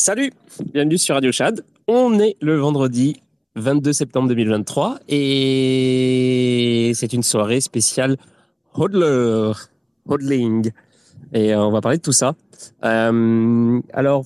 Salut, bienvenue sur Radio Chad. On est le vendredi 22 septembre 2023 et c'est une soirée spéciale hodler, hodling. Et euh, on va parler de tout ça. Euh, alors,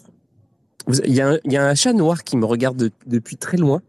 il y, a un chat noir qui me regarde depuis très loin.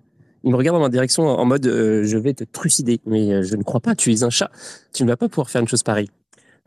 Il me regarde dans ma direction en mode euh, je vais te trucider. Mais je ne crois pas, tu es un chat. Tu ne vas pas pouvoir faire une chose pareille.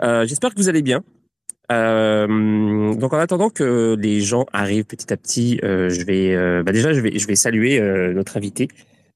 J'espère que vous allez bien. Euh, donc en attendant que les gens arrivent petit à petit, euh, je vais euh, bah déjà je vais je vais saluer notre invité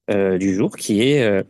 du jour qui est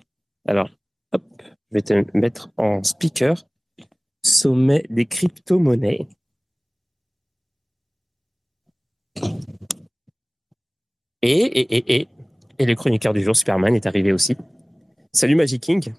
alors hop je vais te mettre en speaker sommet des crypto-monnaies. Et, et, et, et, et le chroniqueur du jour, Superman, est arrivé aussi. Salut Magic King,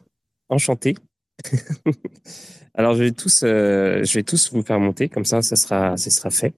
enchanté. Alors, je vais tous, euh, je vais tous vous faire monter, comme ça, ça sera, ça sera fait.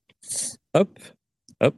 Hop, hop.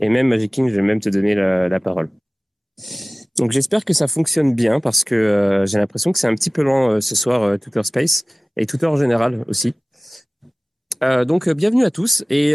Et même Magic King, je vais même te donner la, parole. Donc, j'espère que ça fonctionne bien parce que euh, j'ai l'impression que c'est un petit peu lent euh, ce soir, Twitter Space et Twitter en général aussi. Donc, bienvenue à tous. Et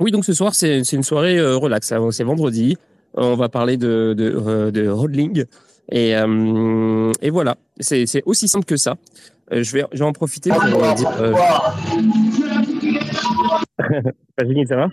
oui, donc ce soir, c'est une soirée relax. C'est vendredi. On va parler de, de, de hodling. Et, et voilà, c'est aussi simple que ça. Euh, je, vais, je vais en profiter pour euh, dire. Euh... ça va?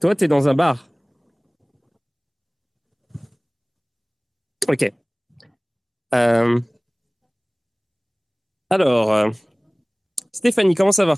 Toi, tu es dans un bar. Ok. Euh... Alors, euh... Stéphanie, comment ça va?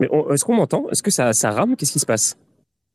Mais est-ce qu'on m'entend? Est-ce que ça, ça rame? Qu'est-ce qui se passe?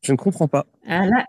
Je ne comprends pas. Ah là,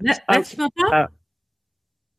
là, là tu m'entends? Ah.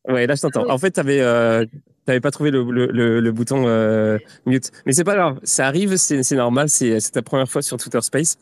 Ouais, là je t'entends. En fait, tu n'avais euh, pas trouvé le, le, le bouton euh, mute. Mais c'est pas grave, ça arrive, c'est normal, c'est ta première fois sur Twitter Space.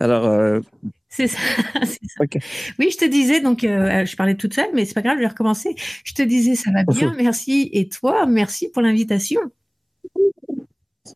Alors. Euh... C'est ça. ça. Okay. Oui, je te disais, donc je parlais toute seule, mais c'est pas grave, je vais recommencer. Je te disais, ça va bien, merci. Et toi, merci pour l'invitation.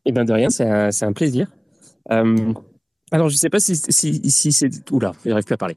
Eh bien, de rien, c'est un, un, plaisir. Alors, je sais pas si, si, si c'est. Oula, j'arrive plus à parler.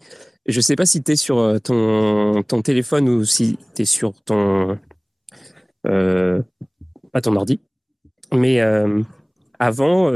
Je sais pas si tu es sur euh, ton, téléphone ou si tu es sur ton. Euh, pas ton ordi. Mais euh, avant,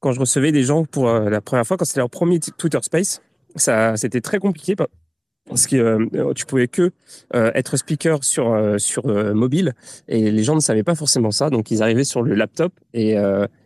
quand je recevais des gens pour la première fois, quand c'était leur premier Twitter Space, c'était très compliqué parce que euh, tu pouvais que euh, être speaker sur euh, sur mobile et les gens ne savaient pas forcément ça. Donc ils arrivaient sur le laptop et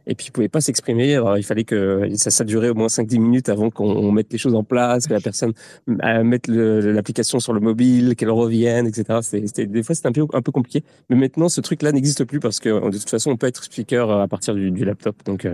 et puis ils pouvaient pas s'exprimer. Il fallait que ça ça durait au moins 5 10 minutes avant qu'on mette les choses en place que la personne mette l'application sur le mobile qu'elle revienne etc c'était des fois c'était un peu un peu compliqué. Mais maintenant ce truc là n'existe plus parce que de toute façon on peut être speaker à partir du, du laptop. Donc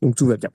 donc tout va bien.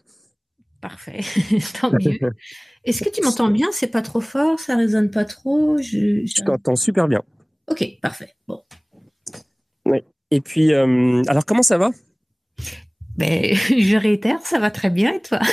Parfait, tant mieux. Est-ce que tu m'entends bien? C'est pas trop fort Ça résonne pas trop Je, je... je t'entends super bien. Ok, parfait. Bon. Oui. Et puis, euh, alors comment ça va? Ben, je réitère, ça va très bien et toi?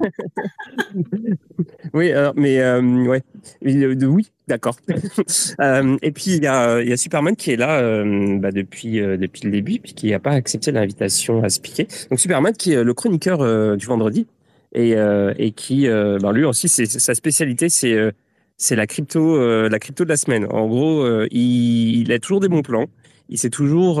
Oui, alors, mais euh, ouais, oui, d'accord. euh, et puis il y a, y a, Superman qui est là euh, bah, depuis depuis le début, puis qui n'a pas accepté l'invitation à se piquer. Donc Superman qui est le chroniqueur du vendredi et, euh, et qui, euh, ben lui aussi, c'est sa spécialité, c'est euh, c'est la crypto, la crypto de la semaine. En gros, il, il, a toujours des bons plans. Il sait toujours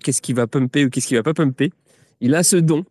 qu'est-ce qui va pumper ou qu'est-ce qui va pas pumper. Il a ce don.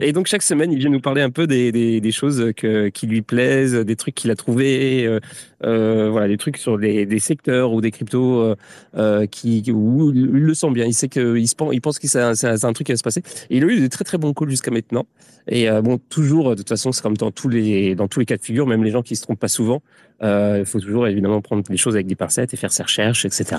Et donc chaque semaine, il vient nous parler un peu des, choses que, qui lui plaisent, des trucs qu'il a trouvés, euh, euh, voilà, des trucs sur des, secteurs ou des cryptos euh, qui où il le sent bien. Il sait qu'il il pense que c'est un, un, truc qui va se passer. Il a eu des très très bons calls jusqu'à maintenant. Et bon, toujours, de toute façon, c'est comme dans tous les dans tous les cas de figure, même les gens qui se trompent pas souvent. Euh, il faut toujours évidemment prendre les choses avec des pincettes et faire ses recherches, etc.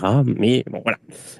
Mais bon, voilà.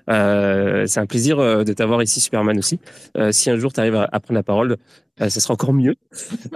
Euh, c'est un plaisir euh, de t'avoir ici, Superman aussi. Euh, si un jour tu arrives à, à, prendre la parole, ça sera encore mieux.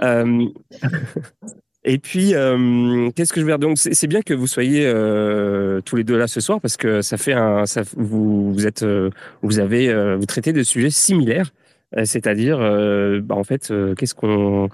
et puis, qu'est-ce que je veux dire? Donc, c'est bien que vous soyez tous les deux là ce soir parce que ça fait un, ça, vous, vous êtes, vous avez, vous traitez de sujets similaires. Euh, c'est-à-dire euh, bah en fait euh, qu'est-ce qu'on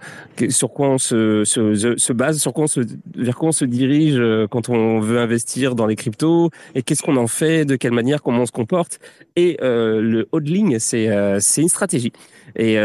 sur quoi on se, se, se, base sur quoi on se vers quoi on se dirige euh, quand on veut investir dans les cryptos et qu'est-ce qu'on en fait de quelle manière comment on se comporte et euh, le hodling c'est c'est une stratégie et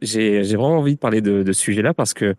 j'ai vraiment envie de parler de, de ce sujet là parce que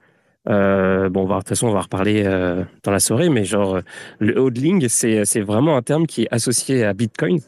euh, bon, de toute façon, on va reparler euh, dans la soirée, mais genre, le hodling, c'est vraiment un terme qui est associé à Bitcoin.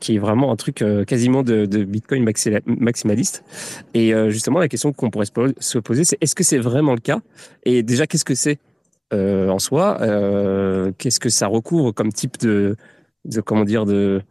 Qui est vraiment un truc quasiment de, Bitcoin maximaliste. Et justement, la question qu'on pourrait se poser, c'est est-ce que c'est vraiment le cas? Et déjà, qu'est-ce que c'est en soi? Qu'est-ce que ça recouvre comme type de, comment dire, de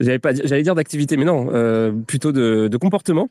j'allais pas j'allais dire d'activité mais non plutôt de, de comportement.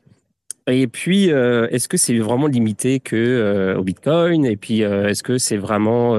Et puis, euh, est-ce que c'est vraiment limité que euh, au Bitcoin? Et puis, euh, est-ce que c'est vraiment,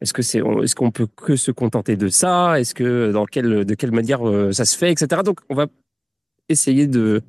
est-ce que c'est, qu'on peut que se contenter de ça? Est-ce que dans quelle, de quelle manière ça se fait, etc. Donc, on va essayer de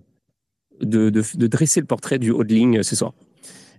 dresser le portrait du hodling ce soir.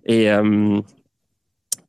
Et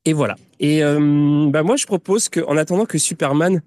et voilà. Et bah moi, je propose qu'en attendant que Superman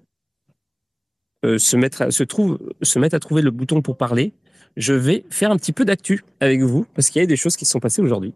se mette trouve se mette à trouver le bouton pour parler je vais faire un petit peu d'actu avec vous, parce qu'il y a des choses qui se sont passées aujourd'hui.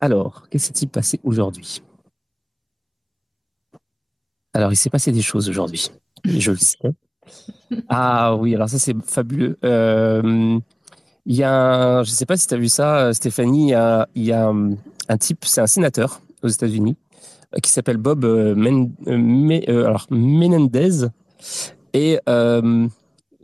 Alors, qu'est-ce qui s'est passé aujourd'hui? Alors, il s'est passé des choses aujourd'hui. Je le sais. Ah oui, alors ça, c'est fabuleux. Euh, il y a je ne sais pas si tu as vu ça, Stéphanie, il y a, un, type, c'est un sénateur aux États-Unis, euh, qui s'appelle Bob euh, Menendez. Et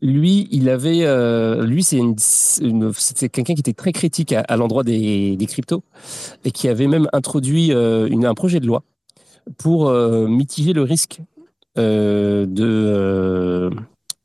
lui, il avait, euh, lui, c'est c'était quelqu'un qui était très critique à, l'endroit des, cryptos et qui avait même introduit euh, une, un projet de loi pour euh, mitiger le risque de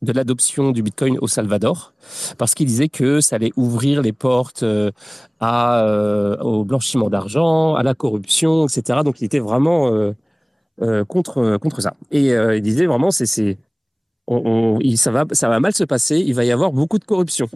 de l'adoption du Bitcoin au Salvador, parce qu'il disait que ça allait ouvrir les portes au blanchiment d'argent, à la corruption, etc. Donc il était vraiment contre contre ça. Et il disait vraiment, c'est ça, va, ça va mal se passer, il va y avoir beaucoup de corruption.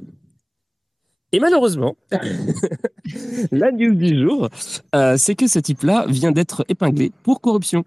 Et malheureusement, la news du jour, euh, c'est que ce type-là vient d'être épinglé pour corruption.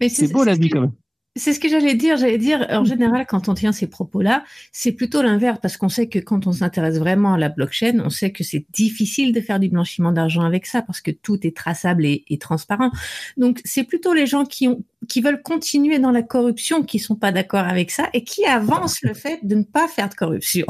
C'est beau la vie quand même. C'est ce que j'allais dire. J'allais dire, en général, quand on tient ces propos-là, c'est plutôt l'inverse, parce qu'on sait que quand on s'intéresse vraiment à la blockchain, on sait que c'est difficile de faire du blanchiment d'argent avec ça, parce que tout est traçable et, transparent. Donc, c'est plutôt les gens qui, ont, qui veulent continuer dans la corruption qui sont pas d'accord avec ça et qui avancent le fait de ne pas faire de corruption.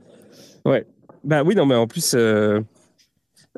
ouais. Bah oui, non, mais en plus, euh,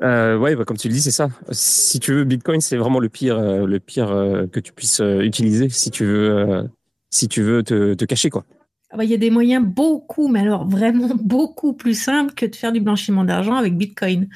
euh, ouais, bah, comme tu le dis, c'est ça. Si tu veux, Bitcoin, c'est vraiment le pire, euh, le pire que tu puisses utiliser si tu veux, si tu veux te, te cacher, quoi. Ah bah, il y a des moyens beaucoup, mais alors vraiment beaucoup plus simples que de faire du blanchiment d'argent avec Bitcoin.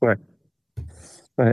Ouais.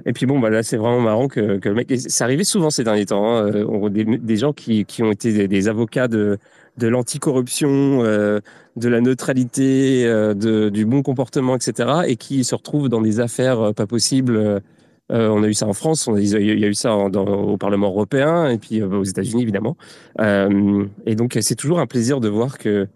Et puis bon, bah là, c'est vraiment marrant que, que le. C'est arrivé souvent ces derniers temps. Hein, des, des, gens qui, ont été des, avocats de, de l'anticorruption, euh, de la neutralité, euh, du bon comportement, etc., et qui se retrouvent dans des affaires euh, pas possibles. on a eu ça en France, il y a eu ça au Parlement européen, et puis aux États-Unis, évidemment. et donc, c'est toujours un plaisir de voir que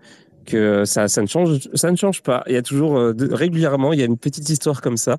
que ça, ça ne change, ça ne change pas. Il y a toujours régulièrement, il y a une petite histoire comme ça,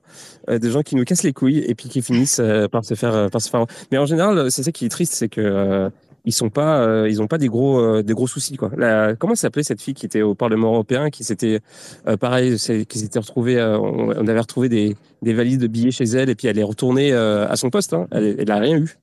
des gens qui nous cassent les couilles et puis qui finissent par se faire, par se faire. Mais en général, c'est ça qui est triste, c'est que ils sont pas, euh, ils ont pas des gros, euh, des gros soucis quoi. La, comment s'appelait cette fille qui était au Parlement européen, qui s'était, euh, pareil, qui s'était retrouvée, on, avait retrouvé des, des valises de billets chez elle et puis elle est retournée à son poste. Hein. Elle, elle a rien eu.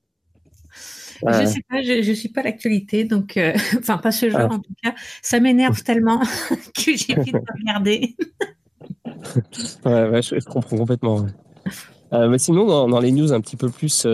Je sais pas, je, je suis pas l'actualité, donc enfin pas ce genre ah. en tout cas. Ça m'énerve tellement que j'ai envie de regarder. ouais, ouais je, je, comprends complètement. mais sinon, dans, dans, les news un petit peu plus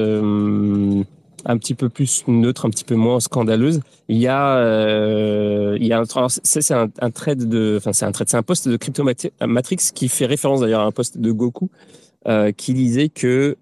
un petit peu plus neutre, un petit peu moins scandaleuse. Il y a, euh, il y a un, c'est un, un, trade de, enfin c'est un trade, c'est un poste de Cryptomatrix qui fait référence d'ailleurs à un poste de Goku euh, qui disait que euh,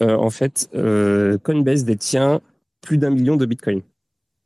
en fait euh, Coinbase détient plus d'un million de Bitcoin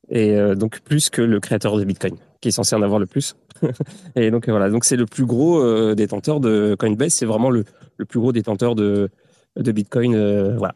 et euh, donc plus que le créateur de Bitcoin qui est censé en avoir le plus. et donc voilà, donc c'est le plus gros euh, détenteur de Coinbase, c'est vraiment le, le plus gros détenteur de de Bitcoin, voilà,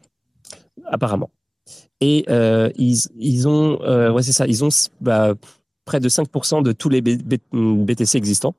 apparemment. Et euh, ils, ils, ont, euh, ouais, c'est ça, ils ont bah, près de 5% de tous les BTC existants.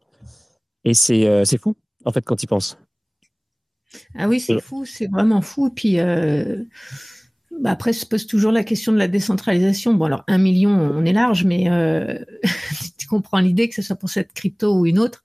Et c'est euh, c'est fou, en fait, quand ils pensent. Ah oui, c'est fou, c'est vraiment fou. Et puis, bah après, se pose toujours la question de la décentralisation. Bon, alors, un million, on est large, mais tu comprends l'idée que ce soit pour cette crypto ou une autre.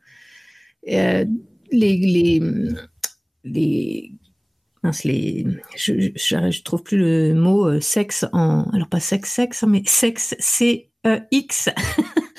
les, les, les les, je, je, trouve plus le mot euh, sexe en, alors pas sexe sexe, mais sexe C E X.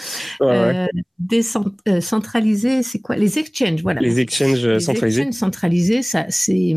euh, décentralisé, c'est quoi? Les exchanges, voilà. Les exchanges les centralisés. Exchanges centralisés, ça, c'est,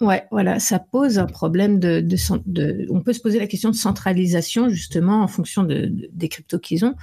Ouais, voilà, ça pose un problème de, de, On peut se poser la question de centralisation justement en fonction de, des cryptos qu'ils ont,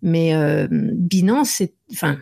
mais euh, Binance, c'est, enfin,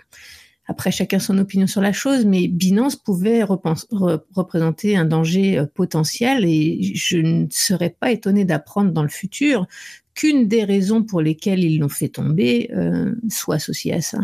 après chacun son opinion sur la chose, mais Binance pouvait représenter un danger euh, potentiel et je ne serais pas étonné d'apprendre dans le futur qu'une des raisons pour lesquelles ils l'ont fait tomber euh, soit associée à ça.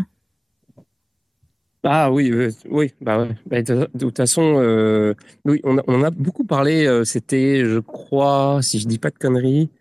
Ah oui, oui, bah, bah de, toute façon, euh, oui, on a, on a, beaucoup parlé. Euh, c'était, je crois, si je dis pas de conneries,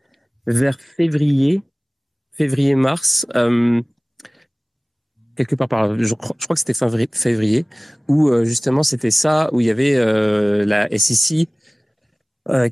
vers février, février-mars, euh, quelque part par, je, crois, que c'était fin février, où justement c'était ça, où il y avait la SEC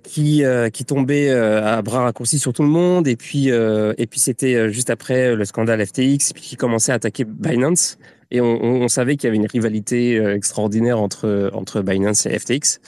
qui qui tombait à bras raccourcis sur tout le monde, et puis et puis c'était juste après le scandale FTX, qui commençait à attaquer Binance. Et on, savait qu'il y avait une rivalité euh, extraordinaire entre, entre Binance et FTX.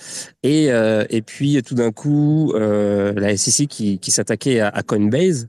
Et, euh, et puis, tout d'un coup, euh, la SEC qui, qui s'attaquait à, Coinbase.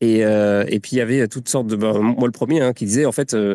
Et, euh, et puis, il y avait toutes sortes de... Bah, moi, le premier, hein, qui disait, en fait, euh,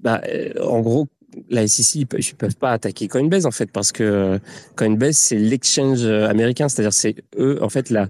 bah, en gros, la SEC, ils ne peuvent pas attaquer Coinbase, en fait, parce que Coinbase, c'est l'exchange américain. C'est-à-dire, c'est eux, en fait, là,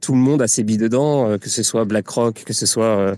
tout le monde a ses billes dedans, que ce soit BlackRock, que ce soit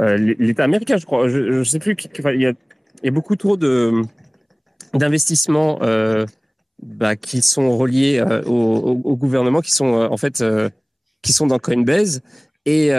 euh, l'État américain, je crois. Je ne sais plus. Il y, a, beaucoup trop de d'investissements euh, bah, qui sont reliés euh, au, au, gouvernement, qui sont en fait qui sont dans Coinbase. Et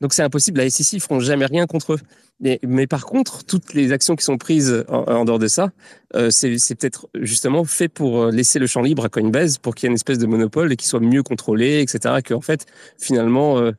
donc c'est impossible. La SEC ils feront jamais rien contre eux. Mais, par contre, toutes les actions qui sont prises en, dehors de ça, euh, c'est peut-être justement fait pour laisser le champ libre à Coinbase pour qu'il y ait une espèce de monopole et qu'il soit mieux contrôlé, etc. Que en fait, finalement, euh,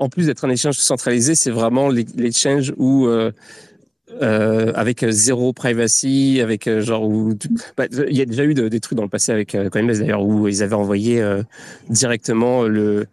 en plus d'être un échange centralisé, c'est vraiment l'échange où euh, euh, avec zéro privacy, avec euh, genre où bah, il y a déjà eu des trucs dans le passé avec Coinbase d'ailleurs où ils avaient envoyé directement le,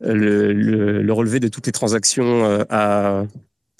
le, le, relevé de toutes les transactions à,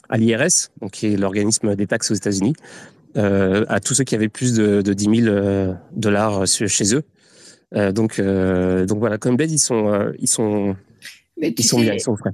à l'IRS, donc qui est l'organisme des taxes aux États-Unis, à tous ceux qui avaient plus de, de 10 000 dollars chez eux. donc, donc voilà, Coinbase ils sont ils sont ils sont bien, ils sont frais.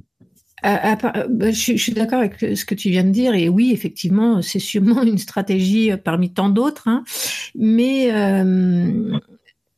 Bah, je, suis d'accord avec ce que tu viens de dire et oui, effectivement, c'est sûrement une stratégie euh, parmi tant d'autres, hein. mais euh,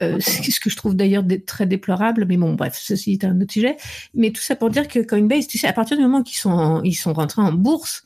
euh, ce que je trouve d'ailleurs très déplorable, mais bon, bref, ceci est un autre sujet. Mais tout ça pour dire que Coinbase, tu sais, à partir du moment qu'ils sont, ils sont rentrés en bourse,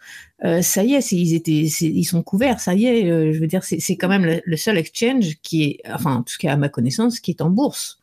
ça y est, ils étaient, ils sont couverts, ça y est. je veux dire, c'est quand même le, le, seul exchange qui est, enfin, en tout cas à ma connaissance, qui est en bourse.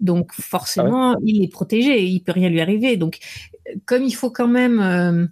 Donc forcément, ah il est protégé, il peut rien lui arriver. Donc comme il faut quand même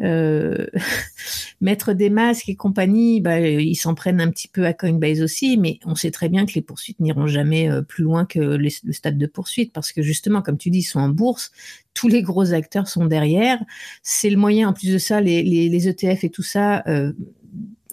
euh, euh, mettre des masques et compagnie, bah, ils s'en prennent un petit peu à Coinbase aussi, mais on sait très bien que les poursuites n'iront jamais euh, plus loin que le stade de poursuite, parce que justement, comme tu dis, ils sont en bourse, tous les gros acteurs sont derrière, c'est le moyen, en plus de ça, les, les, ETF et tout ça,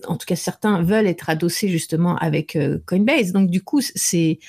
en tout cas certains veulent être adossés justement avec Coinbase, donc du coup, c'est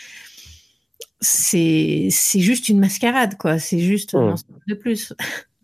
c'est juste une mascarade, quoi. C'est juste un mmh. de plus.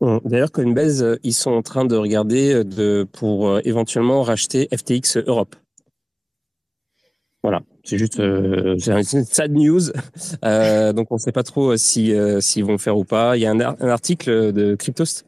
D'ailleurs, Coinbase, euh, ils sont en train de regarder euh, de, pour euh, éventuellement racheter FTX Europe. Voilà, c'est juste euh, une sad news. donc, on ne sait pas trop si s'ils vont le faire ou pas. Il y a un, un article de Cryptost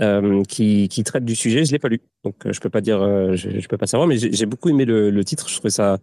euh, qui, qui, traite du sujet. Je l'ai pas lu, donc euh, je peux pas dire, euh, je, je, peux pas savoir, mais j'ai beaucoup aimé le, le, titre. Je trouvais ça,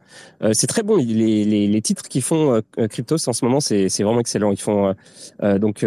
c'est très bon. Les, les, les, titres qu'ils font Cryptos en ce moment, c'est vraiment excellent. Ils font donc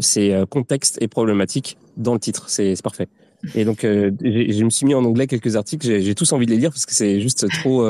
c'est contexte et problématique dans le titre. C'est parfait. Et donc je me suis mis en anglais quelques articles. J'ai tous envie de les lire parce que c'est juste trop,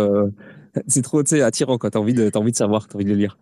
c'est trop attirant. T'as envie de, as envie de savoir, t'as envie de le lire.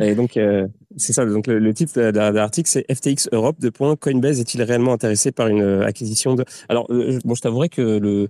Et donc, euh, c'est ça. Donc, le, titre de, l'article, c'est FTX Europe. De point, Coinbase est-il réellement intéressé par une euh, acquisition de. Alors, euh, bon, je t'avouerai que le.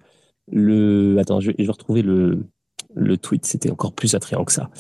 le... Attends, je vais retrouver le, le tweet. C'était encore plus attrayant que ça.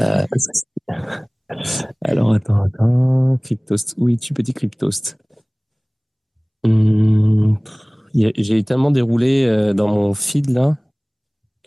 Euh, alors, attends, attends. Cryptost. Oui, tu petit Cryptost. Hum, J'ai tellement déroulé dans mon feed là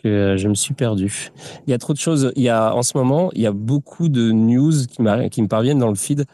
que je me suis perdu. Il y a trop de choses. Il y a en ce moment, il y a beaucoup de news qui, me parviennent dans le feed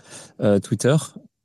euh, Twitter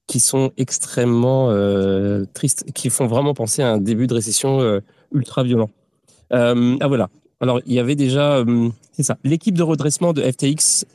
qui sont extrêmement euh, tristes, qui font vraiment penser à un début de récession euh, ultra violent. Euh, ah voilà. Alors il y avait déjà, euh, c'est ça, l'équipe de redressement de FTX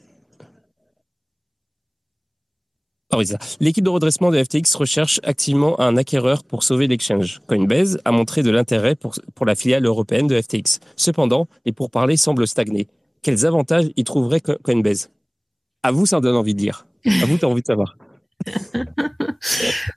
L'équipe de redressement de FTX recherche activement un acquéreur pour sauver l'exchange. Coinbase a montré de l'intérêt pour, la filiale européenne de FTX. Cependant, les pourparlers semblent stagner. quels avantages il trouverait Coinbase? À vous, ça en donne envie de dire. À vous, tu as envie de savoir.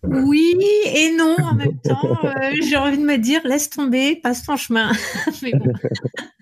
oui et non en même temps. Euh, j'ai envie de me dire, laisse tomber, passe ton chemin.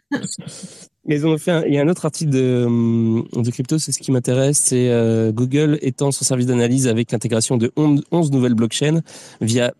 Ils ont fait il y a un autre article de, hum, de crypto, c'est ce qui m'intéresse, c'est euh, Google étend son service d'analyse avec l'intégration de 11, nouvelles blockchains via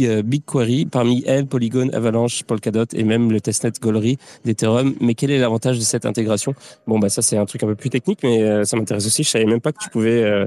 euh, BigQuery, parmi elles Polygon, Avalanche, Polkadot et même le testnet Gollery d'Ethereum. Mais quel est l'avantage de cette intégration? Bon, bah ça c'est un truc un peu plus technique, mais euh, ça m'intéresse aussi. Je savais même pas que tu pouvais,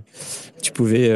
tu pouvais,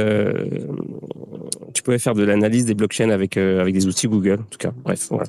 tu pouvais faire de l'analyse des blockchains avec avec des outils Google. En tout cas, bref, voilà.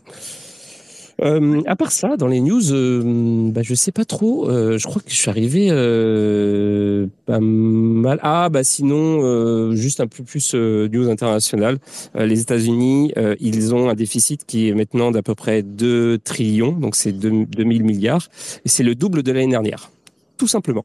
Euh, à part ça, dans les news, euh, bah, je sais pas trop. Euh, je crois que je suis arrivé euh, pas mal. Ah, bah sinon, euh, juste un peu plus news internationale. les États-Unis, ils ont un déficit qui est maintenant d'à peu près 2 trillions, donc c'est 2000 milliards, et c'est le double de l'année dernière, tout simplement.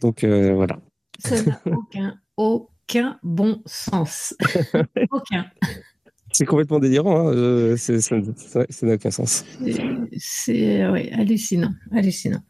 Donc voilà. Ça n'a aucun, aucun bon sens. aucun. C'est complètement délirant, hein. Euh, ça n'a aucun sens. C'est hallucinant, hallucinant.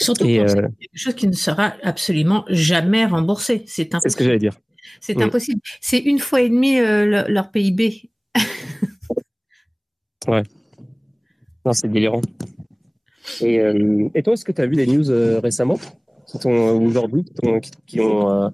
Surtout pour euh, quelque chose qui ne sera absolument jamais remboursé. C'est ce que j'allais dire. C'est impossible. C'est une fois et demie euh, leur PIB. ouais. Non, c'est délirant. Et, toi, est-ce que tu as vu des news récemment? Aujourd'hui qui, ont,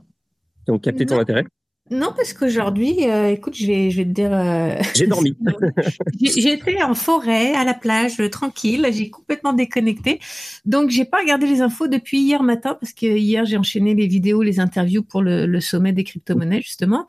qui ont capté ton intérêt? Non, parce qu'aujourd'hui, euh, écoute, je vais, je vais te dire. Euh, j'ai dormi. J'étais en forêt, à la plage, tranquille. J'ai complètement déconnecté. Donc, j'ai pas regardé les infos depuis hier matin parce que hier, j'ai enchaîné les vidéos, les interviews pour le, sommet des crypto-monnaies, justement.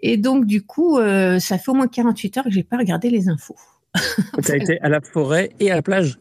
Et donc, du coup, euh, ça fait au moins 48 heures que j'ai pas regardé les infos. tu as été à la forêt et à la plage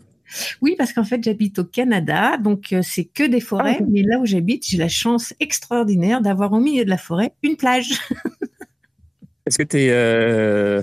oui, parce qu'en fait, j'habite au Canada, donc euh, c'est que des forêts. Ah, mais là où j'habite, j'ai la chance extraordinaire d'avoir au milieu de la forêt une plage. Est-ce que tu es, euh,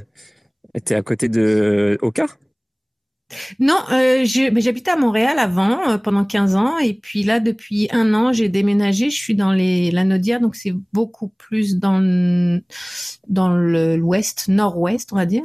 à côté de Oka non, euh, j'habitais à Montréal avant, pendant 15 ans, et puis là, depuis un an, j'ai déménagé. Je suis dans les, la Naudière, donc c'est beaucoup plus dans, dans l'ouest, nord-ouest, on va dire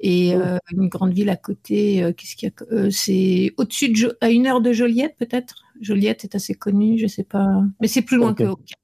et oh. euh, une grande ville à côté. Euh, qu'est-ce qu'il y a euh, C'est au-dessus de à une heure de Joliette peut-être? Joliette est assez connue, je sais pas, mais c'est plus loin que Oka.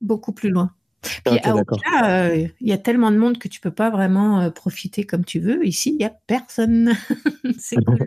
beaucoup plus loin. Puis à Oka, il y a tellement de monde que tu peux pas vraiment profiter comme tu veux. Ici, il y a personne. c'est cool.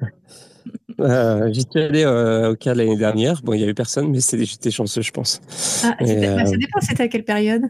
J'y suis allé à Oka l'année dernière. Bon, il y avait personne, mais j'étais chanceux, je pense. Ah, bah, ça dépend. C'était à quelle période?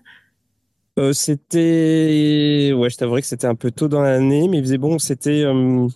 Euh, c'était, ouais, je t'avouerais que c'était un peu tôt dans l'année, mais il faisait bon, c'était euh,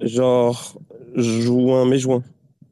genre juin, mai-juin.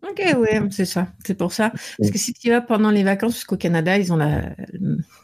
Ok, ouais, c'est ça, c'est pour ça. Parce que si tu vas pendant les vacances, puisqu'au Canada, ils ont la.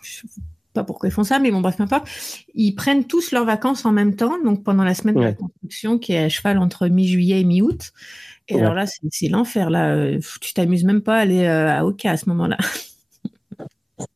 Je sais pas pourquoi ils font ça, mais bon, bref, peu importe. Ils prennent tous leurs vacances en même temps, donc pendant la semaine de la construction qui est à cheval entre mi-juillet et mi-août. Et alors là, c'est l'enfer, là. Euh, tu t'amuses même pas à aller à Oka à ce moment-là.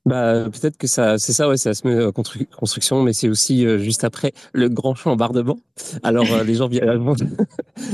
Bah, peut-être que ça, c'est ça, ouais, c'est la semaine de construction, mais c'est aussi euh, juste après le grand chambardement. Alors, euh, les gens vont,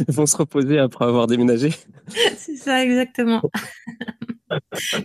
vont se reposer après avoir déménagé. C'est ça, exactement.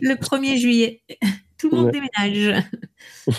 le 1er juillet, tout le monde déménage.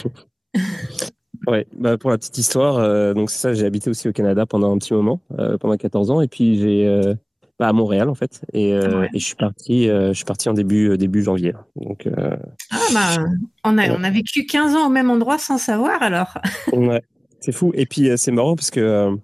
Ouais, bah pour la petite histoire, euh, donc c'est ça, j'ai habité aussi au Canada pendant un petit moment, pendant 14 ans, et puis j'ai bah, à Montréal en fait, et, euh, et je suis parti, euh, je suis parti en début euh, début janvier. Donc ah bah on a on a vécu 15 ans au même endroit sans savoir alors. ouais, c'est fou. Et puis c'est marrant parce que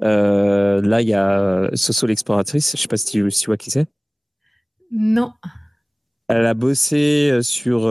là il y a Soso l'exploratrice, je sais pas si tu, si tu vois qui c'est. Non. Elle a bossé sur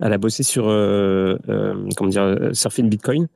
elle a bossé sur comment dire surfing Bitcoin.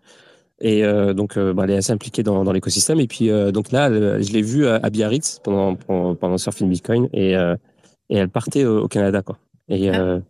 Et euh, donc, euh, bah, elle est assez impliquée dans, dans l'écosystème. Et puis, euh, donc là, je l'ai vue à, Biarritz pendant, pendant, pendant, Surfing Bitcoin et, et elle partait au, Canada. Quoi. Et, ah.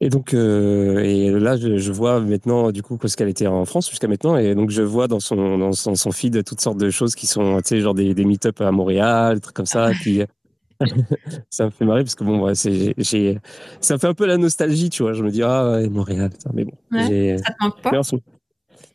et donc, et là, je, je, vois maintenant, du coup, parce qu'elle était en France jusqu'à maintenant. Et donc, je vois dans son, dans son, son, feed toutes sortes de choses qui sont, tu sais, genre des, des meet-up à Montréal, des trucs comme ça. qui, ça me fait marrer parce que bon, ouais, c'est, j'ai, ça fait un peu la nostalgie, tu vois. Je me dis, ah, Montréal, mais bon. Ouais, ça te manque pas?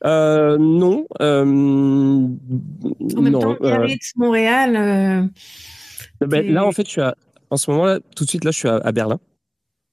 Euh, non. Euh, en même temps, Biarritz, euh, Montréal. Euh, ben, là, en fait, je suis à, en ce moment-là, tout de suite, là, je suis à, Berlin.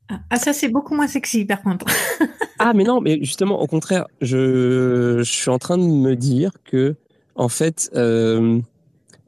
Ah, ah, ça, c'est beaucoup moins sexy, par contre. ah, mais non, mais justement, au contraire, je, je, suis en train de me dire que, en fait, je,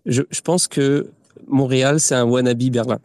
je pense que Montréal, c'est un wannabe Berlin.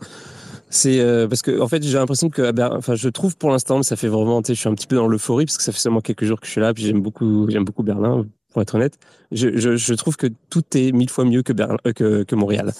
C'est euh, parce que en fait j'ai l'impression que enfin je trouve pour l'instant ça fait vraiment je suis un petit peu dans l'euphorie parce que ça fait seulement quelques jours que je suis là puis j'aime beaucoup j'aime beaucoup Berlin pour être honnête. Je, je, je, trouve que tout est mille fois mieux que Berlin euh, que, que Montréal.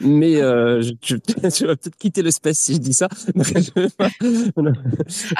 Mais euh, je, je, je, vais peut-être quitter le space si je dis ça. ah non,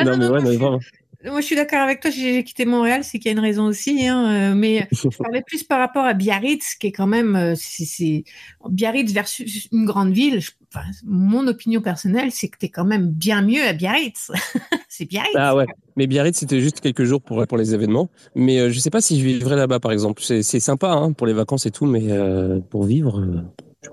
non, mais ouais, non, moi, je suis d'accord avec toi. J'ai quitté Montréal, c'est qu'il y a une raison aussi. Hein, euh, mais je parlais plus par rapport à Biarritz, qui est quand même. Euh, c'est Biarritz versus une grande ville. Enfin, mon opinion personnelle, c'est que tu es quand même bien mieux à Biarritz. c'est Biarritz. Ah ouais. Mais Biarritz, c'était juste quelques jours pour, pour les événements. Mais euh, je sais pas si je vivrais là-bas, par exemple. C'est sympa hein, pour les vacances et tout, mais euh, pour vivre, euh, je sais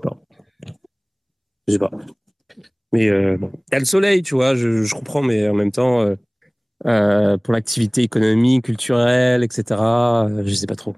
pas. Je sais pas. Mais bon, t'as le soleil, tu vois, je, je comprends, mais en même temps pour l'activité économique, culturelle, etc. Euh, je sais pas trop.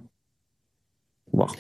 Voir.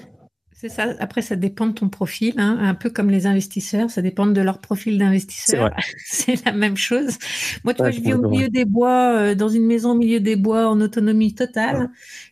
C'est ça. Après, ça dépend de ton profil, hein. un peu comme les investisseurs, ça dépend de leur profil d'investisseur. C'est la même chose. Moi, tu vois, je vis au milieu des bois, euh, dans une maison au milieu des bois, en autonomie totale,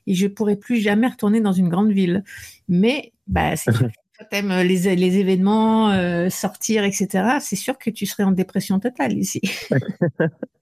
et je pourrais plus jamais retourner dans une grande ville. Mais, bah, c'est t'aimes les, les événements, euh, sortir, etc., c'est sûr que tu serais en dépression totale ici.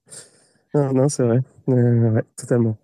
Non, non c'est vrai. Euh, totalement.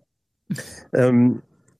Euh,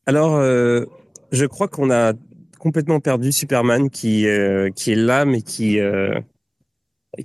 alors, euh, je crois qu'on a complètement perdu Superman qui, qui est là, mais qui,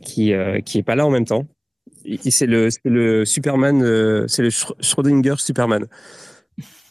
qui, qui est pas là en même temps. C'est le, le Superman, c'est le Schrödinger Superman.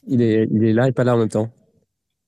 Il est, il est là et pas là en même temps.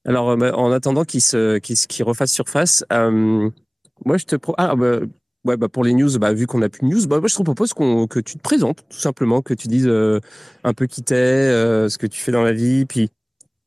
Alors, en attendant qu'il qu refasse surface, moi je te pro... ah, bah, Ouais, bah pour les news, bah, vu qu'on n'a plus de news, bah, je te propose qu'on que tu te présentes, tout simplement, que tu dises euh, un peu qui t'es, euh, ce que tu fais dans la vie, puis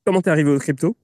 comment t'es arrivé au crypto.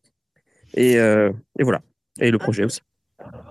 Et, euh, et, voilà. Et le projet aussi.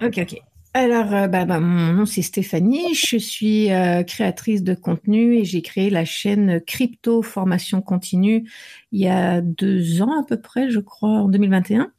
Ok, ok. Alors, bah, bah, mon nom, c'est Stéphanie. Je suis créatrice de contenu et j'ai créé la chaîne Crypto Formation Continue il y a deux ans à peu près, je crois, en 2021.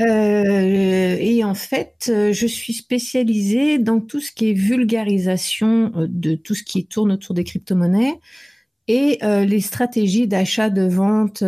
Euh, et en fait, euh, je suis spécialisée dans tout ce qui est vulgarisation euh, de tout ce qui tourne autour des crypto-monnaies et les stratégies d'achat, de vente.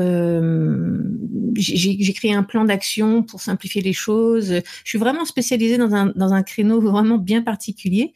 J'ai créé un plan d'action pour simplifier les choses. Je suis vraiment spécialisée dans un, dans un créneau vraiment bien particulier.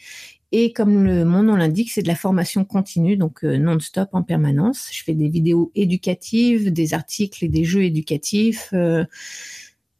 Et comme mon nom l'indique, c'est de la formation continue, donc non-stop en permanence. Je fais des vidéos éducatives, des articles et des jeux éducatifs.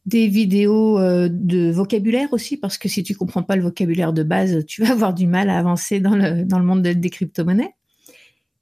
Des vidéos euh, de vocabulaire aussi, parce que si tu comprends pas le vocabulaire de base, tu vas avoir du mal à avancer dans le, monde des crypto-monnaies.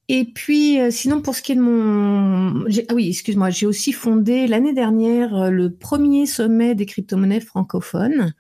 Et puis, euh, sinon, pour ce qui est de mon... Ah oui, excuse-moi, j'ai aussi fondé l'année dernière euh, le premier sommet des crypto-monnaies francophones.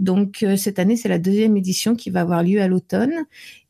Donc, cette année, c'est la deuxième édition qui va avoir lieu à l'automne.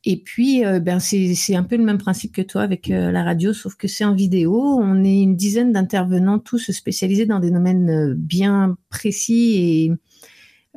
Et puis, euh, ben c'est un peu le même principe que toi avec euh, la radio, sauf que c'est en vidéo. On est une dizaine d'intervenants, tous spécialisés dans des domaines euh, bien précis et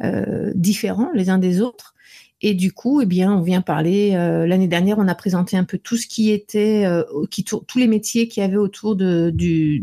euh, différents les uns des autres. Et du coup, eh bien, on vient parler. L'année dernière, on a présenté un peu tout ce qui était, qui tous les métiers qu'il y avait autour de, du,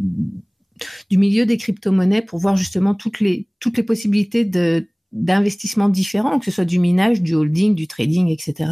du milieu des crypto-monnaies pour voir justement toutes les toutes les possibilités de d'investissements différents, que ce soit du minage, du holding, du trading, etc.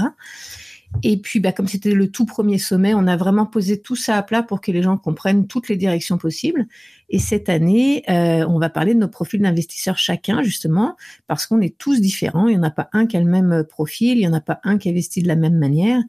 Et puis, bah, comme c'était le tout premier sommet, on a vraiment posé tout ça à plat pour que les gens comprennent toutes les directions possibles. Et cette année, euh, on va parler de nos profils d'investisseurs chacun, justement, parce qu'on est tous différents. Il n'y en a pas un qui a le même profil, il n'y en a pas un qui investit de la même manière.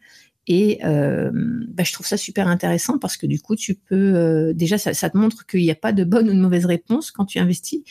Et euh, bah, je trouve ça super intéressant parce que du coup, tu peux euh, déjà, ça, ça, te montre qu'il n'y a pas de bonne ou de mauvaise réponse quand tu investis.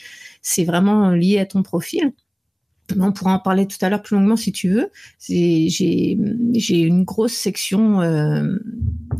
C'est vraiment lié à ton profil. On pourra en parler tout à l'heure plus longuement si tu veux. J'ai une grosse section euh,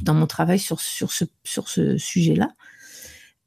dans mon travail sur, sur ce, sur ce sujet-là.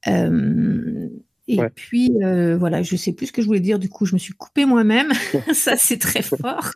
Euh, et ouais. puis, euh, voilà, je sais plus ce que je voulais dire. Du coup, je me suis coupée moi-même. ça, c'est très fort.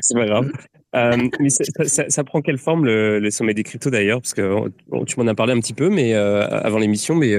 C'est pas grave. Euh, mais ça, ça, ça, prend quelle forme le, le sommet des cryptos d'ailleurs? Parce que tu m'en as parlé un petit peu, mais euh, avant l'émission, mais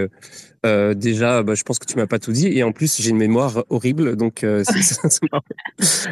euh, déjà, bah, je pense que tu m'as pas tout dit, et en plus j'ai une mémoire horrible, donc ça,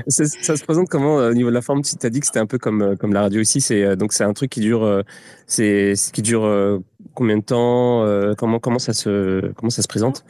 ça, se présente comment au niveau de la forme? Tu t'as dit que c'était un peu comme comme la radio ici, c'est donc c'est un truc qui dure, c'est qui dure combien de temps Comment comment ça se comment ça se présente?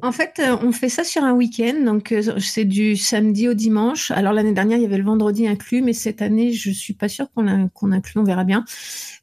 En fait, euh, on fait ça sur un week-end, donc euh, c'est du samedi au dimanche. Alors l'année dernière, il y avait le vendredi inclus, mais cette année, je suis pas sûre qu'on qu inclut, on verra bien.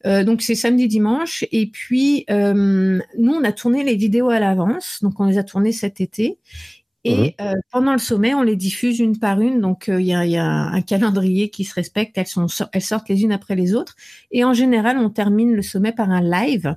Euh, donc c'est samedi dimanche, et puis euh, nous on a tourné les vidéos à l'avance, donc on les a tournées cet été. Et pendant le sommet, on les diffuse une par une. Donc, il y, a un calendrier qui se respecte. Elles, sont, elles sortent les unes après les autres. Et en général, on termine le sommet par un live.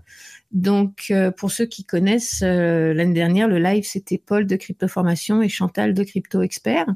Donc, pour ceux qui connaissent, l'année dernière, le live, c'était Paul de Cryptoformation et Chantal de Crypto Expert.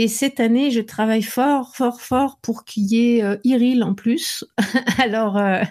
Et cette année, je travaille fort, fort, fort pour qu'il y ait euh, Iril en plus. Alors, euh,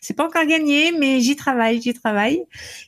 c'est pas encore gagné, mais j'y travaille, j'y travaille.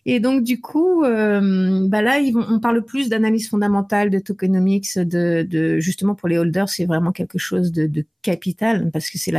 Et donc, du coup, euh, bah là, on parle plus d'analyse fondamentale, de tokenomics, de, de, justement pour les holders, c'est vraiment quelque chose de, capital parce que c'est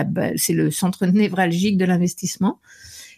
le centre névralgique de l'investissement.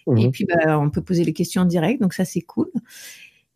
Et mmh puis, bah, on peut poser les questions en direct, donc ça, c'est cool.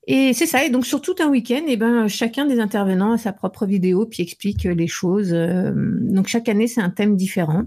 Et c'est ça. Et donc, sur tout un week-end, eh ben, chacun des intervenants a sa propre vidéo, puis explique les choses. Euh, donc, chaque année, c'est un thème différent.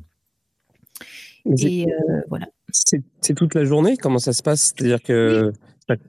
Et euh, voilà. C'est toute la journée? Comment ça se passe? C'est-à-dire que.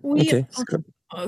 Oui. Euh,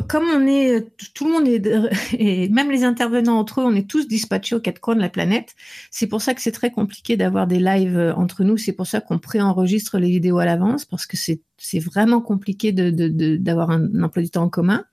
comme on est, tout le monde est, et même les intervenants entre eux, on est tous dispatchés aux quatre coins de la planète. C'est pour ça que c'est très compliqué d'avoir des lives entre nous. C'est pour ça qu'on préenregistre les vidéos à l'avance parce que c'est vraiment compliqué d'avoir un emploi du temps en commun.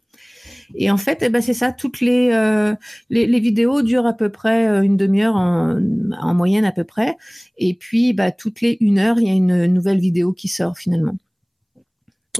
Et en fait, eh ben, c'est ça, toutes les, euh, vidéos durent à peu près euh, une demi-heure en, en, moyenne à peu près. Et puis, bah, toutes les une heure, il y a une nouvelle vidéo qui sort finalement.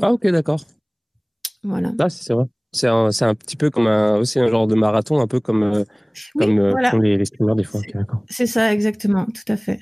Ah ok, d'accord. Voilà. Ah, c'est vrai. C'est un, un, petit peu comme un, aussi un genre de marathon, un peu comme, euh, comme, les, les, streamers des fois. c'est ça, exactement, tout à fait.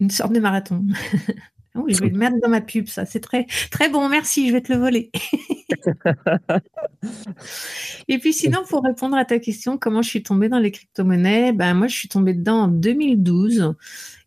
Une sorte de marathon. Oh, je vais le mettre dans ma pub, ça. C'est très, très bon, merci, je vais te le voler. Et puis sinon, pour répondre à ta question, comment je suis tombée dans les crypto-monnaies? Ben, Moi, je suis tombée dedans en 2012.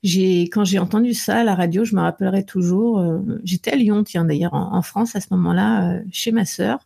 J'ai, quand j'ai entendu ça à la radio, je me rappellerai toujours, euh, j'étais à Lyon, tiens d'ailleurs, en, France à ce moment-là, euh, chez ma sœur.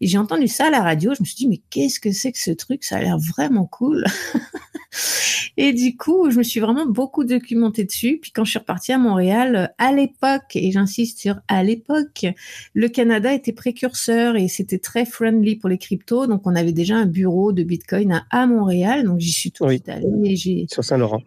Et j'ai entendu ça à la radio, je me suis dit, mais qu'est-ce que c'est que ce truc? Ça a l'air vraiment cool. et du coup, je me suis vraiment beaucoup documentée dessus. Puis quand je suis repartie à Montréal, à l'époque, et j'insiste sur à l'époque, le Canada était précurseur et c'était très friendly pour les cryptos. Donc on avait déjà un bureau de Bitcoin à, Montréal. Donc j'y suis tout de suite allée. Sur Saint-Laurent.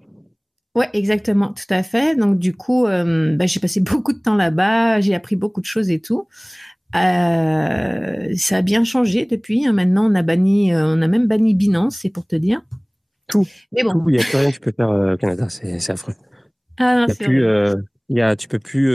Ouais, exactement, tout à fait. Donc du coup, euh, bah, j'ai passé beaucoup de temps là-bas, j'ai appris beaucoup de choses et tout. Euh, ça a bien changé depuis. Hein. Maintenant, on a banni, euh, on a même banni Binance, c'est pour te dire. Tout. Mais bon. il n'y a plus rien que tu peux faire euh, au Canada, c'est affreux. Ah, il y a plus, euh, il y a, tu peux plus.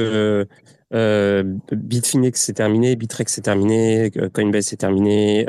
Bitfinex c'est terminé, Bitrex c'est terminé, Coinbase c'est terminé,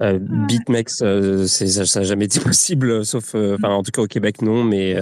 BitMEX ça n'a jamais été possible, sauf, enfin en tout cas au Québec non, mais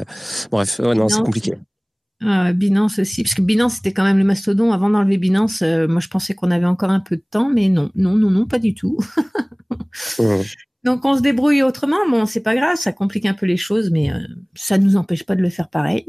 bref, non c'est compliqué. Ah, Binance aussi, parce que Binance c'était quand même le mastodon. Avant d'enlever Binance, euh, moi je pensais qu'on avait encore un peu de temps, mais non, non, non, non, pas du tout. Donc on se débrouille autrement. Bon, c'est pas grave, ça complique un peu les choses, mais euh, ça ne nous empêche pas de le faire pareil.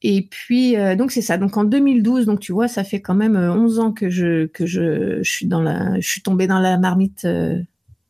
Et puis euh, donc c'est ça. Donc en 2012, donc tu vois, ça fait quand même 11 ans que je que je, je suis dans la, je suis tombée dans la marmite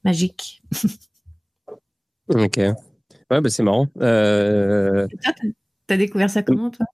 magique. ok. Ouais, bah c'est marrant. T'as découvert ça comment toi?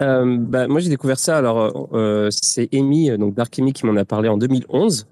Euh, bah, moi, j'ai découvert ça. Alors, euh, c'est Amy, donc Dark Amy, qui m'en a parlé en 2011.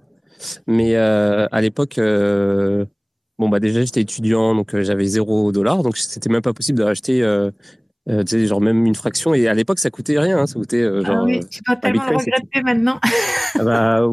Mais euh, à l'époque, bon, bah, déjà, j'étais étudiant, donc j'avais 0 dollars. Donc, c'était même pas possible de racheter euh, tu sais, genre même une fraction. Et à l'époque, ça coûtait rien. Hein, ça coûtait euh, genre. Ah oui, tu dois tellement regretter maintenant. Ah bah,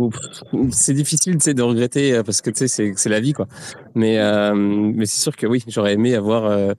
c'est difficile, de regretter euh, parce que tu sais, c'est la vie, quoi. Mais mais c'est sûr que oui, j'aurais aimé avoir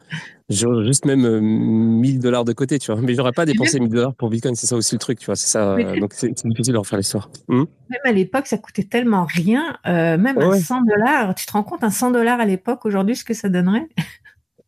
juste même 1000 dollars de côté, tu vois. Mais j'aurais pas dépensé 1000 dollars pour Bitcoin. C'est ça aussi le truc, tu vois. C'est ça. donc c'est difficile de refaire l'histoire. Hmm? Même à l'époque, ça coûtait tellement rien. même à 100 dollars. Tu te rends compte un 100 dollars à l'époque aujourd'hui, ce que ça donnerait?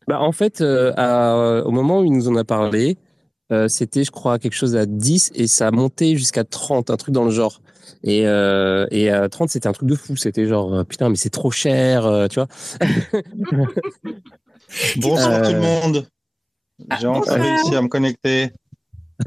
Bah, en fait, euh, au moment où il nous en a parlé, euh, c'était, je crois, quelque chose à 10 et ça a monté jusqu'à 30, un truc dans le genre. Et, euh, et à 30, c'était un truc de fou. C'était genre, putain, mais c'est trop cher, tu vois. Bonsoir tout le monde. J'ai enfin réussi à me connecter.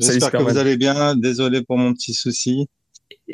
J'espère que vous allez bien. Désolé pour mon petit souci.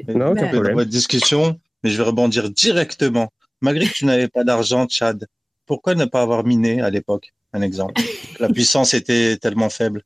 Non, aucun problème. Votre discussion, mais je vais rebondir directement. Malgré que tu n'avais pas d'argent, Chad, pourquoi ne pas avoir miné à l'époque Un exemple? La puissance était tellement faible.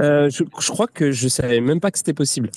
Euh, je, crois que je savais même pas que c'était possible.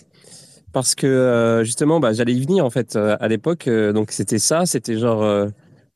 Parce que euh, justement, bah, j'allais y venir en fait euh, à l'époque. donc c'était ça, c'était genre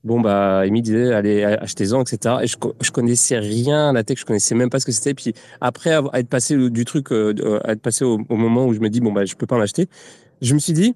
bon bah Amy disait allez achetez-en etc. Et je, je connaissais rien à la tech, je connaissais même pas ce que c'était. Puis après être passé du truc, à être passé au, moment où je me dis bon bah je peux pas en acheter, je me suis dit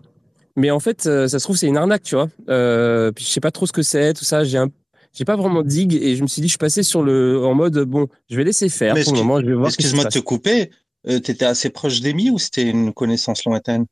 Mais en fait, ça se trouve, c'est une arnaque, tu vois. Euh, puis je sais pas trop ce que c'est, tout ça. J'ai un j'ai pas vraiment digue et je me suis dit, je suis passé sur le, en mode, bon, je vais laisser faire pour le moment, je vais voir. Excuse-moi de te couper. Euh, tu étais assez proche d'Amy ou c'était une connaissance lointaine?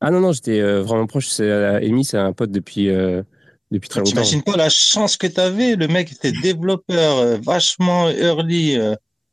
Ah non, non, j'étais euh, vraiment proche. C'est, Amy, c'est un pote depuis, euh, depuis très longtemps. T'imagines pas la chance que tu avais. Le mec était développeur, vachement early.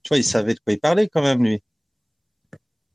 tu vois, il savait de quoi il parlait quand même, lui.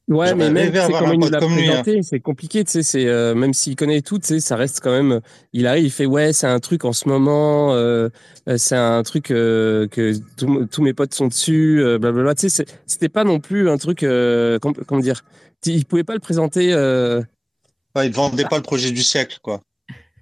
Ouais, mais même c'est comment il nous l'a hein. présenté, c'est compliqué, tu sais, c'est euh, même s'il connaît tout, tu sais, ça reste quand même. Il arrive, il fait ouais, c'est un truc en ce moment, euh, c'est un truc euh, que tous mes potes sont dessus, blablabla. Tu sais, c'était pas non plus un truc, comment, comment, dire, il pouvait pas le présenter. Ouais, il vendait pas le projet du siècle, quoi.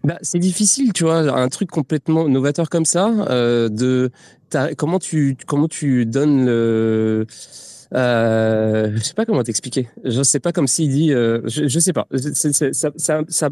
Bah, c'est difficile, tu vois, un truc complètement novateur comme ça. de comment tu comment tu donnes le euh, je sais pas comment t'expliquer. Je sais pas comme s'il dit. Euh, je, je sais pas. ça, ça,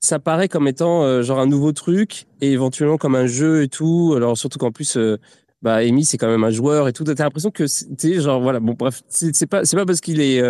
ça, paraît comme étant euh, genre un nouveau truc et éventuellement comme un jeu et tout. Alors surtout qu'en plus, euh, bah Amy c'est quand même un joueur et tout. T'as l'impression que c'est genre voilà. Bon bref, c'est pas c'est pas parce qu'il est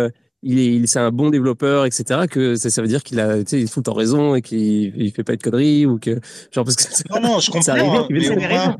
il est, c'est un bon développeur, etc. Que ça, ça veut dire qu'il a, tu sais, il le temps raison et qu'il il fait pas de conneries ou que, genre parce que non, non, je comprends. Hein,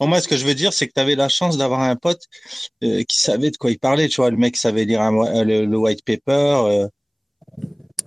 moi, ce que je veux dire, c'est que tu avais la chance d'avoir un pote euh, qui savait de quoi il parlait. Tu vois, le mec savait lire un, le, white paper. Euh.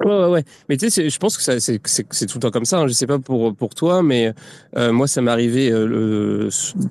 Ouais, ouais, ouais. Mais tu sais, je pense que ça, c'est, c'est, tout le temps comme ça. Hein. Je sais pas pour, pour toi, mais euh, moi, ça m'est arrivé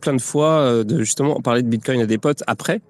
plein de fois de justement parler de Bitcoin à des potes après.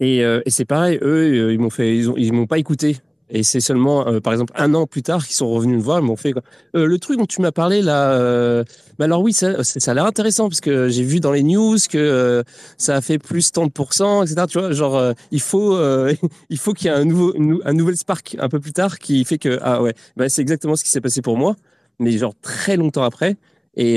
Et, euh, et c'est pareil, eux, euh, ils m'ont fait, ils, ont, ils m'ont pas écouté. Et c'est seulement, euh, par exemple, un an plus tard qu'ils sont revenus me voir, ils m'ont fait euh, le truc dont tu m'as parlé là. Euh, bah alors oui, ça, ça a l'air intéressant parce que j'ai vu dans les news que ça a fait plus tant de pourcents, etc. Tu vois, genre il faut, il faut qu'il y ait un nouveau, un nouvel spark un peu plus tard qui fait que ah ouais, bah, c'est exactement ce qui s'est passé pour moi, mais genre très longtemps après. Et,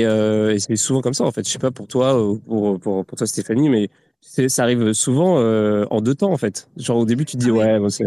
et c'est souvent comme ça en fait. Je sais pas pour toi, pour, pour, pour toi Stéphanie, mais ça arrive souvent euh, en deux temps en fait. Genre au début tu te dis ah ouais, bon, c'est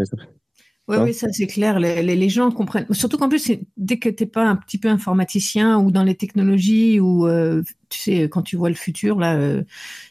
oui, oui, ça c'est clair. Les, les, gens comprennent. Surtout qu'en plus, dès que tu n'es pas un petit peu informaticien ou dans les technologies ou euh, tu sais, quand tu vois le futur, là, euh,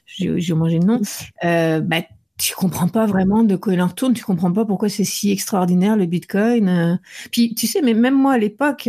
j'ai mangé le nom, euh, bah, tu comprends pas vraiment de quoi il en retourne. Tu comprends pas pourquoi c'est si extraordinaire le Bitcoin. Puis tu sais, mais même moi à l'époque,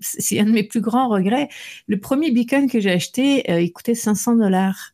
c'est un de mes plus grands regrets. Le premier Bitcoin que j'ai acheté, il coûtait 500 dollars.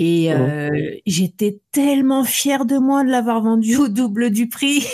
Et euh, j'étais tellement fière de moi de l'avoir vendu au double du prix.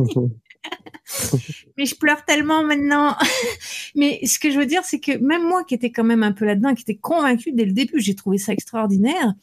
Mais je pleure tellement maintenant. Mais ce que je veux dire, c'est que même moi qui étais quand même un peu là-dedans, qui était convaincue dès le début, j'ai trouvé ça extraordinaire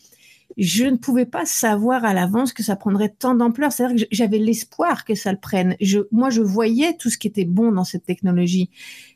je ne pouvais pas savoir à l'avance que ça prendrait tant d'ampleur. C'est-à-dire que j'avais l'espoir que ça le prenne. Je, moi, je voyais tout ce qui était bon dans cette technologie.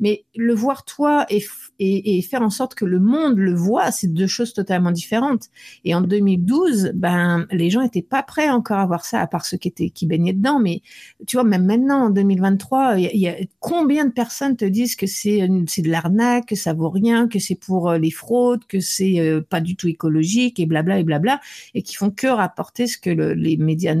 Mais le voir toi et, et, et faire en sorte que le monde le voit, c'est deux choses totalement différentes. Et en 2012, ben, les gens étaient pas prêts encore à voir ça, à part ceux qui étaient, qui baignaient dedans. Mais tu vois, même maintenant, en 2023, il y, a combien de personnes te disent que c'est, de l'arnaque, que ça vaut rien, que c'est pour euh, les fraudes, que c'est euh, pas du tout écologique et blabla et blabla, et qui font que rapporter ce que les médias de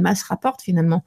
masse rapportent finalement.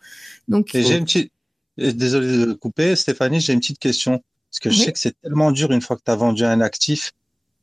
Donc, j'ai une petite, désolé de couper, Stéphanie, j'ai une petite question. Parce que je sais que c'est tellement dur une fois que tu as vendu un actif,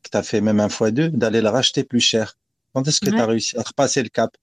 que tu as fait même un fois deux, d'aller le racheter plus cher. Quand est-ce que tu as réussi à repasser le cap?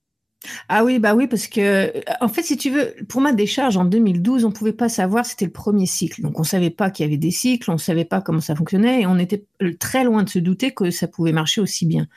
Ah oui, bah oui, parce que en fait, si tu veux, pour ma décharge en 2012, on pouvait pas savoir, c'était le premier cycle. Donc on savait pas qu'il y avait des cycles, on savait pas comment ça fonctionnait et on était très loin de se douter que ça pouvait marcher aussi bien.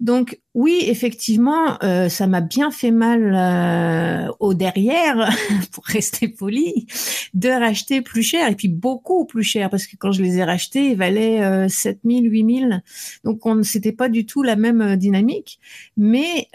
Donc oui, effectivement, euh, ça m'a bien fait mal euh, au derrière, pour rester poli, de racheter plus cher et puis beaucoup plus cher parce que quand je les ai rachetés, ils valaient euh, 7000, 8000. Donc on c'était pas du tout la même euh, dynamique, mais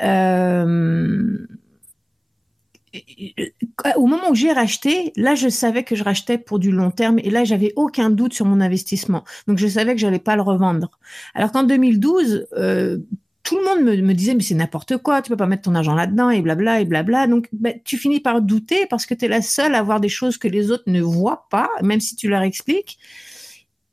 au moment où j'ai racheté, là, je savais que je rachetais pour du long terme et là, j'avais aucun doute sur mon investissement. Donc, je savais que j'allais pas le revendre. Alors qu'en 2012, euh, tout le monde me, disait mais c'est n'importe quoi, tu peux pas mettre ton argent là-dedans et blabla et blabla. Donc ben, tu finis par douter parce que tu es la seule à voir des choses que les autres ne voient pas, même si tu leur expliques.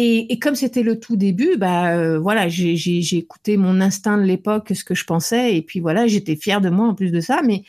Et, comme c'était le tout début, bah voilà, j'ai écouté mon instinct de l'époque, ce que je pensais, et puis voilà, j'étais fière de moi en plus de ça. Mais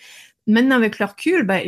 maintenant avec le recul, bah,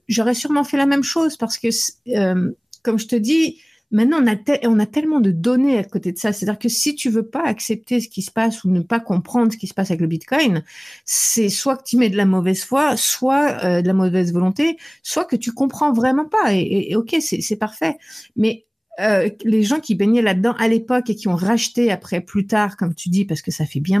j'aurais sûrement fait la même chose parce que, euh, comme je te dis, Maintenant, on a, tellement de données à côté de ça. C'est-à-dire que si tu veux pas accepter ce qui se passe ou ne pas comprendre ce qui se passe avec le Bitcoin, c'est soit que tu mets de la mauvaise foi, soit euh, de la mauvaise volonté, soit que tu comprends vraiment pas. Et, et ok, c'est parfait. Mais euh, les gens qui baignaient là-dedans à l'époque et qui ont racheté après plus tard, comme tu dis, parce que ça fait bien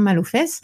mal aux fesses,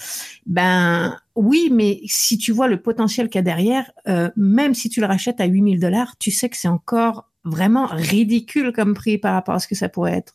ben oui, mais si tu vois le potentiel qu'il y a derrière, euh, même si tu le rachètes à 8000 dollars, tu sais que c'est encore vraiment ridicule comme prix par rapport à ce que ça pourrait être.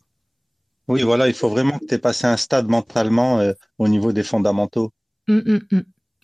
Oui, voilà, il faut vraiment que tu aies passé un stade mentalement euh, au niveau des fondamentaux. Hum, hum, hum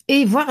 et voir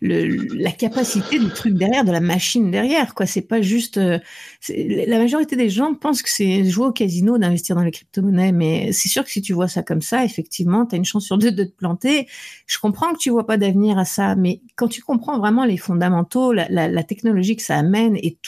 la, capacité du truc derrière, de la machine derrière. Quoi, c'est pas juste. Euh, la majorité des gens pensent que c'est jouer au casino d'investir dans les crypto-monnaies, mais c'est sûr que si tu vois ça comme ça, effectivement, tu as une chance sur deux de te planter. Je comprends que tu vois pas d'avenir à ça, mais quand tu comprends vraiment les fondamentaux, la, technologie que ça amène et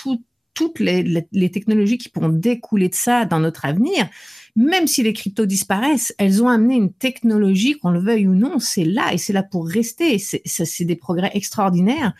toutes les, les technologies qui pourront découler de ça dans notre avenir, même si les cryptos disparaissent, elles ont amené une technologie, qu'on le veuille ou non, c'est là et c'est là pour rester. C'est des progrès extraordinaires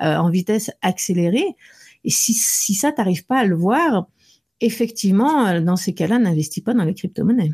euh, en vitesse accélérée. Et si, si ça, t'arrives pas à le voir, effectivement, euh, dans ces cas-là, n'investis pas dans les crypto-monnaies.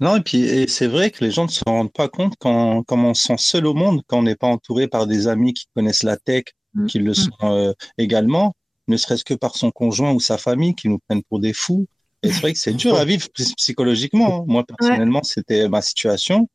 Non, et puis c'est vrai que les gens ne se rendent pas compte quand, quand on se sent seul au monde, quand on n'est pas entouré par des amis qui connaissent la tech, mmh. qui le mmh. sont euh, également, ne serait-ce que par son conjoint ou sa famille qui nous prennent pour des fous. Et c'est vrai que c'est dur à vivre psychologiquement. Hein. Moi, personnellement, c'était ma situation.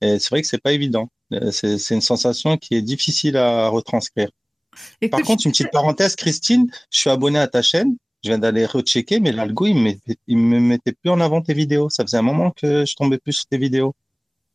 Et c'est vrai que c'est pas évident. Euh, c'est une sensation qui est difficile à retranscrire. Par contre, une petite parenthèse, Christine, je suis abonné à ta chaîne. Je viens d'aller rechecker, mais l'algo, il me, me mettait plus en avant tes vidéos. Ça faisait un moment que je tombais plus sur tes vidéos.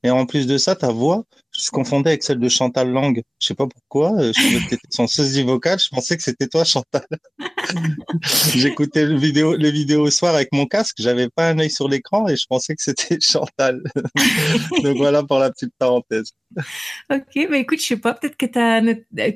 Et en plus de ça, ta voix, je confondais avec celle de Chantal Lang. Je sais pas pourquoi. Euh, je son sosie vocale. Je pensais que c'était toi, Chantal. J'écoutais le vidéo, les vidéos au soir avec mon casque. J'avais pas un œil sur l'écran et je pensais que c'était Chantal. Donc voilà pour la petite parenthèse. Ok, bah écoute, je sais pas. Peut-être que tu as,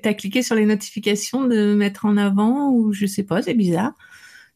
as, cliqué sur les notifications de mettre en avant ou je sais pas. C'est bizarre.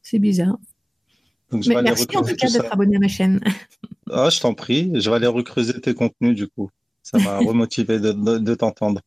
C'est bizarre. Mais merci en tout cas d'être abonné à ma chaîne. Ah, je t'en prie. Je vais aller recreuser tes contenus du coup. Ça m'a remotivé de, t'entendre.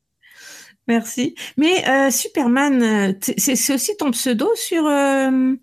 Merci. Mais euh, Superman, euh, c'est aussi ton pseudo sur, euh,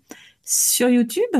sur YouTube?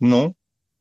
Non.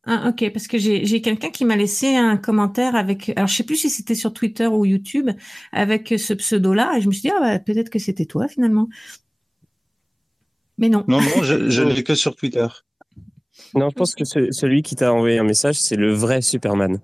Ah, ok, parce que j'ai quelqu'un qui m'a laissé un commentaire avec. Alors, je sais plus si c'était sur Twitter ou YouTube avec ce pseudo-là, et je me suis dit, ah, bah, peut-être que c'était toi finalement. Mais non. Non, non, je, je l'ai que sur Twitter. Non, je pense que celui qui t'a envoyé un message, c'est le vrai Superman.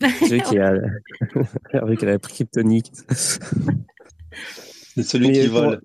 celui qui a avec la kryptonique. C'est celui qui vole.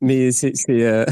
Mais c'est euh...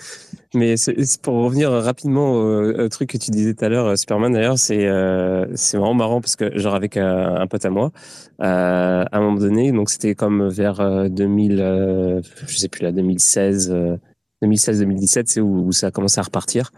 mais pour revenir rapidement au, truc que tu disais tout à l'heure, Superman d'ailleurs, c'est euh... c'est vraiment marrant parce que genre avec un, un pote à moi, euh, à un moment donné, donc c'était comme vers 2000, euh, euh, je sais plus là, 2016, 2016-2017, c'est où, où, ça a commencé à repartir.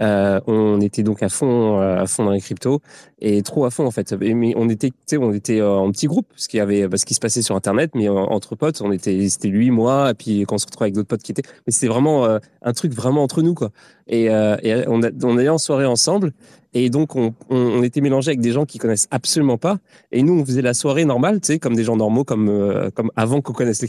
Euh, on était donc à fond, euh, à fond dans les cryptos et trop à fond en fait. Mais on était, on était euh, en petit groupe, ce qui avait, ce qui se passait sur Internet, mais entre potes, on était, c'était lui, moi, et puis quand on se retrouvait avec d'autres potes qui étaient, mais c'était vraiment un truc vraiment entre nous quoi. Et, on, allait en soirée ensemble. Et donc, on, était mélangé avec des gens qui connaissent absolument pas. Et nous, on faisait la soirée normale, tu sais, comme des gens normaux, comme, comme avant qu'on connaisse les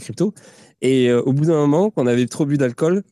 cryptos. Et au bout d'un moment, quand on avait trop bu d'alcool,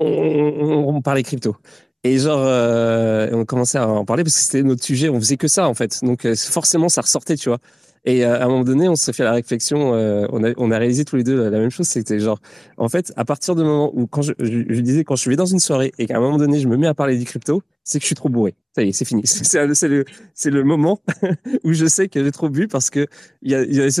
on, on, on, parlait crypto. Et genre, euh, on commençait à en parler parce que c'était notre sujet, on faisait que ça en fait. Donc euh, forcément, ça ressortait, tu vois. Et euh, à un moment donné, on s'est fait la réflexion, on, a, réalisé tous les deux la même chose, c'était genre, en fait, à partir du moment où, quand je, disais, quand je suis dans une soirée et qu'à un moment donné, je me mets à parler du crypto, c'est que je suis trop bourré. Ça y est, c'est fini. C'est le, moment où je sais que j'ai trop bu parce que il y y a ce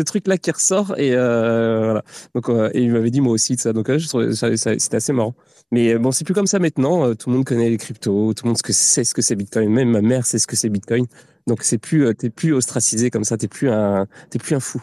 truc-là qui ressort et voilà. Donc, et il m'avait dit moi aussi de ça. Donc, c'était assez marrant. Mais bon, c'est plus comme ça maintenant. Tout le monde connaît les cryptos, tout le monde sait ce que c'est Bitcoin. Même ma mère sait ce que c'est Bitcoin. Donc c'est plus, euh, t'es plus ostracisé comme ça, t'es plus un, t'es plus un fou.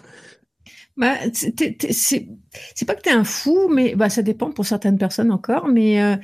Bah, c'est pas que tu es un fou, mais bah, ça dépend pour certaines personnes encore. Mais euh,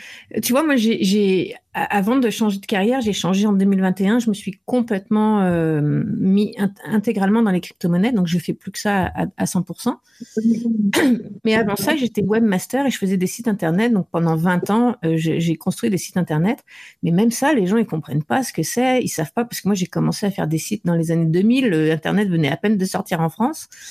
tu vois, moi, j'ai avant de changer de carrière, j'ai changé en 2021. Je me suis complètement euh, mis intégralement dans les crypto-monnaies, donc je fais plus que ça à, à 100%. Mais avant ça, j'étais webmaster et je faisais des sites internet. Donc pendant 20 ans, euh, j'ai construit des sites internet. Mais même ça, les gens ils comprennent pas ce que c'est, ils savent pas parce que moi j'ai commencé à faire des sites dans les années 2000. Le internet venait à peine de sortir en France.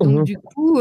Donc mmh du coup,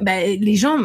bah, les gens,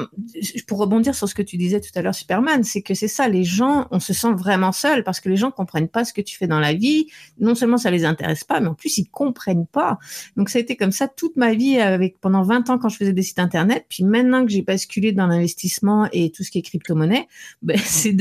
pour rebondir sur ce que tu disais tout à l'heure, Superman, c'est que c'est ça, les gens, on se sent vraiment seul parce que les gens comprennent pas ce que tu fais dans la vie. Non seulement ça les intéresse pas, mais en plus ils comprennent pas. Donc ça a été comme ça toute ma vie avec pendant 20 ans quand je faisais des sites internet. Puis maintenant que j'ai basculé dans l'investissement et tout ce qui est crypto-monnaie, ben, c'est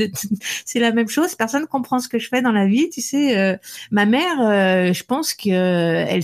c'est la même chose. Personne comprend ce que je fais dans la vie. Tu sais, euh, ma mère, euh, je pense que elle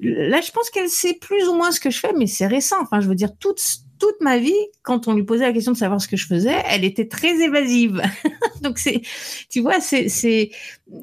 là, je pense qu'elle sait plus ou moins ce que je fais, mais c'est récent. Enfin, je veux dire, toute, toute ma vie, quand on lui posait la question de savoir ce que je faisais, elle était très évasive. Donc, c'est, tu vois, c'est, c'est,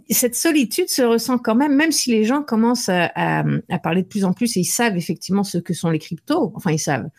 cette solitude se ressent quand même, même si les gens commencent à, à, parler de plus en plus et ils savent effectivement ce que sont les cryptos. Enfin, ils savent.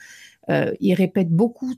Euh, ils répètent beaucoup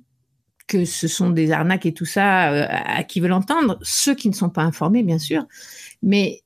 que ce sont des arnaques et tout ça euh, à qui veulent entendre, ceux qui ne sont pas informés, bien sûr. Mais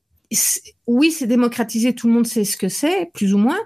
oui, c'est démocratisé, tout le monde sait ce que c'est, plus ou moins,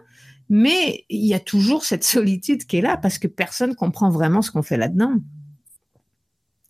mais il y a toujours cette solitude qui est là parce que personne comprend vraiment ce qu'on fait là-dedans.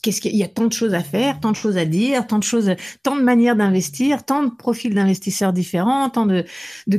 Qu'est-ce qu'il y a tant de choses à faire, tant de choses à dire, tant de choses, tant de manières d'investir, tant de profils d'investisseurs différents, tant de,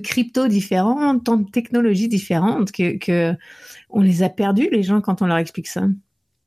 cryptos différents, tant de technologies différentes que on les a perdus les gens quand on leur explique ça.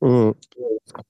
Mmh.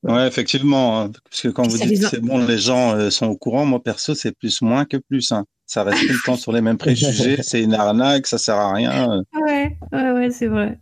Ouais, effectivement. Hein, parce que quand vous dites que c'est bon, les gens euh, sont au courant. Moi, perso, c'est plus moins que plus. Hein. Ça reste tout le temps sur les mêmes préjugés. c'est une arnaque, ça sert à rien. Ouais, ouais, ouais, c'est vrai.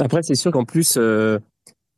Après, c'est sûr qu'en plus, euh,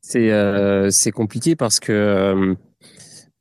c'est euh, c'est compliqué parce que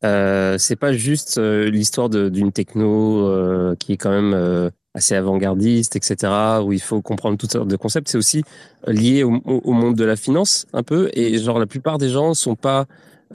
c'est pas juste l'histoire d'une techno qui est quand même assez avant-gardiste, etc., où il faut comprendre toutes sortes de concepts. C'est aussi lié au, monde de la finance, un peu. Et genre, la plupart des gens sont pas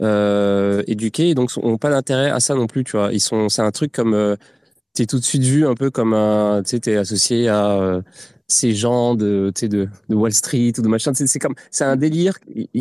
euh, éduqués, donc n'ont pas d'intérêt à ça non plus, tu vois. Ils sont, c'est un truc comme, euh, tu es tout de suite vu un peu comme un, tu sais, t'es associé à euh, ces gens de, de, Wall Street ou de machin. C'est comme, c'est un délire.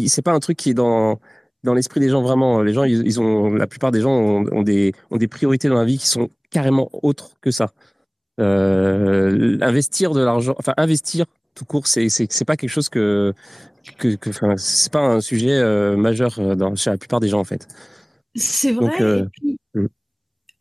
C'est pas un truc qui est dans dans l'esprit des gens vraiment. Les gens, ils, ont, la plupart des gens ont, des, ont des priorités dans la vie qui sont carrément autres que ça. Euh, investir de l'argent, enfin investir tout court, c'est c'est pas quelque chose que que, que c'est pas un sujet euh, majeur euh, dans, chez la plupart des gens en fait. C'est vrai. puis... Hmm.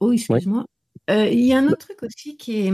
Oh, excuse-moi. Il y a un autre truc aussi qui est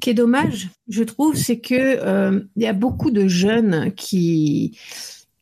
qui est dommage, je trouve, c'est que il y a beaucoup de jeunes qui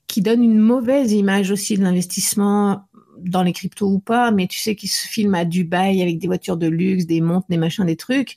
qui donnent une mauvaise image aussi de l'investissement dans les cryptos ou pas, mais tu sais qu'ils se filment à Dubaï avec des voitures de luxe, des montres, des machins, des trucs.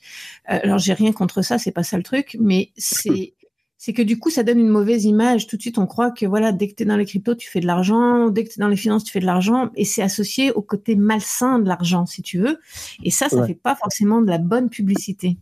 Euh, alors j'ai rien contre ça, c'est pas ça le truc, mais c'est c'est que du coup ça donne une mauvaise image. Tout de suite on croit que voilà dès que tu es dans les cryptos tu fais de l'argent, dès que tu es dans les finances tu fais de l'argent, et c'est associé au côté malsain de l'argent si tu veux. Et ça ça fait pas forcément de la bonne publicité.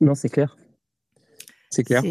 Non c'est clair. C'est clair.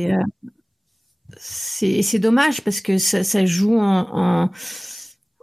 C'est euh, dommage parce que ça, ça joue en, en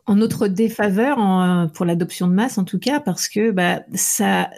en notre défaveur en, pour l'adoption de masse en tout cas parce que bah, ça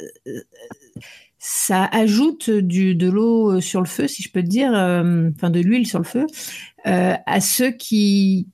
ça ajoute du, de l'eau sur le feu si je peux te dire euh, enfin de l'huile sur le feu euh, à ceux qui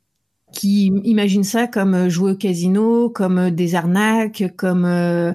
qui imaginent ça comme jouer au casino comme des arnaques comme euh,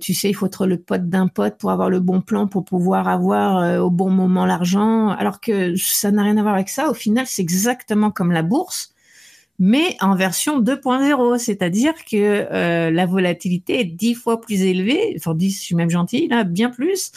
tu sais, il faut être le pote d'un pote pour avoir le bon plan, pour pouvoir avoir au bon moment l'argent, alors que ça n'a rien à voir avec ça. Au final, c'est exactement comme la bourse mais en version 2.0, c'est-à-dire que euh, la volatilité est dix fois plus élevée, enfin dix, je suis même gentille là, bien plus.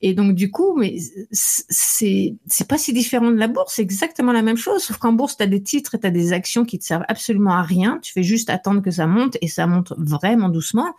Et donc du coup, mais c'est c'est pas si différent de la bourse, c'est exactement la même chose, sauf qu'en bourse, tu as des titres et tu as des actions qui te servent absolument à rien, tu fais juste attendre que ça monte et ça monte vraiment doucement,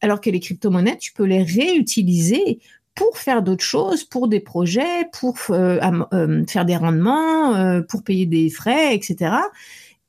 alors que les crypto-monnaies, tu peux les réutiliser pour faire d'autres choses, pour des projets, pour euh, euh, faire des rendements, pour payer des frais, etc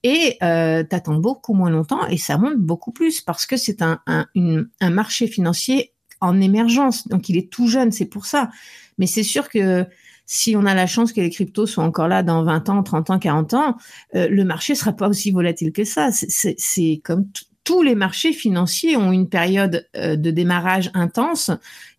et euh, t'attends beaucoup moins longtemps et ça monte beaucoup plus parce que c'est un, un, marché financier en émergence. Donc il est tout jeune, c'est pour ça. Mais c'est sûr que si on a la chance que les cryptos soient encore là dans 20 ans, 30 ans, 40 ans, euh, le marché sera pas aussi volatile que ça. C'est comme tous les marchés financiers ont une période euh, de démarrage intense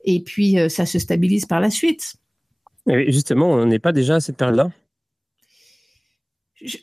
et puis euh, ça se stabilise par la suite. Et justement, on n'est pas déjà à cette période-là?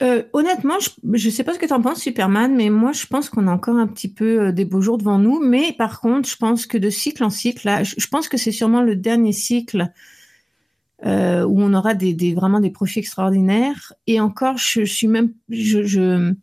Euh, honnêtement, je ne sais pas ce que tu en penses, Superman, mais moi, je pense qu'on a encore un petit peu euh, des beaux jours devant nous. Mais par contre, je pense que de cycle en cycle, là, je, pense que c'est sûrement le dernier cycle euh, où on aura des, vraiment des profits extraordinaires. Et encore, je, suis même, je,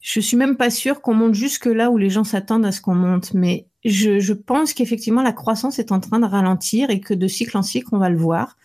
suis même pas sûre qu'on monte jusque là où les gens s'attendent à ce qu'on monte. Mais je pense qu'effectivement, la croissance est en train de ralentir et que de cycle en cycle, on va le voir.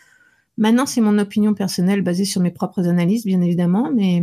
Maintenant, c'est mon opinion personnelle basée sur mes propres analyses, bien évidemment, mais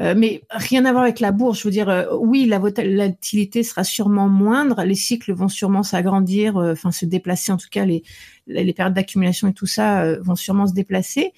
euh, mais rien à voir avec la bourse. Je veux dire, euh, oui, la volatilité sera sûrement moindre, les cycles vont sûrement s'agrandir, euh, enfin se déplacer. En tout cas, les, les périodes d'accumulation et tout ça vont sûrement se déplacer,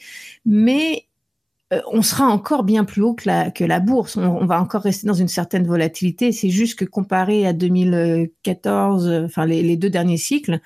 mais on sera encore bien plus haut que la, que la bourse. On, va encore rester dans une certaine volatilité. C'est juste que comparé à 2014, enfin les, les deux derniers cycles,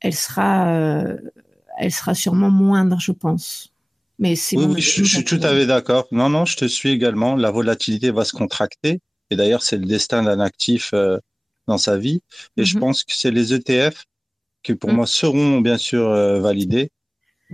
elle sera, elle sera sûrement moindre, je pense. Mais c'est oui, oui je, suis tout à fait d'accord. Non, non, je te suis également. La volatilité va se contracter. Et d'ailleurs, c'est le destin d'un actif euh, dans sa vie. Et je mhm. pense que c'est les ETF qui, pour mhm. moi, seront bien sûr euh, validés.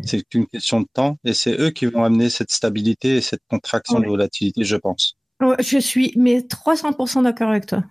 C'est une question de temps. Et c'est eux qui vont amener cette stabilité et cette contraction de volatilité, je pense. je suis mais 300% d'accord avec toi.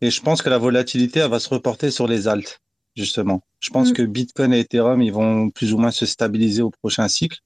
Et je pense que la volatilité, elle va se reporter sur les altes, justement. Je pense mhm. que Bitcoin et Ethereum, ils vont plus ou moins se stabiliser au prochain cycle.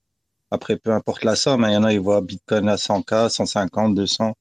Après, peu importe la somme, hein, il y en a, ils voient Bitcoin à 100K, 150, 200,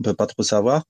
on peut pas trop savoir.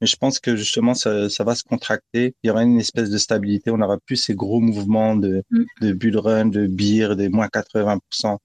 Mais je pense que justement, ça, va se contracter. Il y aura une espèce de stabilité. On n'aura plus ces gros mouvements de, mm. de bull run, de beer, des moins 80%.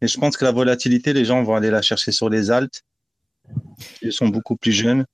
Et je pense que la volatilité, les gens vont aller la chercher sur les altes. Ils sont beaucoup plus jeunes.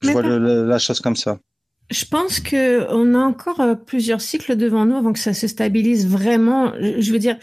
Je vois la chose comme ça. Je pense que on a encore euh, plusieurs cycles devant nous avant que ça se stabilise vraiment. Je veux dire,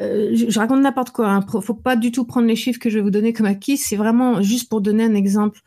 euh, je, raconte n'importe quoi. Hein. Faut pas du tout prendre les chiffres que je vais vous donner comme acquis. C'est vraiment juste pour donner un exemple.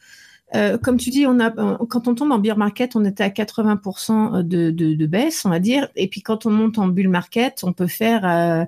Euh, comme tu dis, on a, quand on tombe en bear market, on était à 80% de, de, de, baisse, on va dire. Et puis quand on monte en bull market, on peut faire, euh,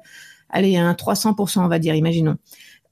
un 300%, on va dire, imaginons.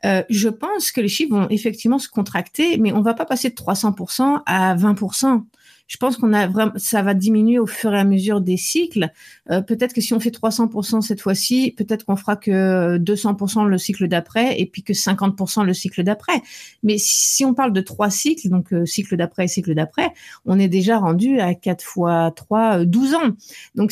Euh, je pense que les chiffres vont effectivement se contracter, mais on va pas passer de 300% à 20% je pense qu'on a vraiment, ça va diminuer au fur et à mesure des cycles. Euh, peut-être que si on fait 300% cette fois-ci, peut-être qu'on fera que 200% le cycle d'après et puis que 50% le cycle d'après. Mais si on parle de trois cycles, donc euh, cycle d'après et cycle d'après, on est déjà rendu à 4 fois 3, 12 euh, ans. Donc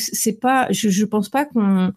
c'est pas, je, je pense pas qu'on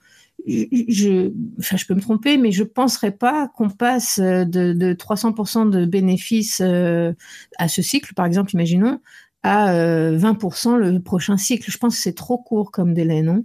je, enfin, je peux me tromper, mais je penserais pas qu'on passe de, de 300% de bénéfices à ce cycle, par exemple, imaginons, à 20% euh, le prochain cycle. Je pense que c'est trop court comme délai, non?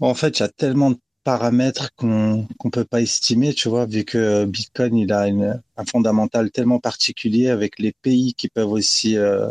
En fait, il y a tellement de paramètres qu'on ne peut pas estimer, tu vois, vu que Bitcoin, il a un fondamental tellement particulier avec les pays qui peuvent aussi euh,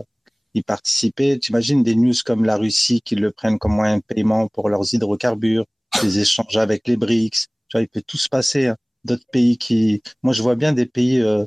y participer. Tu imagines des news comme la Russie qui le prennent comme moyen de paiement pour leurs hydrocarbures, des échanges avec les BRICS. Tu vois, il peut tout se passer. Hein. D'autres pays qui... Moi, je vois bien des pays euh,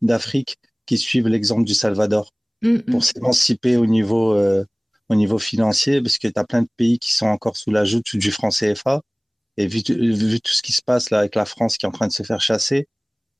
d'Afrique qui suivent l'exemple du Salvador mm, mm. pour s'émanciper au niveau euh, au niveau financier, parce que tu as plein de pays qui sont encore sous la joute du franc CFA. Et vu, vu, tout ce qui se passe là avec la France qui est en train de se faire chasser,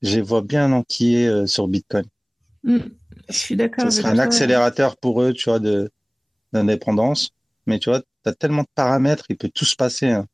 je vois bien enquiller euh, sur Bitcoin. Mm. je suis d'accord. Ce serait un accélérateur pour eux, tu vois, de d'indépendance. Mais tu vois, tu as tellement de paramètres, il peut tout se passer. Hein.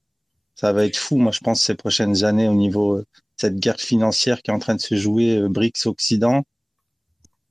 Ça va être fou, moi, je pense, ces prochaines années au niveau de euh, cette guerre financière qui est en train de se jouer BRICS Occident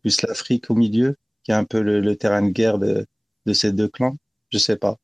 plus l'Afrique au milieu, qui est un peu le, terrain de guerre de, ces deux clans. Je sais pas.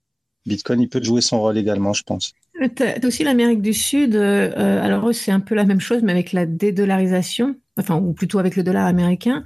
Bitcoin, il peut jouer son rôle également, je pense. Tu as aussi l'Amérique du Sud. Euh, alors, eux, c'est un peu la même chose, mais avec la dédollarisation, enfin, ou plutôt avec le dollar américain.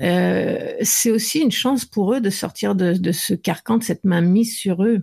Euh, c'est aussi une chance pour eux de sortir de, ce carcan, de cette main mise sur eux.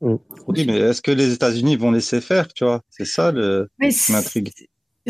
Oui, mais est-ce que les États-Unis vont laisser faire, tu vois? C'est ça l'intrigue.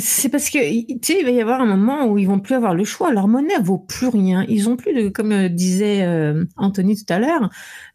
C'est parce que tu sais, il va y avoir un moment où ils vont plus avoir le choix. Leur monnaie vaut plus rien. Ils ont plus de, comme euh, disait euh, Anthony tout à l'heure,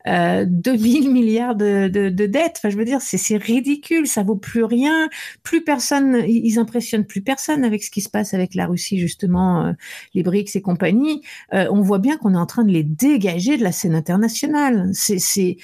euh, 2000 milliards de, de, de, dettes. Enfin, je veux dire, c'est ridicule. Ça vaut plus rien. Plus personne, ils impressionnent plus personne avec ce qui se passe avec la Russie, justement, euh, les BRICS et compagnie. on voit bien qu'on est en train de les dégager de la scène internationale. C'est,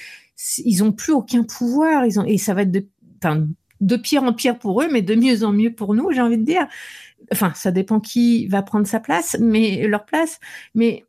ils ont plus aucun pouvoir. Ils ont, et ça va être de, de pire en pire pour eux, mais de mieux en mieux pour nous, j'ai envie de dire. Enfin, ça dépend qui va prendre sa place, mais leur place. Mais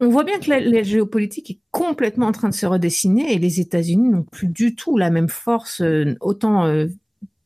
on voit bien que la, géopolitique est complètement en train de se redessiner et les États-Unis n'ont plus du tout la même force, euh, autant euh,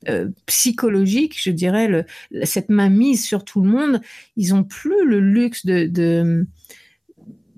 euh, psychologique, je dirais, cette main mise sur tout le monde. Ils n'ont plus le luxe de,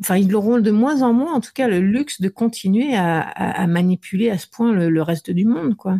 enfin, ils auront de moins en moins, en tout cas, le luxe de continuer à, manipuler à ce point le, le reste du monde, quoi.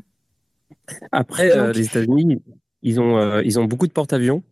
Après, euh, les États-Unis, ils ont, euh, ils ont beaucoup de porte-avions.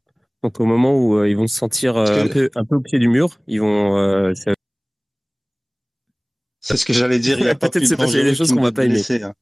Donc, au moment où euh, ils vont se sentir un, peu, un peu au pied du mur, ils vont. C'est ce que j'allais dire. Il y a peut-être se passer des choses qu'on va pas aimer. Hein.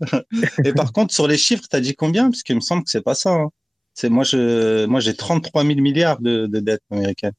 Et par contre, sur les chiffres, tu as dit combien? Parce qu'il me semble que c'est pas ça. Hein. C'est moi, je, moi, j'ai 33 000 milliards de, dettes américaines.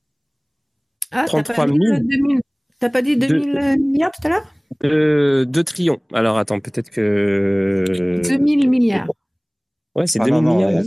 Ah, 33 000 T'as pas dit 2000 milliards tout à l'heure? Euh, 2 trillions. Alors attends, peut-être que. 2000 milliards. Ouais, c'est 2000 ah, milliards.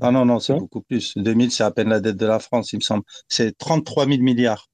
Ah non, non, c'est beaucoup plus. 2000, c'est à peine la dette de la France, il me semble. C'est 33 000 milliards.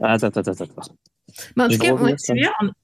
Ah, attends, attends, attends. en tout cas,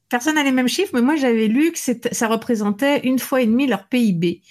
personne n'a les mêmes chiffres, mais moi j'avais lu que ça représentait une fois et demie leur PIB.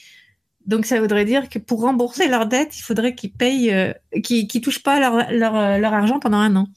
Donc ça voudrait dire que pour rembourser leur dette, il faudrait qu'ils payent, euh, qu'ils ne touchent pas leur, leur, leur, argent pendant un an.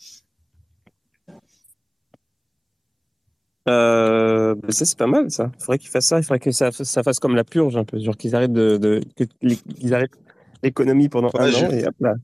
Euh, ça c'est pas mal ça. Il faudrait qu'ils fassent ça. Il faudrait que ça, ça fasse comme la purge un peu, genre qu'ils arrêtent de, qu'ils arrêtent l'économie pendant un an et hop là.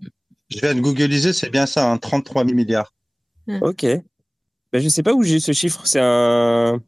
Je viens de googliser, c'est bien ça, 33 hein, 000 milliards. Ok. Ben, je sais pas où j'ai ce chiffre. C'est un,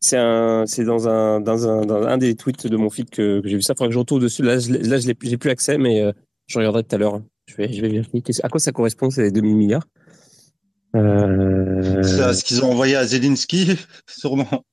c'est un, c'est dans un, dans un, dans un des tweets de mon feed que, j'ai vu ça. Il faudrait que je retourne dessus. Là, je, là, j'ai plus accès, mais euh, je regarderai tout à l'heure. Je vais, je vais vérifier. À quoi ça correspond ces 2000 milliards? Euh... C'est à ce qu'ils ont envoyé à Zelensky, sûrement.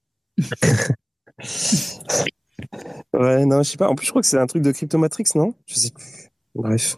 ouais, non, je sais pas. En plus, je crois que c'est un truc de Cryptomatrix, non? Je sais plus. Bref.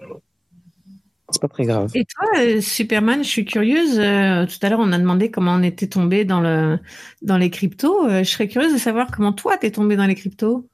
C'est pas très grave. Et toi, euh, Superman, je suis curieuse. Euh, tout à l'heure, on a demandé comment on était tombé dans, le, dans les cryptos. Euh, je serais curieuse de savoir comment toi, t'es tombé dans les cryptos.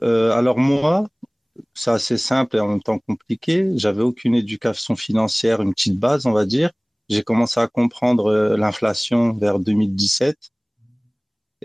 alors moi, c'est assez simple et en même temps compliqué. J'avais aucune éducation financière, une petite base, on va dire. J'ai commencé à comprendre l'inflation vers 2017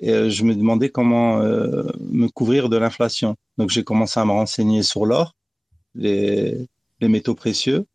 et je me demandais comment me couvrir de l'inflation. Donc j'ai commencé à me renseigner sur l'or, les, les métaux précieux.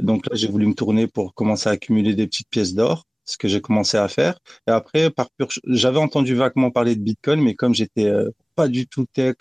Donc là, j'ai voulu me tourner pour commencer à accumuler des petites pièces d'or, ce que j'ai commencé à faire. Et après, par pur, j'avais entendu vaguement parler de Bitcoin, mais comme j'étais euh, pas du tout tech,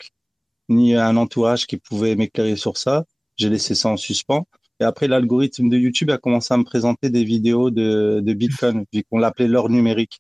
ni un entourage qui pouvait m'éclairer sur ça, j'ai laissé ça en suspens. Et après, l'algorithme de YouTube a commencé à me présenter des vidéos de, de Bitcoin, vu qu'on l'appelait l'or numérique.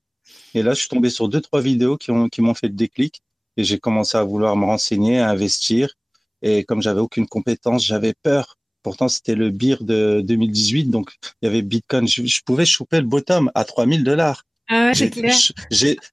Et là, je suis tombé sur deux, trois vidéos qui ont, qui m'ont fait le déclic. Et j'ai commencé à vouloir me renseigner, à investir. Et comme j'avais aucune compétence, j'avais peur Pourtant, c'était le BIR de 2018, donc il y avait Bitcoin. Je, pouvais choper le bottom à 3000 dollars. Ah ouais, clair.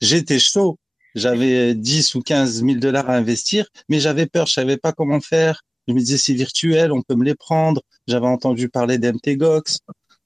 J'étais chaud. J'avais 10 ou 15 000 dollars à investir, mais j'avais peur, je savais pas comment faire. Je me disais, c'est virtuel, on peut me les prendre. J'avais entendu parler d'MTGOX.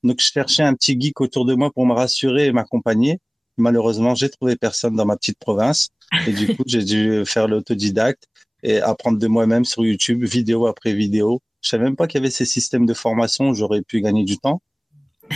Donc, je cherchais un petit geek autour de moi pour me rassurer et m'accompagner. Malheureusement, j'ai trouvé personne dans ma petite province. Et du coup, j'ai dû faire l'autodidacte et apprendre de moi-même sur YouTube, vidéo après vidéo. Je savais même pas qu'il y avait ces systèmes de formation où j'aurais pu gagner du temps.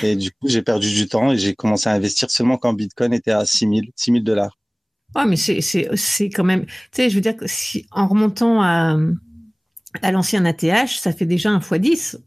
Et du coup, j'ai perdu du temps et j'ai commencé à investir seulement quand Bitcoin était à 6 000 dollars. Ah, mais c'est quand même, tu sais, je veux dire que si, en remontant à, à l'ancien ATH, ça fait déjà un x 10.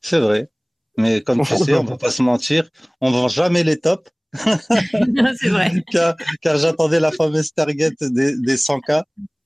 C'est vrai. Mais comme tu sais, on va pas se mentir, on vend jamais les tops. c'est vrai. car, car j'attendais la fameuse target des, des 100K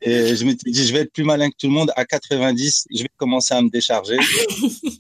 et je m'étais dit, je vais être plus malin que tout le monde. À 90, je vais commencer à me décharger.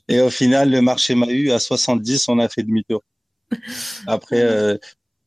et au final, le marché m'a eu. À 70, on a fait demi-tour. Après, euh,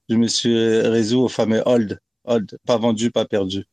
je me suis résolu au fameux hold. Hold, pas vendu, pas perdu.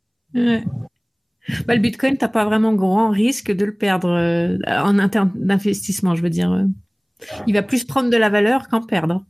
Bah, le Bitcoin, tu n'as pas vraiment grand risque de le perdre euh, en interne d'investissement, je veux dire. Il va plus prendre de la valeur qu'en perdre.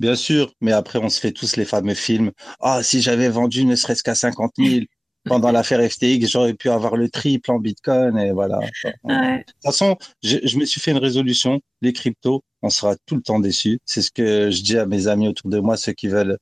Bien sûr, mais après, on se fait tous les fameux films. Ah, si j'avais vendu ne serait-ce qu'à 50 000, pendant l'affaire FTX, j'aurais pu avoir le triple en Bitcoin et voilà. De toute façon, je, me suis fait une résolution. Les cryptos, on sera tout le temps déçus. C'est ce que je dis à mes amis autour de moi, ceux qui veulent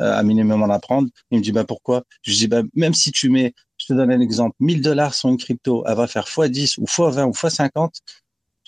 euh, un minimum en apprendre. Ils me disent, bah, pourquoi? Je dis, bah, même si tu mets, je te donne un exemple, 1000 dollars sur une crypto, elle va faire x10 ou x20 ou x50.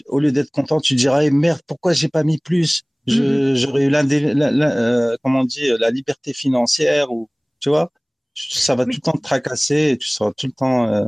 Au lieu d'être content, tu diras, hey, merde, pourquoi j'ai pas mis plus? Mm-hmm. J'aurais eu euh, comment on dit, la liberté financière ou, tu vois? ça va tout le temps te tracasser et tu seras tout le temps euh,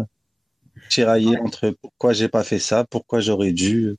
tiraillé entre pourquoi j'ai pas fait ça, pourquoi j'aurais dû.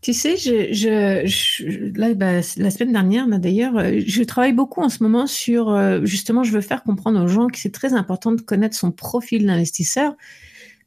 Tu sais, je, là, bah, la semaine dernière, d'ailleurs, euh, je travaille beaucoup en ce moment sur, euh, justement, je veux faire comprendre aux gens que c'est très important de connaître son profil d'investisseur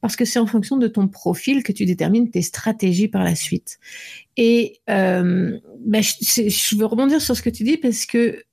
parce que c'est en fonction de ton profil que tu détermines tes stratégies par la suite. Et euh, bah, je, je, veux rebondir sur ce que tu dis parce que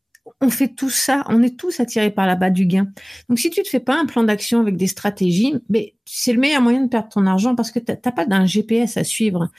on fait tout ça, on est tous attirés par la bas du gain. Donc si tu ne te fais pas un plan d'action avec des stratégies, mais c'est le meilleur moyen de perdre ton argent parce que tu n'as pas d'un GPS à suivre.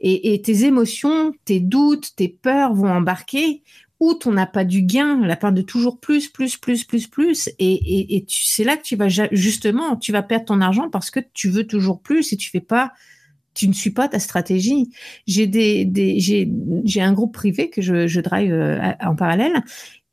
Et, tes émotions, tes doutes, tes peurs vont embarquer où tu n'as pas du gain, la part de toujours plus, plus, plus, plus, plus. Et, c'est là que tu vas justement, tu vas perdre ton argent parce que tu veux toujours plus et tu fais pas, tu ne suis pas ta stratégie. J'ai des, j'ai un groupe privé que je, je drive euh, en parallèle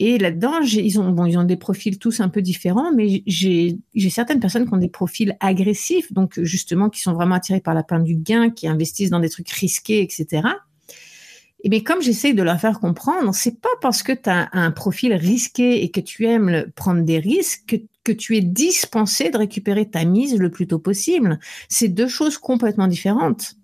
et là-dedans, ils ont, bon, ils ont des profils tous un peu différents, mais j'ai certaines personnes qui ont des profils agressifs, donc justement qui sont vraiment attirés par la peine du gain, qui investissent dans des trucs risqués, etc. Et bien, comme j'essaye de leur faire comprendre, c'est pas parce que tu as un profil risqué et que tu aimes prendre des risques que, que tu es dispensé de récupérer ta mise le plus tôt possible. C'est deux choses complètement différentes.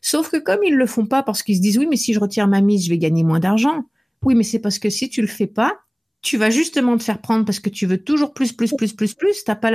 Sauf que comme ils le font pas parce qu'ils se disent oui, mais si je retire ma mise, je vais gagner moins d'argent. Oui, mais c'est parce que si tu le fais pas, tu vas justement te faire prendre parce que tu veux toujours plus, plus, plus, plus, plus. T'as pas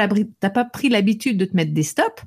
pas pris l'habitude de te mettre des stops.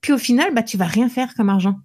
Puis au final, bah, tu vas rien faire comme argent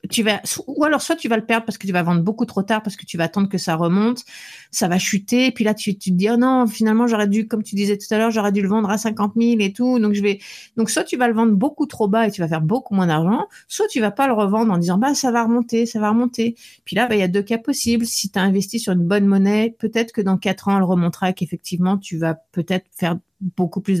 tu vas, ou alors soit tu vas le perdre parce que tu vas vendre beaucoup trop tard parce que tu vas attendre que ça remonte, ça va chuter, puis là tu, te dis oh non finalement j'aurais dû, comme tu disais tout à l'heure, j'aurais dû le vendre à 50 000 et tout, donc je vais, donc soit tu vas le vendre beaucoup trop bas et tu vas faire beaucoup moins d'argent, soit tu vas pas le revendre en disant bah ça va remonter, ça va remonter. Puis là bah, il y a deux cas possibles. Si tu as investi sur une bonne monnaie, peut-être que dans quatre ans elle remontera et qu'effectivement tu vas peut-être faire beaucoup plus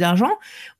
d'argent,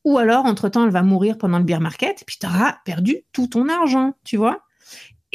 ou alors entre-temps elle va mourir pendant le bear market, et puis tu auras perdu tout ton argent, tu vois.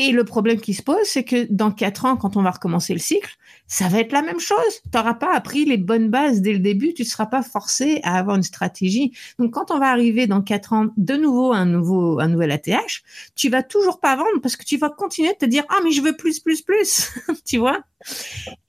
Et le problème qui se pose, c'est que dans quatre ans, quand on va recommencer le cycle, ça va être la même chose. Tu n'auras pas appris les bonnes bases dès le début, tu ne seras pas forcé à avoir une stratégie. Donc, quand on va arriver dans quatre ans de nouveau un nouveau, un nouvel ATH, tu vas toujours pas vendre parce que tu vas continuer de te dire, ah, mais je veux plus, plus, plus. tu vois?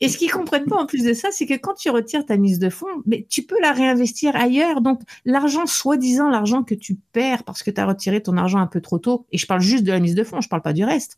Et ce qu'ils comprennent pas en plus de ça, c'est que quand tu retires ta mise de fonds, mais tu peux la réinvestir ailleurs. Donc l'argent, soi-disant l'argent que tu perds parce que tu as retiré ton argent un peu trop tôt, et je parle juste de la mise de fonds, je parle pas du reste.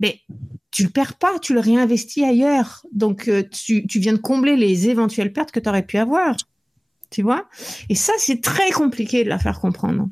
Mais tu le perds pas, tu le réinvestis ailleurs. Donc euh, tu, tu viens de combler les éventuelles pertes que tu aurais pu avoir. Tu vois? Et ça, c'est très compliqué de la faire comprendre.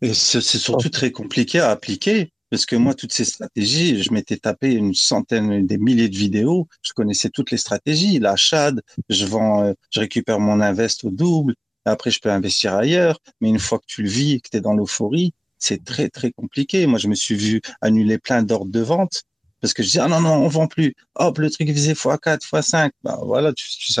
Et c'est surtout très compliqué à appliquer parce que moi, toutes ces stratégies, je m'étais tapé une centaine, des milliers de vidéos. Je connaissais toutes les stratégies. La CHAD, je vends, euh, je récupère mon invest au double. Après, je peux investir ailleurs. Mais une fois que tu le vis et que tu es dans l'euphorie, c'est très, très compliqué. Moi, je me suis vu annuler plein d'ordres de vente parce que je dis, ah non, non, on vend plus. Hop, le truc faisait x4, x5. Ben voilà, tu, tu sais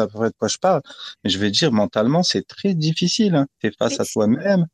à peu près de quoi je parle. Mais je vais dire, mentalement, c'est très difficile. Hein. Tu es face à toi-même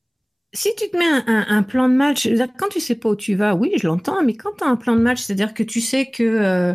si tu te mets un, plan de match, quand tu sais pas où tu vas, oui, je l'entends, mais quand tu as un plan de match, c'est-à-dire que tu sais que, euh,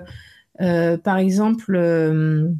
euh, par exemple, euh,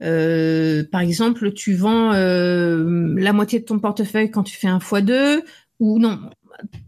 par exemple, tu vends la moitié de ton portefeuille quand tu fais un x2, ou non,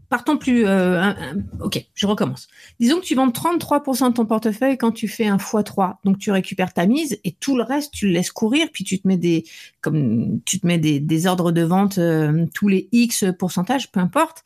partons plus. Euh, ok, je recommence. Disons que tu vends 33% de ton portefeuille quand tu fais un x3. Donc tu récupères ta mise et tout le reste, tu le laisses courir, puis tu te mets des, comme, tu te mets des, ordres de vente euh, tous les X pourcentages, peu importe.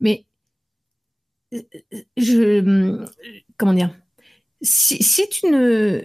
Mais je, comment dire, si, si tu ne,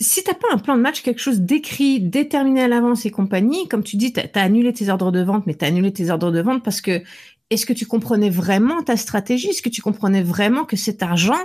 si t'as pas un plan de match, quelque chose d'écrit, déterminé à l'avance et compagnie, comme tu dis, tu as, annulé tes ordres de vente, mais tu as annulé tes ordres de vente parce que est-ce que tu comprenais vraiment ta stratégie? Est-ce que tu comprenais vraiment que cet argent,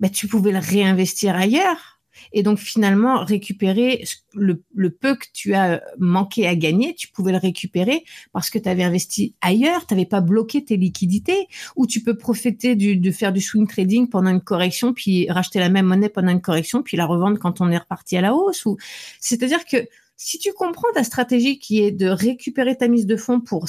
ben, tu pouvais le réinvestir ailleurs? Et donc finalement récupérer le, peu que tu as manqué à gagner, tu pouvais le récupérer parce que tu avais investi ailleurs, tu n'avais pas bloqué tes liquidités, ou tu peux profiter de faire du swing trading pendant une correction, puis racheter la même monnaie pendant une correction, puis la revendre quand on est reparti à la hausse. Ou c'est-à-dire que si tu comprends ta stratégie qui est de récupérer ta mise de fonds pour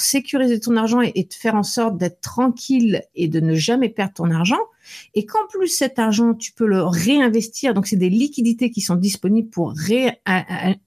sécuriser ton argent et, et te faire en sorte d'être tranquille et de ne jamais perdre ton argent, et qu'en plus cet argent, tu peux le réinvestir, donc c'est des liquidités qui sont disponibles pour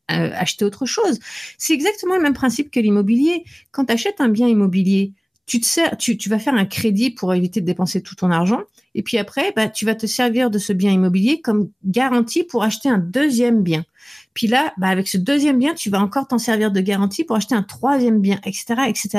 acheter autre chose. C'est exactement le même principe que l'immobilier. Quand tu achètes un bien immobilier, tu, te sers, tu, vas faire un crédit pour éviter de dépenser tout ton argent. Et puis après, bah, tu vas te servir de ce bien immobilier comme garantie pour acheter un deuxième bien. Puis là, bah, avec ce deuxième bien, tu vas encore t'en servir de garantie pour acheter un troisième bien, etc., etc.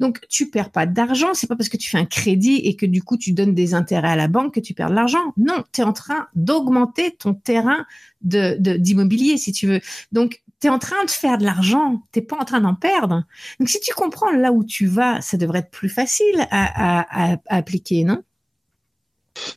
Donc, tu perds pas d'argent. C'est pas parce que tu fais un crédit et que du coup, tu donnes des intérêts à la banque que tu perds de l'argent. Non, tu es en train d'augmenter ton terrain de, d'immobilier, si tu veux. Donc, tu es en train de faire de l'argent, tu pas en train d'en perdre. Donc, si tu comprends là où tu vas, ça devrait être plus facile à appliquer, non?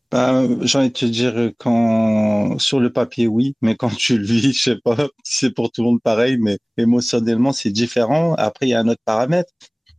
Bah, j'ai envie de te dire, quand sur le papier, oui, mais quand tu le vis, je sais pas, c'est pour tout le monde pareil, mais émotionnellement, c'est différent. Après, il y a un autre paramètre,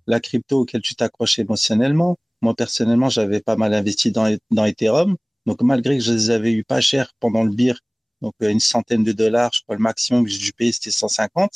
la crypto auquel tu t'accroches émotionnellement. Moi, personnellement, j'avais pas mal investi dans, dans Ethereum. Donc, malgré que je les avais eu pas cher pendant le BIR donc une centaine de dollars, je crois le maximum que j'ai dû payer c'était 150.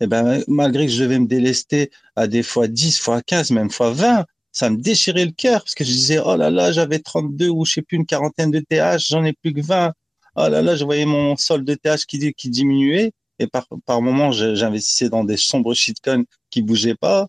Et ben malgré que je devais me délester à des fois 10, fois 15, même fois 20, ça me déchirait le cœur parce que je disais oh là là, j'avais 32 ou je sais plus une quarantaine de TH, j'en ai plus que 20. Oh là là, je voyais mon solde de TH qui, diminuait et par, par moment j'investissais dans des sombres shitcoins qui bougeaient pas.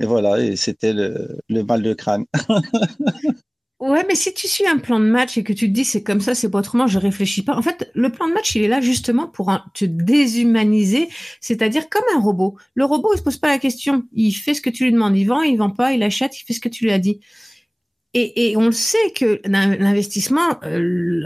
Et voilà, et c'était le mal de crâne. Ouais, mais si tu suis un plan de match et que tu te dis c'est comme ça, c'est pas autrement, je réfléchis pas. En fait, le plan de match, il est là justement pour te déshumaniser, c'est-à-dire comme un robot. Le robot, il se pose pas la question. Il fait ce que tu lui demandes. Il vend, il vend pas, il achète, il fait ce que tu lui as dit. Et, on le sait que l'investissement, euh,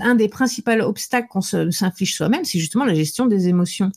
un, des principaux obstacles qu'on s'inflige soi-même, c'est justement la gestion des émotions.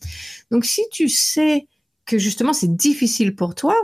Donc, si tu sais que justement c'est difficile pour toi,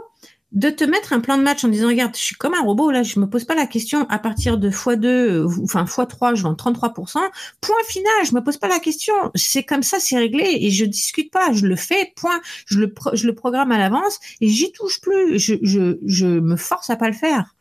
de te mettre un plan de match en disant regarde, je suis comme un robot là, je me pose pas la question à partir de x2 euh, enfin x3, je vends 33% Point final, je me pose pas la question, c'est comme ça, c'est réglé et je discute pas, je le fais, point, je le je le programme à l'avance et j'y touche plus, je, je je me force à pas le faire.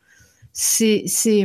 C'est c'est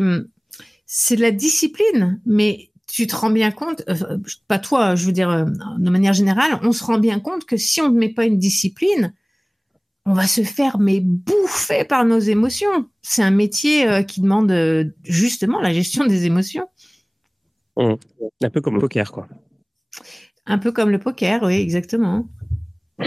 c'est de la discipline, mais tu te rends bien compte, euh, pas toi, je veux dire euh, de manière générale, on se rend bien compte que si on ne met pas une discipline, on va se faire mais bouffer par nos émotions. C'est un métier euh, qui demande euh, justement la gestion des émotions. Mmh. Un peu comme le poker, quoi. Un peu comme le poker, oui, exactement.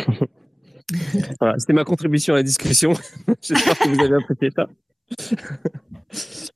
C'était ma contribution à la discussion. J'espère que vous avez apprécié ça.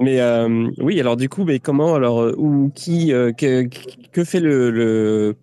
mais euh, oui, alors du coup, mais comment, alors, ou qui, que, fait le, le,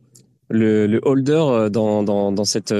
le, holder dans, dans, dans cette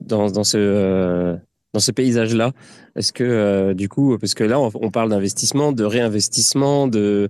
dans, dans ce euh, dans ce paysage-là Est-ce que euh, du coup, parce que là, on, parle d'investissement, de réinvestissement, de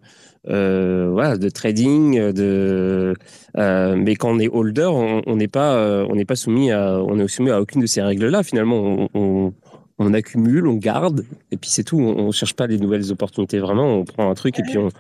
euh, voilà, de trading, de mais quand on est holder, on n'est pas on pas soumis à on est soumis à aucune de ces règles-là. Finalement, on, on, accumule, on garde, et puis c'est tout. On, ne cherche pas des nouvelles opportunités. Vraiment, on prend un truc et puis on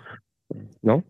non?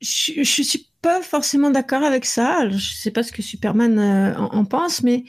Je, ne suis pas forcément d'accord avec ça. Je sais pas ce que Superman en pense, mais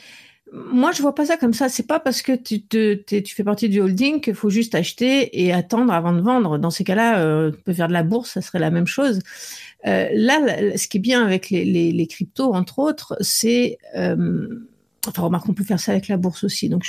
moi, je vois pas ça comme ça. C'est pas parce que tu, fais partie du holding qu'il faut juste acheter et attendre avant de vendre. Dans ces cas-là, euh, tu peux faire de la bourse, ça serait la même chose. Euh, là, ce qui est bien avec les, cryptos, entre autres, c'est euh, enfin, remarque, on peut faire ça avec la bourse aussi. Donc,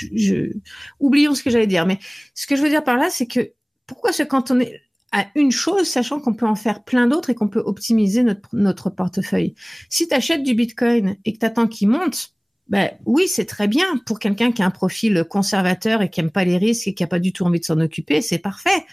oublions ce que j'allais dire. Mais ce que je veux dire par là, c'est que pourquoi se cantonner à une chose, sachant qu'on peut en faire plein d'autres et qu'on peut optimiser notre, notre portefeuille? Si tu achètes du Bitcoin et que tu attends qu'il monte, ben, oui, c'est très bien pour quelqu'un qui a un profil conservateur et qui aime pas les risques et qui a pas du tout envie de s'en occuper, c'est parfait.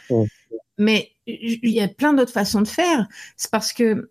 Mais il y a plein d'autres façons de faire. C'est parce que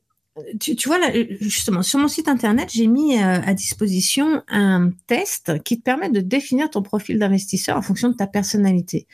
tu, vois, là, justement, sur mon site internet, j'ai mis euh, à disposition un test qui te permet de définir ton profil d'investisseur en fonction de ta personnalité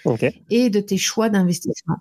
et de tes choix d'investissement.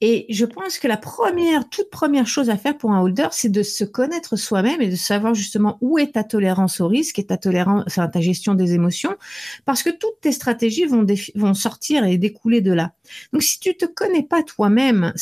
Et je pense que la première, toute première chose à faire pour un holder, c'est de se connaître soi-même et de savoir justement où est ta tolérance au risque et ta tolérance, enfin, ta gestion des émotions, parce que toutes tes stratégies vont, sortir et découler de là. Donc, si tu te connais pas toi-même,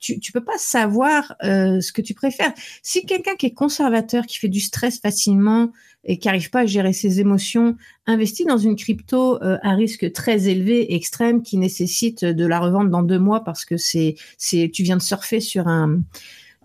tu, tu peux pas savoir euh, ce que tu préfères. Si quelqu'un qui est conservateur, qui fait du stress facilement, et qui n'arrive pas à gérer ses émotions, investit dans une crypto euh, à risque très élevé, extrême, qui nécessite de la revendre dans deux mois parce que c'est, c'est, tu viens de surfer sur un,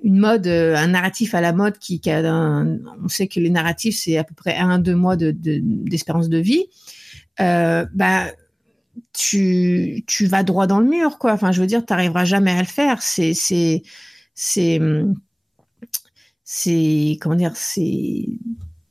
une mode, euh, un narratif à la mode qui, a on sait que les narratifs c'est à peu près un deux mois de, d'espérance de, vie. Euh, bah tu, tu vas droit dans le mur quoi. Enfin je veux dire tu n'arriveras jamais à le faire. C'est c'est c'est comment dire c'est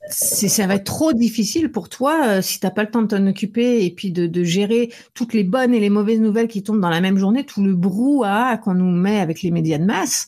ça va être trop difficile pour toi euh, si tu n'as pas le temps de t'en occuper et puis de, gérer toutes les bonnes et les mauvaises nouvelles qui tombent dans la même journée, tout le brouhaha qu'on nous met avec les médias de masse,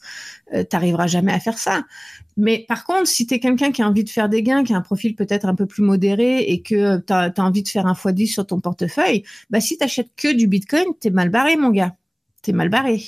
euh, tu n'arriveras jamais à faire ça. Mais par contre, si tu es quelqu'un qui a envie de faire des gains, qui a un profil peut-être un peu plus modéré et que tu as, envie de faire un x10 sur ton portefeuille, bah si tu achètes que du Bitcoin, tu es mal barré, mon gars. Tu es mal barré.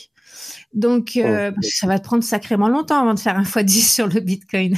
Donc, euh, ça va te prendre sacrément longtemps avant de faire un x10 sur le Bitcoin.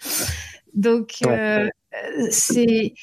Donc, euh, c'est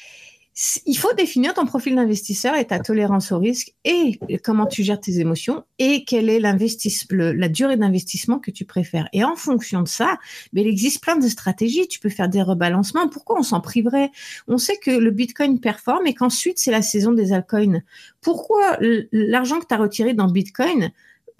il faut définir ton profil d'investisseur et ta tolérance au risque et comment tu gères tes émotions et quelle est la durée d'investissement que tu préfères. Et en fonction de ça, mais il existe plein de stratégies. Tu peux faire des rebalancements. Pourquoi on s'en priverait? On sait que le Bitcoin performe et qu'ensuite c'est la saison des altcoins. Pourquoi l'argent que tu as retiré dans Bitcoin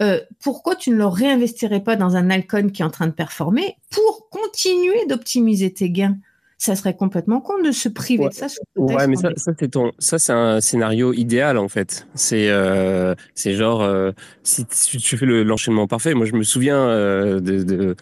euh, pourquoi tu ne le réinvestirais pas dans un Alcon qui est en train de performer pour continuer d'optimiser tes gains? Ça serait complètement con de se priver de ça. ouais, mais ça, ça c'est ton, ça c'est un scénario idéal en fait. C'est, euh, c'est genre si tu fais l'enchaînement parfait. Moi, je me souviens de, de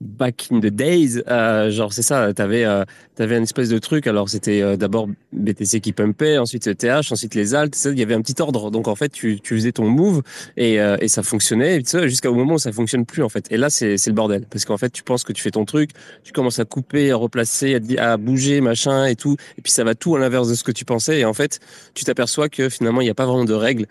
back in the days, euh, genre c'est ça, t'avais euh, avais un espèce de truc. Alors c'était euh, d'abord BTC qui pumpait, ensuite TH, ensuite les alt. Il y avait un petit ordre. Donc en fait, tu, tu faisais ton move et, euh, et ça fonctionnait jusqu'au moment où ça fonctionne plus en fait. Et là, c'est le bordel parce qu'en fait, tu penses que tu fais ton truc, tu commences à couper, à replacer, à, à bouger, machin et tout, et puis ça va tout à l'inverse de ce que tu pensais. Et en fait, tu t'aperçois que finalement, il n'y a pas vraiment de règles.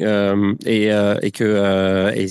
Euh, et, euh, et que euh, et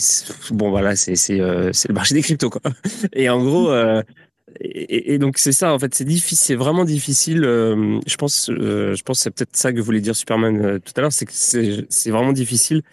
bon voilà c'est le marché des cryptos quoi. Et en gros et, et, donc c'est ça en fait c'est difficile c'est vraiment difficile je pense je pense c'est peut-être ça que voulait dire Superman tout à l'heure c'est que c'est vraiment difficile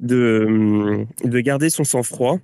de de garder son sang-froid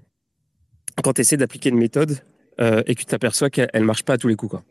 quand tu essaies d'appliquer une méthode et que tu t'aperçois qu'elle marche pas à tous les coups quoi.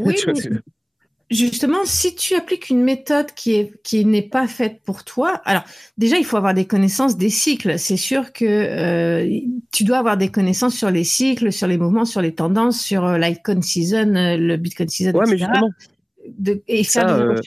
Oui, Justement, si tu appliques une méthode qui est qui n'est pas faite pour toi, alors déjà il faut avoir des connaissances des cycles. C'est sûr que euh, tu dois avoir des connaissances sur les cycles, sur les mouvements, sur les tendances, sur euh, l'icon season, euh, le Bitcoin season, ouais, etc. Mais de, et faire des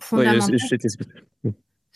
fondamentales. Ouais,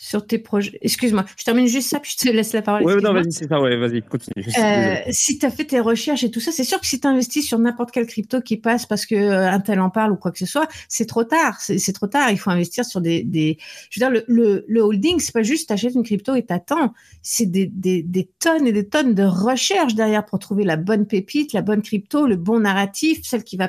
sur tes projets. Excuse-moi, je termine juste ça, puis je te laisse la parole. Oui, non, vas-y, c'est ça, ouais, vas-y, continue. Euh, si tu as fait tes recherches et tout ça, c'est sûr que si tu investis sur n'importe quelle crypto qui passe parce que euh, un tel en parle ou quoi que ce soit, c'est trop tard. C'est trop tard. Il faut investir sur des. des... Je veux dire, le, le, le holding, c'est pas juste t'achètes une crypto et t'attends. C'est des, des, des tonnes et des tonnes de recherches derrière pour trouver la bonne pépite, la bonne crypto, le bon narratif, celle qui va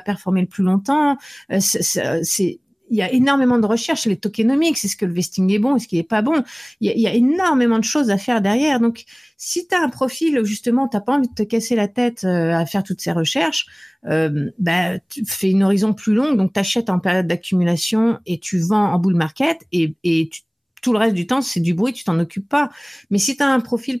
performer le plus longtemps. Euh, c'est il y a énormément de recherches, les tokenomics, est-ce que le vesting est bon, est-ce qu'il est pas bon? Il y, a, il y, a, énormément de choses à faire derrière. Donc, si tu as un profil où justement tu n'as pas envie de te casser la tête euh, à faire toutes ces recherches, euh, bah, tu fais une horizon plus longue, donc tu achètes en période d'accumulation et tu vends en bull market et, et tu, tout le reste du temps, c'est du bruit, tu t'en occupes pas. Mais si tu as un profil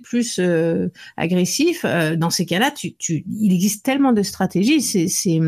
plus euh, agressif, euh, dans ces cas-là, tu, tu, il existe tellement de stratégies. C'est, c'est,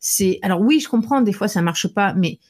c'est, alors oui, je comprends, des fois ça marche pas, mais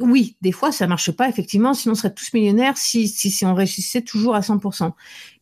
oui, des fois, ça marche pas, effectivement, sinon on serait tous millionnaires si, si, on réussissait toujours à 100%.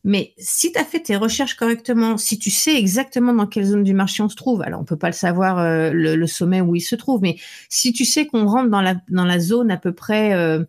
Mais si tu as fait tes recherches correctement, si tu sais exactement dans quelle zone du marché on se trouve, alors on peut pas le savoir euh, le, sommet où il se trouve, mais si tu sais qu'on rentre dans la, dans la zone à peu près euh,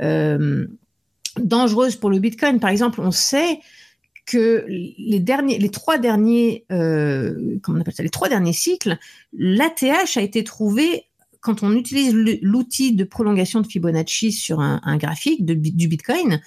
euh, dangereuse pour le Bitcoin, par exemple, on sait que les derniers, les trois derniers, comment on appelle ça, les trois derniers cycles, l'ATH a été trouvé quand on utilise l'outil de prolongation de Fibonacci sur un, graphique du Bitcoin,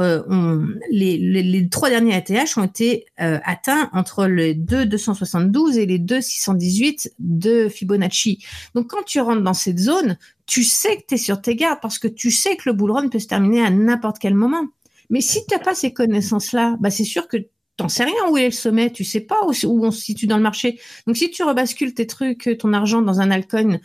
euh, les, trois derniers ATH ont été euh, atteints entre les 2,272 et les 2,618 de Fibonacci. Donc quand tu rentres dans cette zone, tu sais que tu es sur tes gardes parce que tu sais que le bull run peut se terminer à n'importe quel moment. Mais si tu n'as pas ces connaissances-là, bah c'est sûr que t'en sais rien où est le sommet, tu sais pas où, on se situe dans le marché. Donc si tu rebascules tes trucs, ton argent dans un altcoin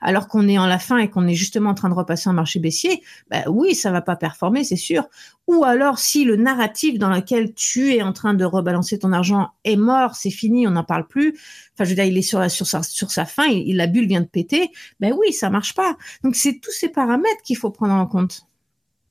alors qu'on est en la fin et qu'on est justement en train de repasser un marché baissier, bah oui, ça va pas performer, c'est sûr. Ou alors si le narratif dans lequel tu es en train de rebalancer ton argent est mort, c'est fini, on n'en parle plus. Enfin, je veux dire, il est sur, sur, sa, sur sa fin, il, la bulle vient de péter. Ben oui, ça marche pas. Donc c'est tous ces paramètres qu'il faut prendre en compte.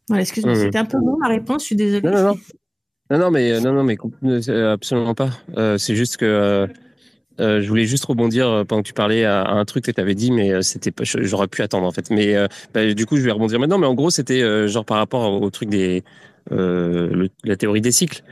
Voilà, excuse-moi, mmh. c'était un peu long ma réponse, je suis désolée. Non, non, non, non, mais, non, non, mais absolument pas. Euh, c'est juste que euh, euh, je voulais juste rebondir pendant que tu parlais à, un truc que tu avais dit, mais c'était j'aurais pu attendre en fait. Mais bah, du coup, je vais rebondir maintenant. Mais en gros, c'était genre par rapport au, truc des la théorie des cycles.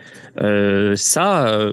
ça,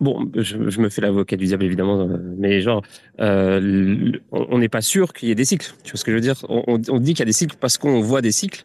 bon, je, me fais l'avocat du diable évidemment, mais genre, on n'est pas sûr qu'il y ait des cycles. Tu vois ce que je veux dire? On dit qu'il y a des cycles parce qu'on voit des cycles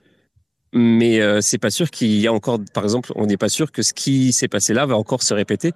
mais euh, c'est pas sûr qu'il y a encore, par exemple, on n'est pas sûr que ce qui s'est passé là va encore se répéter.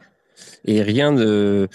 Et rien de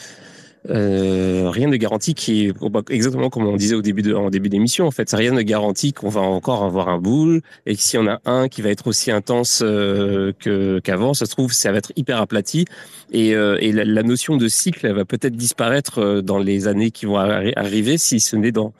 euh, rien de garantie qui est exactement comme on disait au début de, en début d'émission. En fait, rien ne garantit qu'on va encore avoir un boule et que si on a un qui va être aussi intense euh, que qu'avant, ça se trouve ça va être hyper aplati et, euh, et la, notion de cycle va peut-être disparaître euh, dans les années qui vont arriver si ce n'est dans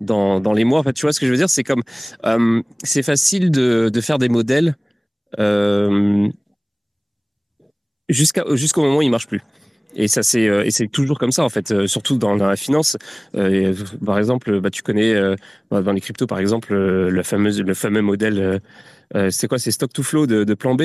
dans, dans les mois. fait tu vois ce que je veux dire? C'est comme euh, c'est facile de, de, faire des modèles euh, jusqu'au moment où ils marchent plus. Et ça c'est euh, et c'est toujours comme ça en fait, euh, surtout dans, la finance. Par exemple, bah, tu connais dans les cryptos par exemple le fameuse le fameux modèle. c'est quoi? C'est stock to flow de plan B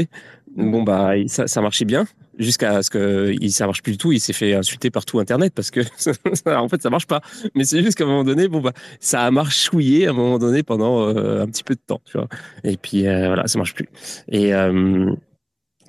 Bon bah ça, ça marchait bien jusqu'à ce que il ça marche plus du tout. Il s'est fait insulter partout internet parce que en fait ça marche pas. Mais c'est juste qu'à un moment donné, bon bah ça a marchouillé à un moment donné pendant euh, un petit peu de temps, tu vois. Et puis euh, voilà, ça marche plus. Et, euh,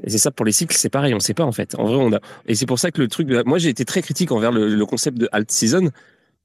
et c'est ça pour les cycles, c'est pareil, on sait pas en fait. En vrai, on a et c'est pour ça que le truc, moi j'ai été très critique envers le, le concept de alt season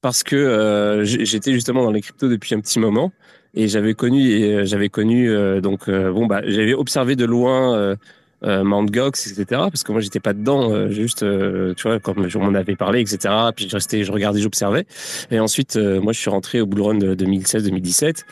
parce que j'étais justement dans les cryptos depuis un petit moment et j'avais connu j'avais connu donc bon bah j'avais observé de loin euh, Mount Gox, etc. Parce que moi, j'étais pas dedans, euh, juste, euh, tu vois, comme on m'en avait parlé, etc. Puis je restais, je regardais, j'observais. Et ensuite, euh, moi, je suis rentré au Bull Run de 2016-2017.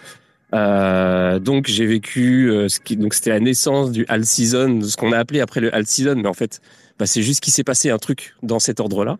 donc j'ai vécu donc c'était la naissance du All Season, ce qu'on a appelé après le All Season, mais en fait bah, c'est juste qu'il s'est passé un truc dans cet ordre-là.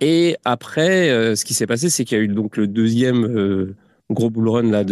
Et après, ce qui s'est passé, c'est qu'il y a eu donc le deuxième gros bull run là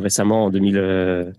récemment en 2000.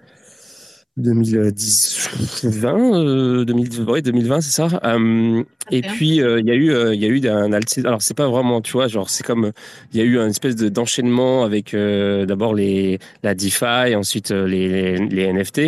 2010, 20, 2020, c'est ça. Euh, et puis euh, il y a eu, euh, il y a eu un Alors c'est pas vraiment, tu vois, genre c'est comme il y a eu un espèce de d'enchaînement avec d'abord les la DeFi, ensuite les, les, NFT.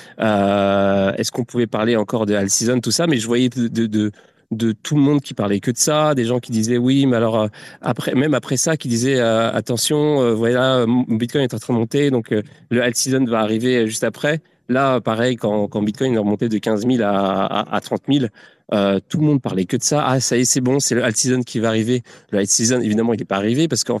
Est-ce qu'on pouvait parler encore de All Season, tout ça? Mais je voyais de, de, de tout le monde qui parlait que de ça, des gens qui disaient oui, mais alors après, même après ça, qui disaient attention, voilà, Bitcoin est en train de monter, donc le All Season va arriver juste après. Là, pareil, quand, Bitcoin est remonté de 15 000 à, à, 30 000, euh, tout le monde parlait que de ça. Ah, ça y est, c'est bon, c'est le alt season qui va arriver. Le alt season, évidemment, il n'est pas arrivé parce qu'en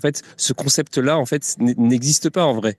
fait, ce concept-là, en fait, n'existe pas en vrai.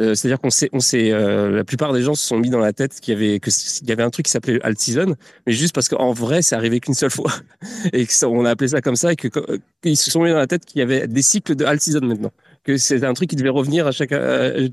Euh, C'est-à-dire qu'on sait, on sait, euh, la plupart des gens se sont mis dans la tête qu'il y avait que y avait un truc qui s'appelait alt season, mais juste parce qu'en vrai, c'est arrivé qu'une seule fois et on a appelé ça comme ça et que se sont mis dans la tête qu'il y avait des cycles de alt season maintenant, que c'est un truc qui devait revenir à chaque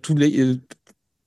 tous les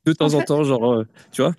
de temps en, temps, genre, euh, tu vois.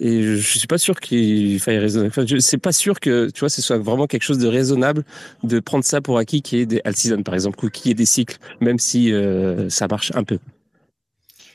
Et je, je suis pas sûr qu'il faille raisonner. Enfin, je c'est pas sûr que, tu vois, ce soit vraiment quelque chose de raisonnable de prendre ça pour acquis qui est des par exemple, ou qui est des cycles, même si euh, ça marche un peu.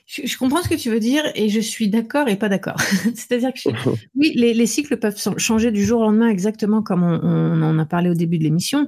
Je, je, comprends ce que tu veux dire et je suis d'accord et pas d'accord. C'est-à-dire que oui, les, les, cycles peuvent changer du jour au lendemain exactement comme on, on en a parlé au début de l'émission,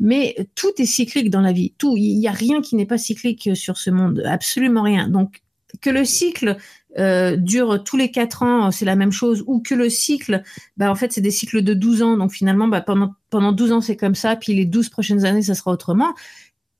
mais tout est cyclique dans la vie. Tout, il n'y a rien qui n'est pas cyclique sur ce monde, absolument rien. Donc que le cycle euh, dure tous les quatre ans, c'est la même chose, ou que le cycle, bah, en fait, c'est des cycles de 12 ans, donc finalement, bah, pendant, pendant 12 ans, c'est comme ça, puis les 12 prochaines années, ça sera autrement.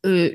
Euh,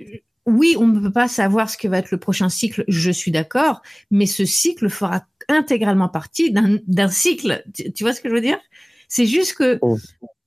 oui, on ne peut pas savoir ce que va être le prochain cycle, je suis d'accord, mais ce cycle fera intégralement partie d'un cycle. Tu, tu, vois ce que je veux dire? C'est juste que oh.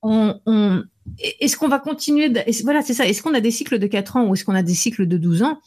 on, on est-ce qu'on va continuer de, Voilà, c'est ça. Est-ce qu'on a des cycles de 4 ans ou est-ce qu'on a des cycles de 12 ans?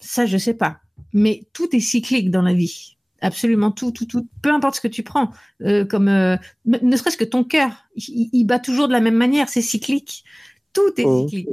Ça, je sais pas. Mais tout est cyclique dans la vie. Absolument tout, tout, tout. Peu importe ce que tu prends, euh, comme euh, ne serait-ce que ton cœur, il, il, bat toujours de la même manière. C'est cyclique. Tout est oh. cyclique.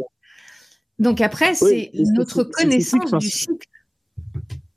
Donc après, oui, c'est notre connaissance du cycle.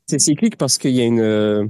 C'est cyclique parce qu'il y a une. Euh,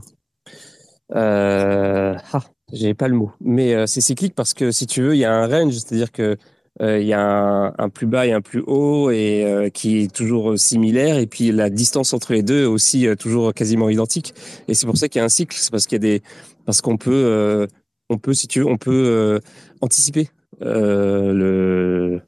ah, j'ai pas le mot, mais c'est cyclique parce que si tu veux, il y a un range, c'est-à-dire que il y a un, plus bas et un plus haut et euh, qui est toujours similaire. Et puis la distance entre les deux est aussi euh, toujours quasiment identique. Et c'est pour ça qu'il y a un cycle. C'est parce qu'il y a des parce qu'on peut euh, on peut si tu veux on peut euh, anticiper le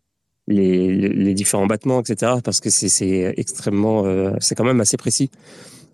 les, différents battements etc parce que c'est extrêmement c'est quand même assez précis.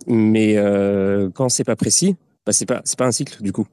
Mais quand c'est pas précis bah c'est pas c'est pas un cycle du coup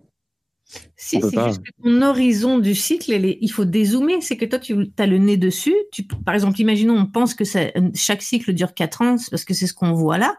si, c'est juste que ton horizon du cycle, est, il faut dézoomer. C'est que toi, tu as le nez dessus. Tu, par exemple, imaginons, on pense que ça, chaque cycle dure 4 ans, parce que c'est ce qu'on voit là.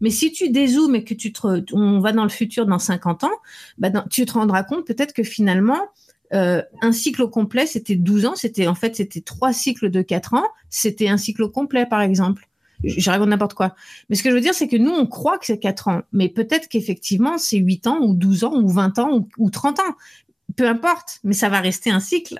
Mais si tu dézoomes et que tu te, on va dans le futur dans 50 ans, bah dans, tu te rendras compte peut-être que finalement, euh, un cycle complet, c'était 12 ans. C'était en fait, c'était trois cycles de 4 ans. C'était un cycle complet, par exemple je raconte n'importe quoi. Mais ce que je veux dire, c'est que nous, on croit que c'est 4 ans, mais peut-être qu'effectivement, c'est 8 ans ou 12 ans ou 20 ans ou, ou, 30 ans. Peu importe, mais ça va rester un cycle.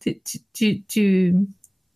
Tu, tu, tu,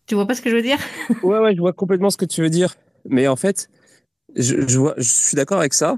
tu vois pas ce que je veux dire? Ouais, ouais, je vois complètement ce que tu veux dire. Mais en fait, je, je, suis d'accord avec ça.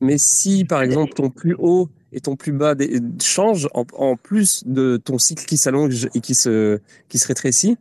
Mais si, par exemple, ton plus haut et ton plus bas changent en, en plus de ton cycle qui s'allonge et qui se, qui se rétrécit,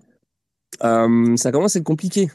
euh, ça commence à être compliqué.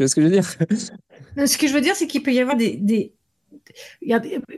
Tu vois ce que je veux dire? Ce que je veux dire, c'est qu'il peut y avoir des. des...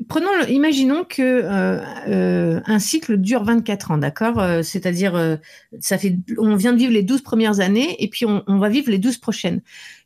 Prenons, imaginons que euh, euh, un cycle dure 24 ans, d'accord? Euh, C'est-à-dire, ça fait, on vient de vivre les 12 premières années et puis on, on va vivre les 12 prochaines.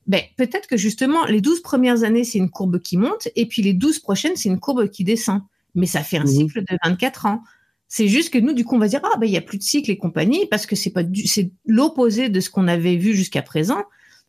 Ben, peut-être que justement, les 12 premières années, c'est une courbe qui monte et puis les 12 prochaines, c'est une courbe qui descend. Mais ça fait un mmh. cycle de 24 ans. C'est juste que nous, du coup, on va dire ah ben il y a plus de cycle et compagnie parce que c'est pas c'est l'opposé de ce qu'on avait vu jusqu'à présent.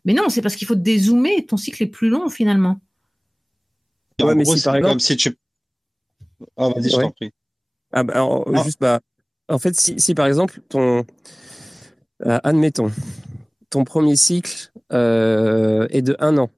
Mais non, c'est parce qu'il faut dézoomer et ton cycle est plus long finalement. Ouais, mais si par exemple, comme si tu ah vas-y, je t'en prie. Ah, bah, ah. juste bah en fait si, si par exemple ton euh, admettons ton premier cycle euh, est de un an.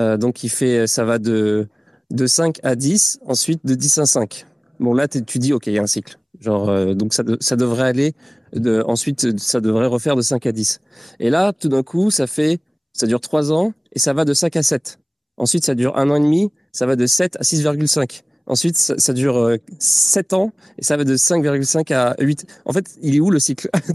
Euh, donc il fait ça va de de 5 à 10, ensuite de 10 à 5. Bon, là, tu dis, OK, il y a un cycle. Genre, euh, donc ça, ça devrait aller, de, ensuite, ça devrait refaire de 5 à 10. Et là, tout d'un coup, ça fait, ça dure 3 ans et ça va de 5 à 7. Ensuite, ça dure un an et demi, ça va de 7 à 6,5. Ensuite, ça, dure 7 euh, ans et ça va de 5,5 à 8. En fait, il est où le cycle?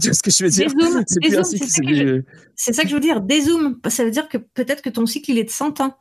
Tu vois ce que je veux dire? C'est plus un cycle. C'est ça que je veux dire. Dézoom. Ça veut dire que peut-être que ton cycle, il est de 100 ans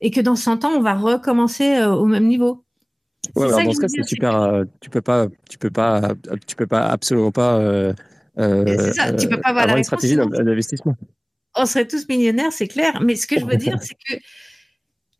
et que dans 100 ans, on va recommencer euh, au même niveau. Ouais, dans ce cas, c'est super. Euh, tu peux pas, tu peux pas, tu peux pas absolument pas. Euh, c'est ça, tu peux pas avoir, une stratégie d'investissement. On serait tous millionnaires, c'est clair. Mais ce que je veux dire, c'est que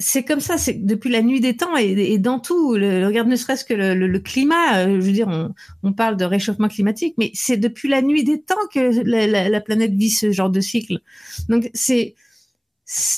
c'est comme ça, c'est depuis la nuit des temps et, dans tout. Le, regarde, ne serait-ce que le, climat. je veux dire, on, on, parle de réchauffement climatique, mais c'est depuis la nuit des temps que la, la planète vit ce genre de cycle. Donc c'est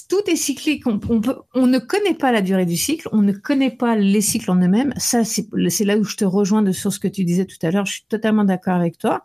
tout est cyclique. On, on, ne connaît pas la durée du cycle, on ne connaît pas les cycles en eux-mêmes. Ça, c'est là où je te rejoins de sur ce que tu disais tout à l'heure. Je suis totalement d'accord avec toi.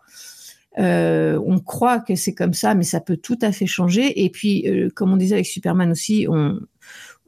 Euh, on croit que c'est comme ça, mais ça peut tout à fait changer. Et puis, euh, comme on disait avec Superman aussi, on,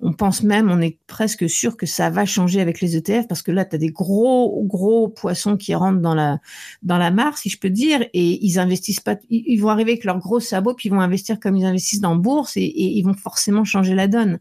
on pense même, on est presque sûr que ça va changer avec les ETF parce que là, tu as des gros, gros poissons qui rentrent dans la, dans la mare, si je peux dire, et ils investissent pas, ils, vont arriver avec leurs gros sabots, puis ils vont investir comme ils investissent dans bourse et, ils vont forcément changer la donne.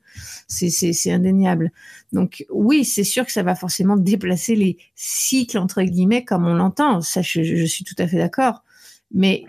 C'est, indéniable. Donc, oui, c'est sûr que ça va forcément déplacer les cycles, entre guillemets, comme on l'entend. Ça, je suis tout à fait d'accord. Mais,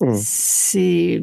mmh. c'est,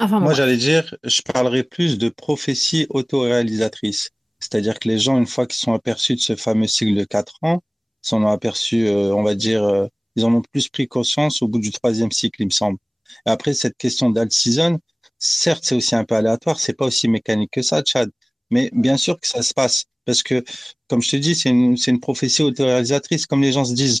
moi, j'allais dire, je parlerai plus de prophétie autoréalisatrice. C'est-à-dire que les gens, une fois qu'ils sont aperçus de ce fameux cycle de quatre ans, s'en ont aperçus, euh, on va dire, euh, ils en ont plus pris conscience au bout du troisième cycle, il me semble. Et après, cette question d'alt season, certes, c'est aussi un peu aléatoire, c'est pas aussi mécanique que ça, Chad. Mais bien sûr que ça se passe. Parce que, comme je te dis, c'est une, c'est une prophétie autoréalisatrice. Comme les gens se disent,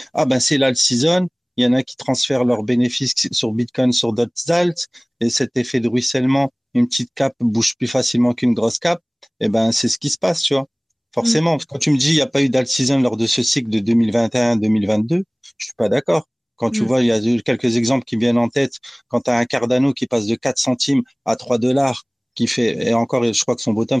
ah ben c'est l'alt season, il y en a qui transfèrent leurs bénéfices sur Bitcoin sur d'autres alt, et cet effet de ruissellement, une petite cape bouge plus facilement qu'une grosse cape, et eh ben c'est ce qui se passe, tu vois. Forcément, mm. quand tu me dis il n'y a pas eu d'alt season lors de ce cycle de 2021-2022, je suis pas d'accord. Quand tu mm. vois, il y a quelques exemples qui viennent en tête. Quand tu as un Cardano qui passe de 4 centimes à 3 dollars, qui fait, et encore, je crois que son bottom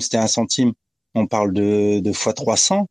c'était 1 centime, on parle de, de fois 300.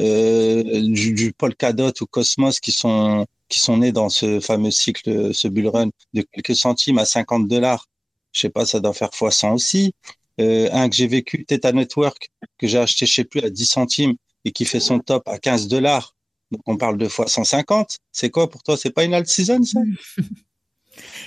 Euh, du, du Polkadot ou Cosmos qui sont qui sont nés dans ce fameux cycle, ce bull run de quelques centimes à 50 dollars. Je sais pas, ça doit faire fois 100 aussi. Euh, un que j'ai vécu, Theta Network, que j'ai acheté, je sais plus, à 10 centimes et qui fait son top à 15 dollars. Donc on parle de fois 150. C'est quoi pour toi? C'est pas une alt season ça?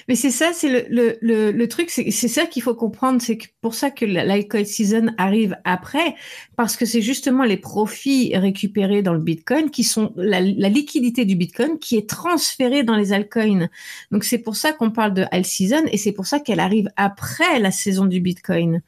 Mais c'est ça, c'est le, truc, c'est ça qu'il faut comprendre, c'est pour ça que l'alcool season arrive après, parce que c'est justement les profits récupérés dans le Bitcoin qui sont la, liquidité du Bitcoin qui est transférée dans les altcoins. Donc c'est pour ça qu'on parle de alt season et c'est pour ça qu'elle arrive après la saison du Bitcoin.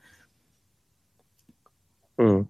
Mmh.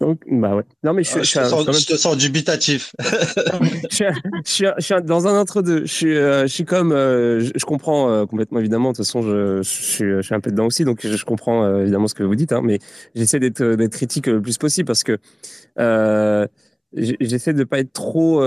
Donc, bah ouais. Non, mais je, ah, je, te, sens, dubitatif. je, suis, dans un entre-deux. Je suis, euh, je suis comme. Euh, je, comprends euh, complètement, évidemment. De toute façon, je, suis, un peu dedans aussi. Donc, je, comprends évidemment ce que vous dites. Hein, mais j'essaie d'être critique le plus possible parce que j'essaie de ne pas être trop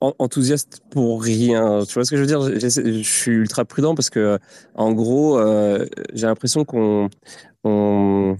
enthousiaste pour rien. Tu vois ce que je veux dire? Je suis ultra prudent parce que, en gros, j'ai l'impression qu'on on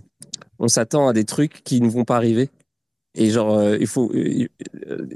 s'attend à des trucs qui ne vont pas arriver. Et genre, euh, il faut, euh,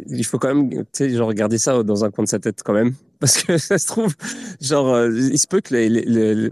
il faut quand même, genre regarder ça dans un coin de sa tête quand même, parce que ça se trouve, genre, euh, il se peut que les, les,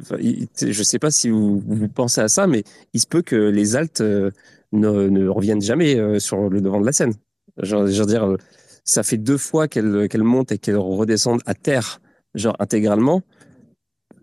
je sais pas si vous, pensez à ça, mais il se peut que les altes ne, ne, reviennent jamais sur le devant de la scène. Genre, je dire, ça fait deux fois qu'elles qu'elles montent et qu'elles redescendent à terre, genre intégralement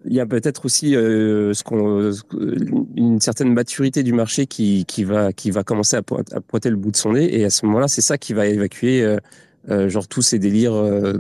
il y a peut-être aussi euh, ce qu'on, une certaine maturité du marché qui, qui, va, qui va commencer à, pointer le bout de son nez. Et à ce moment-là, c'est ça qui va évacuer euh, euh, genre tous ces délires, euh,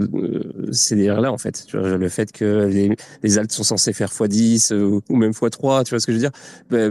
ces délires-là, en fait. Tu vois, le fait que les, les altes sont censés faire x10 euh, ou même x3, tu vois ce que je veux dire? Bah,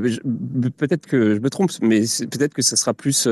Peut-être que je me trompe, mais peut-être que ça sera plus,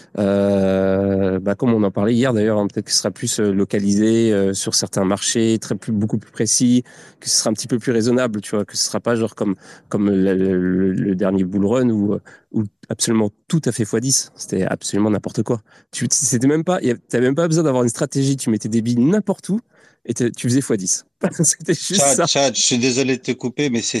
bah, comme on en parlait hier d'ailleurs, hein, peut-être que ce sera plus localisé sur certains marchés, très plus, beaucoup plus précis, que ce sera un petit peu plus raisonnable, tu vois, que ce sera pas genre comme comme le, le dernier bull run où, où absolument tout a fait x10. C'était absolument n'importe quoi. Tu c'était même pas, t'avais même pas besoin d'avoir une stratégie. Tu mettais des billes n'importe où et tu faisais x10. C'était juste ça. Chad, je suis désolé de te couper, mais c'est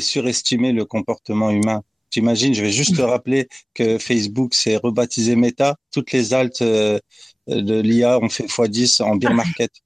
surestimer le comportement humain. T'imagines, je vais juste te rappeler que Facebook s'est rebaptisé Meta. Toutes les altes euh, de l'IA ont fait x10 en beer market.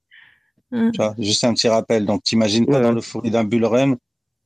Tu vois, juste un petit rappel. Donc, t'imagines pas dans le fourri d'un bull run.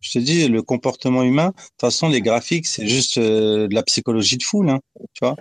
Je te dis, le comportement humain, de toute façon, les graphiques, c'est juste euh, de la psychologie de foule. Hein, tu vois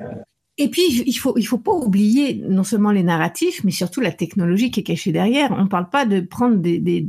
et puis, il faut, il faut pas oublier non seulement les narratifs, mais surtout la technologie qui est cachée derrière. On ne parle pas de prendre des, des,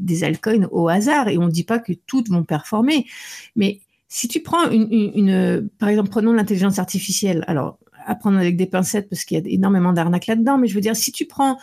des, altcoins au hasard et on ne dit pas que toutes vont performer. Mais si tu prends une, une, par exemple, prenons l'intelligence artificielle. Alors, à prendre avec des pincettes parce qu'il y a énormément d'arnaques là-dedans. Mais je veux dire, si tu prends,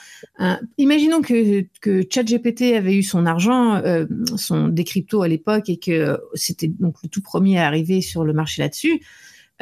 imaginons que, que ChatGPT avait eu son argent, euh, son des cryptos à l'époque et que c'était donc le tout premier à arriver sur le marché là-dessus.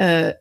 Euh,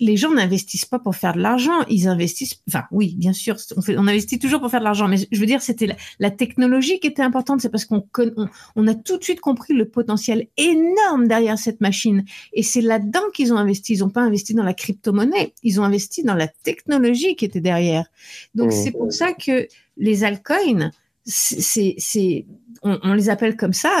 les gens n'investissent pas pour faire de l'argent, ils investissent. Enfin, oui, bien sûr, on, fait, on investit toujours pour faire de l'argent, mais je veux dire, c'était la, technologie qui était importante. C'est parce qu'on on, on, a tout de suite compris le potentiel énorme derrière cette machine, et c'est là-dedans qu'ils ont investi. Ils n'ont pas investi dans la crypto-monnaie, ils ont investi dans la technologie qui était derrière. Donc, mmh. c'est pour ça que les altcoins, c'est on, les appelle comme ça,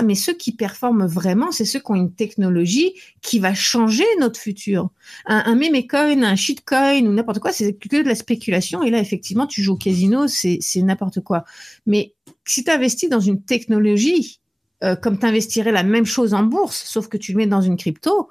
mais ceux qui performent vraiment, c'est ceux qui ont une technologie qui va changer notre futur. Un, meme coin, un shitcoin ou n'importe quoi, c'est que de la spéculation. Et là, effectivement, tu joues au casino, c'est n'importe quoi. Mais si tu investis dans une technologie, euh, comme tu investirais la même chose en bourse, sauf que tu le mets dans une crypto,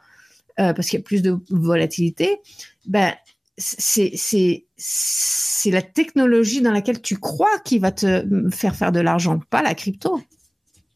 euh, parce qu'il y a plus de volatilité, ben, c'est la technologie dans laquelle tu crois qui va te faire faire de l'argent, pas la crypto.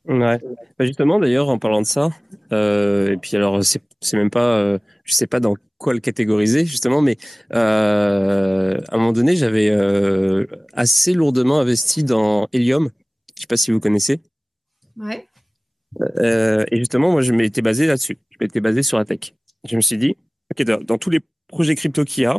Ouais. Bah, justement, d'ailleurs, en parlant de ça, euh, et puis alors, c'est même pas, euh, je sais pas dans quoi le catégoriser, justement, mais euh, à un moment donné, j'avais euh, assez lourdement investi dans Helium. Je sais pas si vous connaissez. Ouais. Et justement, moi, je m'étais basé là-dessus. Je m'étais basé sur la tech. Je me suis dit, ok, dans, dans tous les projets crypto qu'il y a,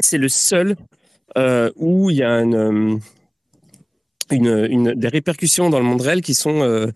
c'est le seul où il y a une une, des répercussions dans le monde réel qui sont euh,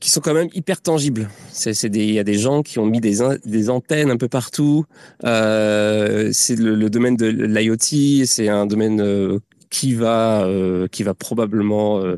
qui sont quand même hyper tangibles. Il y a des gens qui ont mis des, antennes un peu partout. Euh, c'est le, domaine de l'IoT, c'est un domaine euh, qui va euh, qui va probablement euh,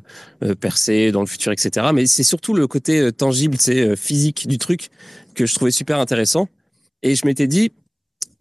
percer dans le futur, etc. Mais c'est surtout le côté tangible, c'est physique du truc que je trouvais super intéressant. Et je m'étais dit,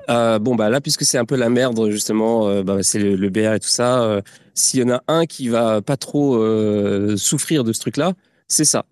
euh, bon, bah là, puisque c'est un peu la merde, justement, euh, bah, c'est le, BR et tout ça. Euh, s'il y en a un qui va pas trop souffrir de ce truc-là, c'est ça.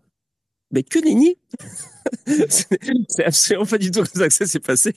Mais que nenni C'est absolument pas du tout comme ça que ça s'est passé.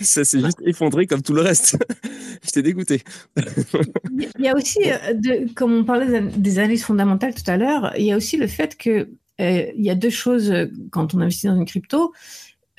Ça s'est juste effondré comme tout le reste. J'étais dégoûté. il y a aussi, comme on parlait des analyses fondamentales tout à l'heure, il y a aussi le fait que il y a deux choses quand on investit dans une crypto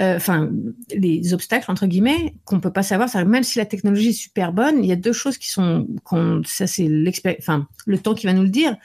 euh, enfin, les obstacles, entre guillemets, qu'on peut pas savoir. Même si la technologie est super bonne, il y a deux choses qui sont, ça c'est enfin, le temps qui va nous le dire.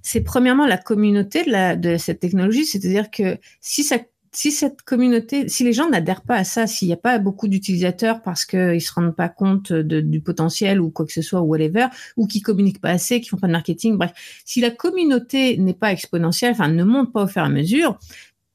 C'est premièrement la communauté de, cette technologie, c'est-à-dire que si ça si cette communauté, si les gens n'adhèrent pas à ça, s'il n'y a pas beaucoup d'utilisateurs parce qu'ils se rendent pas compte du potentiel ou quoi que ce soit ou whatever, ou qui communiquent pas assez, qui font pas de marketing, bref, si la communauté n'est pas exponentielle, enfin ne monte pas au fur et à mesure,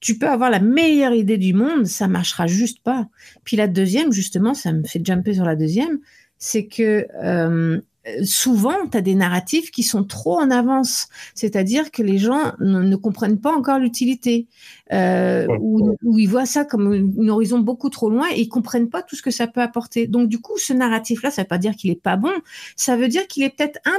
tu peux avoir la meilleure idée du monde, ça marchera juste pas. Puis la deuxième, justement, ça me fait jumper sur la deuxième, c'est que euh, souvent, tu as des narratifs qui sont trop en avance. C'est-à-dire que les gens ne, comprennent pas encore l'utilité. Euh, ou, ils voient ça comme un horizon beaucoup trop loin et ils comprennent pas tout ce que ça peut apporter. Donc, du coup, ce narratif-là, ça veut pas dire qu'il est pas bon. Ça veut dire qu'il est peut-être un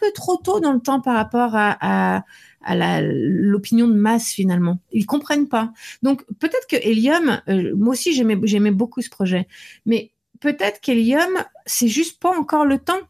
peu trop tôt dans le temps par rapport à, à l'opinion de masse finalement. Ils comprennent pas. Donc peut-être que Helium, euh, moi aussi j'aimais j'aimais beaucoup ce projet, mais peut-être qu'Helium c'est juste pas encore le temps.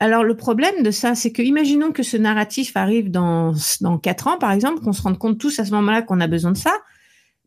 Alors le problème de ça, c'est que imaginons que ce narratif arrive dans dans quatre ans par exemple, qu'on se rende compte tous à ce moment-là qu'on a besoin de ça.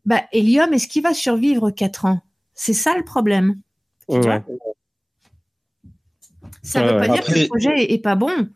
Bah Helium, est-ce qu'il va survivre quatre ans? C'est ça le problème. Ça ne veut pas dire que le projet est pas bon.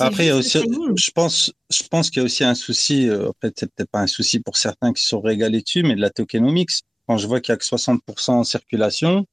Après, il y a aussi, je pense, je pense qu'il y a aussi un souci, euh, en fait, c'est peut-être pas un souci pour certains qui sont régalés dessus, mais de la tokenomics. Quand je vois qu'il y a que 60% en circulation,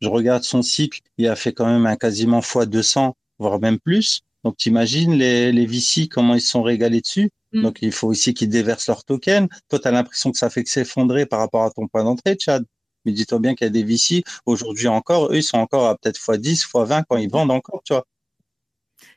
je regarde son cycle, il a fait quand même un quasiment fois 200, voire même plus. Donc, tu imagines les, les VC, comment ils sont régalés dessus. Mm. Donc, il faut aussi qu'ils déversent leurs tokens. Toi, tu as l'impression que ça fait que s'effondrer par rapport à ton point d'entrée, Chad. Mais dis-toi bien qu'il y a des VC, aujourd'hui encore, eux, ils sont encore à peut-être fois 10, fois 20 quand ils vendent encore, tu vois.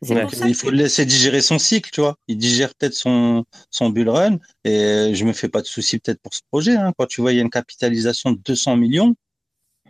Il faut le laisser digérer son cycle, tu vois. Il digère peut-être son, son bull run et je me fais pas de soucis peut-être pour ce projet. Hein. Quand tu vois, il y a une capitalisation de 200 millions.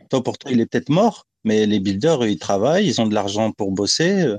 Toi, pour toi, il est peut-être mort, mais les builders, ils travaillent, ils ont de l'argent pour bosser.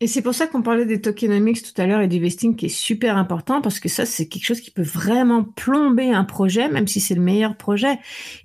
Et c'est pour ça qu'on parlait des tokenomics tout à l'heure et du vesting qui est super important parce que ça, c'est quelque chose qui peut vraiment plomber un projet, même si c'est le meilleur projet.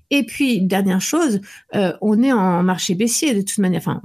Et puis, dernière chose, euh, on est en marché baissier de toute manière. Enfin,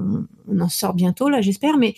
on, en sort bientôt là, j'espère, mais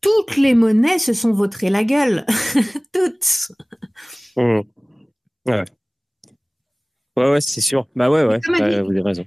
toutes les monnaies se sont vautrées la gueule. toutes. Mmh. Ouais. Ouais, ouais, c'est sûr. Bah ouais, ouais, vous avez raison.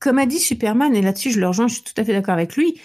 Comme a dit Superman, et là-dessus je le rejoins, je suis tout à fait d'accord avec lui,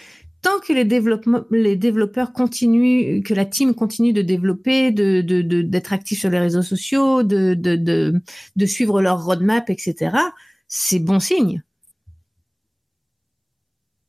tant que les, les développeurs continuent, que la team continue de développer, d'être de, de, actifs sur les réseaux sociaux, de, de, suivre leur roadmap, etc., c'est bon signe.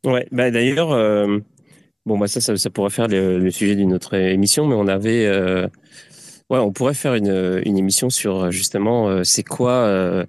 Ouais, bah d'ailleurs, euh, bon, bah ça, ça, pourrait faire le, sujet d'une autre émission, mais on avait. Euh, ouais, on pourrait faire une, une émission sur justement, euh, c'est quoi.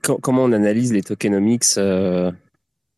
comment on analyse les tokenomics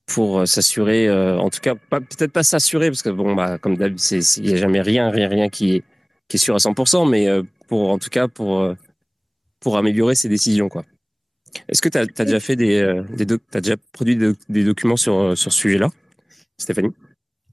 pour euh, s'assurer, euh, en tout cas, peut-être pas s'assurer, parce que bon, bah, comme d'habitude, il n'y a jamais rien, rien, rien qui est, qui est sûr à 100%, mais euh, pour, en tout cas, pour, pour améliorer ses décisions, quoi. Est-ce que tu as, déjà fait des, des as déjà produit des documents sur, sur ce sujet-là, Stéphanie?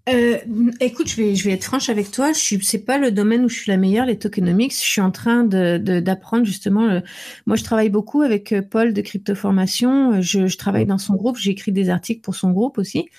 Euh, écoute, je vais, je vais être franche avec toi. Je suis, c'est pas le domaine où je suis la meilleure, les tokenomics. Je suis en train de, d'apprendre justement. moi, je travaille beaucoup avec euh, Paul de Cryptoformation. Je, je travaille dans son groupe. J'écris des articles pour son groupe aussi.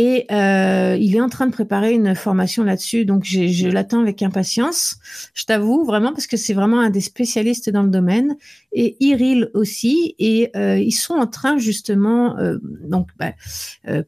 Et euh, il est en train de préparer une formation là-dessus, donc je l'attends avec impatience. Je t'avoue vraiment parce que c'est vraiment un des spécialistes dans le domaine. Et Iril aussi. Et euh, ils sont en train justement, euh, donc bah,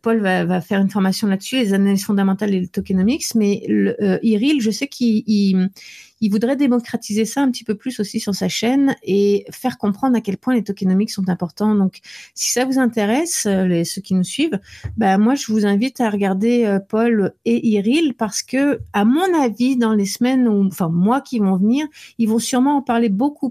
Paul va, va, faire une formation là-dessus, les analyses fondamentales et le tokenomics. Mais le, Iril, je sais qu'il il voudrait démocratiser ça un petit peu plus aussi sur sa chaîne et faire comprendre à quel point les tokenomics sont importants. Donc, si ça vous intéresse, euh, ceux qui nous suivent, bah, moi, je vous invite à regarder euh, Paul et Iril parce que, à mon avis, dans les semaines ou, enfin, mois qui vont venir, ils vont sûrement en parler beaucoup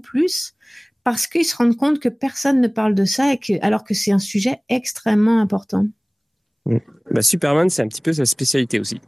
plus parce qu'ils se rendent compte que personne ne parle de ça alors que c'est un sujet extrêmement important. Bah, Superman, c'est un petit peu sa spécialité aussi.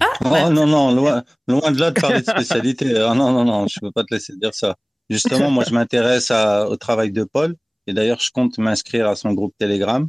Ah, oh, non, non, loin, loin de là de parler de spécialité. Ah, non, non, non, je ne peux pas te laisser dire ça. Justement, moi, je m'intéresse au travail de Paul. Et d'ailleurs, je compte m'inscrire à son groupe Telegram.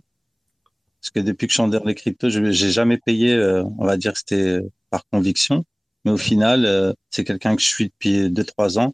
Parce que depuis que je suis en les cryptos, je n'ai jamais payé, euh, on va dire que c'était par conviction. Mais au final, euh, c'est quelqu'un que je suis depuis 2-3 ans.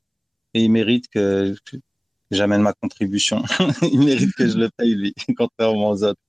Et il mérite que, que j'amène ma contribution. il mérite que je le paye, lui, contrairement aux autres.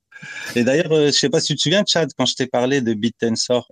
Et d'ailleurs, euh, je ne sais pas si tu te souviens, Chad, quand je t'ai parlé de BitTensor,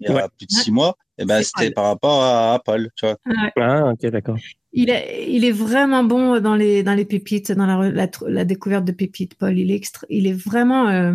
il y a plus de six mois, et eh ben, c'était par rapport à Apple. Tu vois. Ah, ok, d'accord. Il est, il est vraiment bon dans les, dans les pépites, dans la, la, découverte de pépites, Paul. Il est, extra, il est vraiment euh,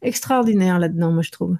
extraordinaire là-dedans, moi, je trouve.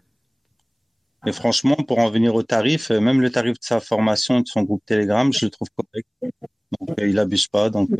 Et franchement, pour en venir au tarif, euh, même le tarif de sa formation de son groupe Telegram, je le trouve correct. Donc, euh, il n'abuse pas. Donc,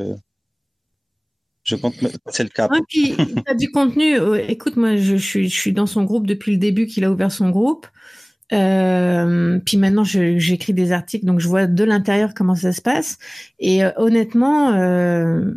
je compte c'est le cap. Ah, puis, il a du contenu. Écoute, moi, je, je, suis, je suis dans son groupe depuis le début qu'il a ouvert son groupe. Euh, puis maintenant, j'écris des articles, donc je vois de l'intérieur comment ça se passe. Et euh, honnêtement, euh,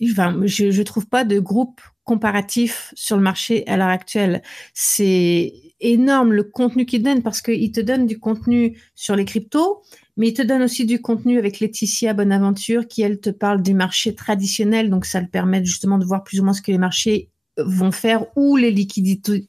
je ne trouve pas de groupe comparatif sur le marché à l'heure actuelle. C'est énorme le contenu qu'il donne parce qu'il te donne du contenu sur les cryptos, mais il te donne aussi du contenu avec Laetitia Bonaventure qui, elle, te parle du marché traditionnel. Donc, ça le permet justement de voir plus ou moins ce que les marchés vont faire, où les liquidités,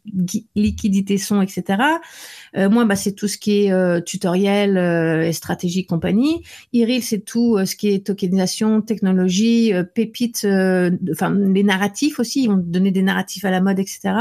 sont, etc. Euh, moi, bah, c'est tout ce qui est euh, tutoriel euh, et stratégie compagnie. Iril, c'est tout ce qui est tokenisation, technologie, pépites, enfin les narratifs aussi. Ils vont donner des narratifs à la mode, etc.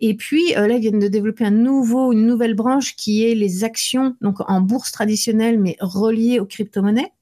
Et puis là, ils viennent de développer un nouveau, une nouvelle branche qui est les actions, donc en bourse traditionnelle, mais reliées aux crypto-monnaies.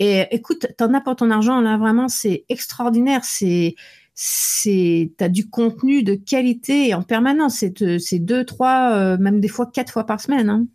Et écoute, t'en as pour ton argent, là, vraiment, c'est extraordinaire. C'est c'est, as du contenu de qualité en permanence. C'est, deux, trois, même des fois quatre fois par semaine. Hein.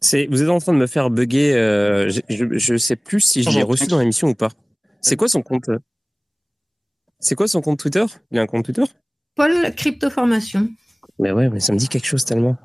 C'est, vous êtes en train de me faire bugger. je ne sais plus si je l'ai reçu dans l'émission ou pas. C'est quoi son compte C'est quoi son compte Twitter? Il a un compte Twitter? Paul Crypto Formation. Mais ouais, mais ça me dit quelque chose tellement.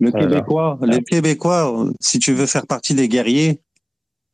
Le Québécois, les Québécois, si tu veux faire partie des guerriers.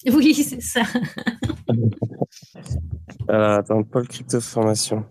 Oui, c'est ça. euh, attends, Paul Crypto Formation.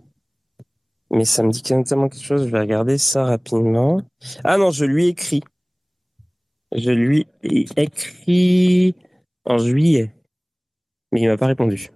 Mais ça me dit tellement quelque chose, je vais regarder ça rapidement. Ah non, je lui écris. Je lui ai écrit en juillet. Mais il m'a pas répondu.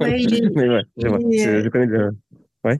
Ouais, il est... Mais ouais, je, vois. je connais le. Ouais.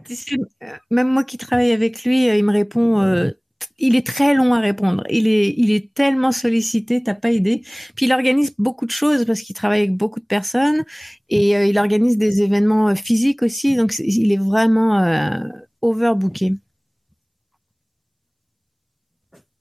Même moi qui travaille avec lui, euh, il me répond euh, il est très long à répondre. Il est, il est tellement sollicité, t'as pas idée. Puis il organise beaucoup de choses parce qu'il travaille avec beaucoup de personnes et euh, il organise des événements euh, physiques aussi. Donc il est vraiment euh, overbooké.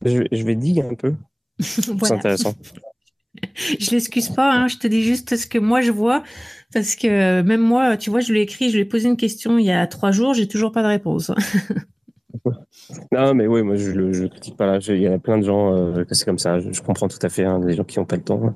Je, je, vais dire un peu. C'est intéressant. je l'excuse pas, hein, je te dis juste ce que moi je vois parce que même moi, tu vois, je lui ai écrit, je lui ai posé une question il y a trois jours, j'ai toujours pas de réponse. Non, mais oui, moi je ne critique pas là. Il y a plein de gens euh, que c'est comme ça. Je, comprends tout à fait, hein, des gens qui n'ont pas le temps.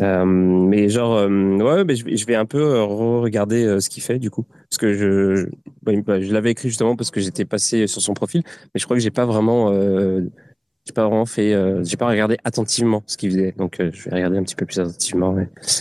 Euh, mais genre, euh, ouais, mais je, vais un peu regarder ce qu'il fait du coup, parce que je, bah, je l'avais écrit justement parce que j'étais passé sur son profil, mais je crois que j'ai pas vraiment, j'ai pas vraiment fait, j'ai pas regardé attentivement ce qu'il faisait. Donc je vais regarder un petit peu plus attentivement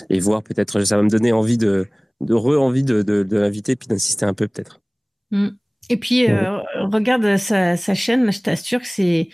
et, voir peut-être, ça va me donner envie de, de re envie de, de, de l'inviter puis d'insister un peu peut-être. Mm. Et puis, euh, regarde sa, sa, chaîne, je t'assure que c'est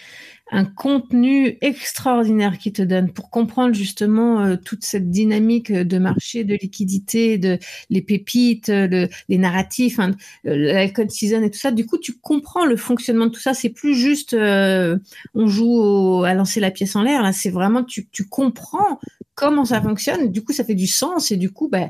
un contenu extraordinaire qui te donne pour comprendre justement euh, toute cette dynamique de marché, de liquidité, de les pépites, le, les narratifs, hein, la code season et tout ça. Du coup, tu comprends le fonctionnement de tout ça. C'est plus juste euh, on joue à lancer la pièce en l'air. Là, c'est vraiment tu, tu comprends comment ça fonctionne. Du coup, ça fait du sens et du coup, bah,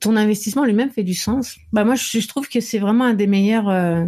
ton investissement lui-même fait du sens. Bah moi, je, trouve que c'est vraiment un des meilleurs. Euh,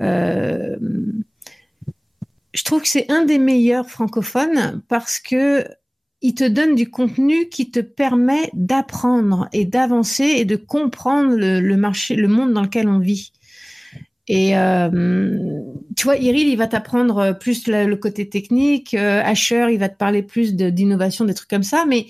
euh, je trouve que c'est un des meilleurs francophones parce que il te donne du contenu qui te permet d'apprendre et d'avancer et de comprendre le, marché, le monde dans lequel on vit. Et euh, tu vois, Iril, il va t'apprendre plus le, côté technique. Asher, il va te parler plus d'innovation, des trucs comme ça. Mais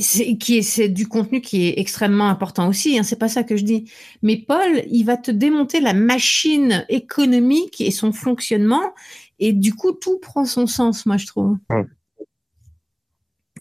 c'est qui c'est du contenu qui est extrêmement important aussi hein, c'est pas ça que je dis. Mais Paul il va te démonter la machine économique et son fonctionnement. Et du coup tout prend son sens moi je trouve.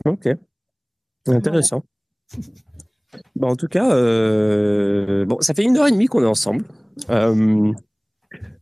Ok. Intéressant. Bon, en tout cas euh, bon ça fait une heure et demie qu'on est ensemble. Euh,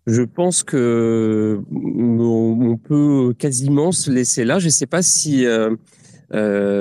je pense que on peut quasiment se laisser là. Je sais pas si euh,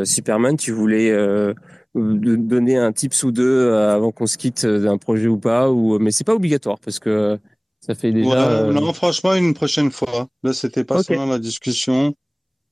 Superman, tu voulais euh, donner un tips ou deux euh, avant qu'on se quitte d'un projet ou pas, ou mais c'est pas obligatoire parce que ça fait déjà. non, franchement, une prochaine fois. Là, c'était pas seulement la discussion,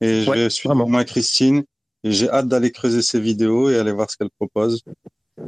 et je vais suivre moi Christine. Et j'ai hâte d'aller creuser ses vidéos et aller voir ce qu'elle propose.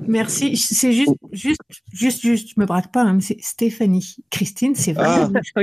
Merci. C'est juste, juste, juste, juste, je me braque pas, hein, c'est Stéphanie. Christine, c'est vraiment ah.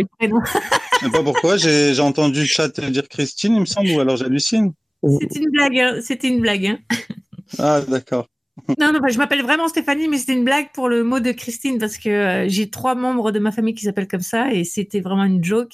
Je sais pas pourquoi, j'ai entendu le chat dire Christine, il me semble, ou alors j'hallucine. C'était une blague. Hein. C'était une blague. Hein. Ah, d'accord. Non, non, je m'appelle vraiment Stéphanie, mais c'était une blague pour le mot de Christine parce que euh, j'ai trois membres de ma famille qui s'appellent comme ça et c'était vraiment une joke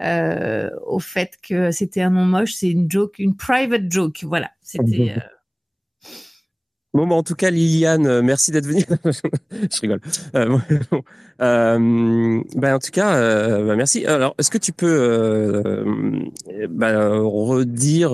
euh, au fait que c'était un nom moche. C'est une joke, une private joke. Voilà. C'était. Euh, bon, en tout cas, Liliane, merci d'être venue. je rigole. ben, en tout cas, ben, merci. Alors, est-ce que tu peux ben, redire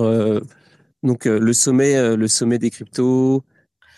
donc euh, le sommet, euh, le sommet des cryptos.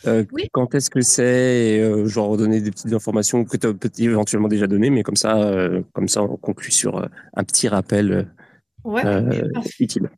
Euh, quand est-ce que c'est et genre donner des petites informations que tu as peut-être éventuellement déjà données, mais comme ça, comme ça, on conclut sur un petit rappel utile.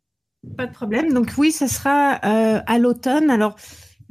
Pas de problème. Donc oui, ça sera à l'automne. Alors,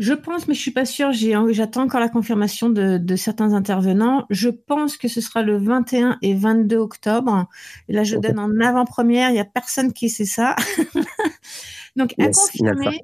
je pense, mais je suis pas sûre. J'attends encore la confirmation de, de, certains intervenants. Je pense que ce sera le 21 et 22 octobre. Et là, je donne en avant-première. Il y a personne qui sait ça. Donc, à confirmer.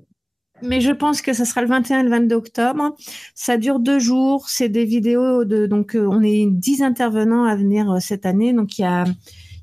Mais je pense que ça sera le 21 et le 22 octobre. Ça dure deux jours. C'est des vidéos de, donc, euh, on est 10 intervenants à venir euh, cette année. Donc, il y a,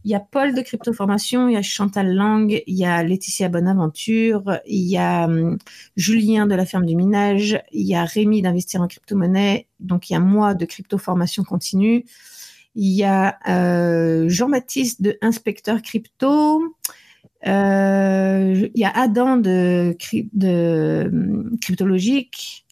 Il y a Paul de Crypto Formation, il y a Chantal Lang, il y a Laetitia Bonaventure, il y a hum, Julien de la ferme du minage, il y a Rémi d'investir en crypto-monnaie, donc il y a moi de Crypto Formation continue, il y a euh, Jean-Baptiste de Inspecteur Crypto, euh, il y a Adam de, hum, Cryptologique,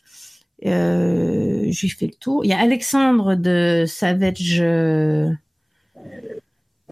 euh, j'ai fait le tour. Il y a Alexandre de Savage,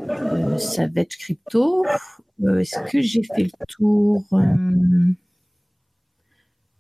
euh, euh, Savage Crypto. Est-ce que j'ai fait le tour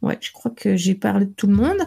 Ouais, je crois que j'ai parlé de tout le monde.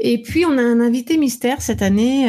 Et puis, on a un invité mystère cette année,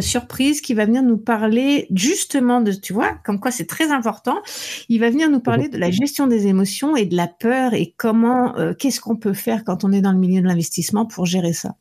surprise, qui va venir nous parler justement de, tu vois, comme quoi c'est très important. Il va venir nous parler de la gestion des émotions et de la peur et comment, qu'est-ce qu'on peut faire quand on est dans le milieu de l'investissement pour gérer ça.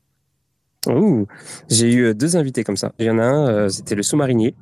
j'ai eu deux invités comme ça. Il y en a un, c'était le sous-marinier,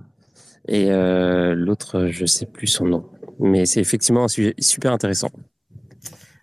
et l'autre, je sais plus son nom. Mais c'est effectivement un sujet super intéressant.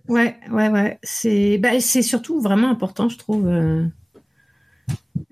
Ouais, ouais, ouais. C'est bah, surtout vraiment important, je trouve, euh,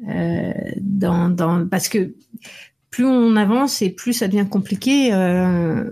euh, dans, dans, parce que plus on avance et plus ça devient compliqué. Euh,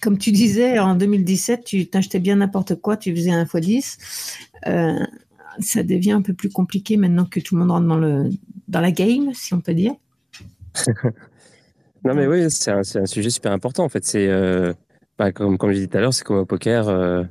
comme tu disais, en 2017, tu t'achetais bien n'importe quoi, tu faisais un x10. ça devient un peu plus compliqué maintenant que tout le monde rentre dans, le, dans la game, si on peut dire. non, mais oui, c'est un, un, sujet super important. En fait, c'est bah, comme, comme je disais tout à l'heure, c'est comme au poker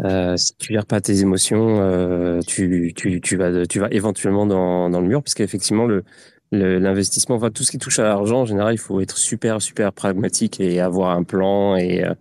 euh, si tu gères pas tes émotions, euh, tu, tu, tu, vas, tu vas éventuellement dans, dans le mur, parce qu'effectivement, le, l'investissement, enfin tout ce qui touche à l'argent, en général, il faut être super, super pragmatique et avoir un plan et, euh,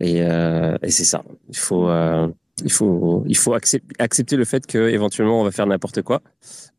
et, euh, et c'est ça. Il faut, euh, il faut, il faut accepter, le fait que éventuellement on va faire n'importe quoi.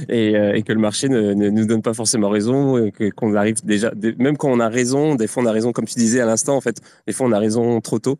et, et, que le marché ne, ne, nous donne pas forcément raison, que qu'on arrive déjà, même quand on a raison, des fois on a raison, comme tu disais à l'instant, en fait, des fois on a raison trop tôt.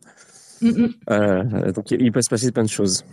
Euh, donc il peut se passer plein de choses.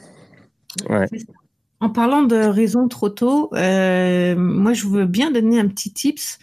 En parlant de raison trop tôt, euh, moi je veux bien donner un petit tips.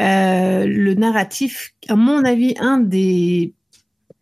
Euh, le narratif, à mon avis, un des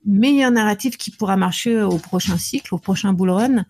meilleurs narratifs qui pourra marcher au prochain cycle, au prochain bull run,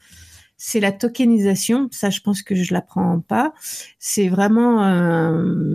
c'est la tokenisation. Ça, je pense que je l'apprends pas. C'est vraiment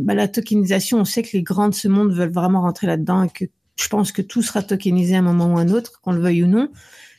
bah, la tokenisation. On sait que les grands de ce monde veulent vraiment rentrer là-dedans et que je pense que tout sera tokenisé à un moment ou à un autre, qu'on le veuille ou non.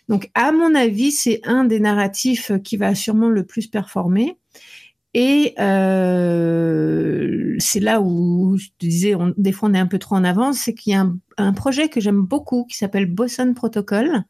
Donc, à mon avis, c'est un des narratifs qui va sûrement le plus performer. Et euh, c'est là où je te disais, des fois on est un peu trop en avance, c'est qu'il y a un, projet que j'aime beaucoup qui s'appelle Boson Protocol,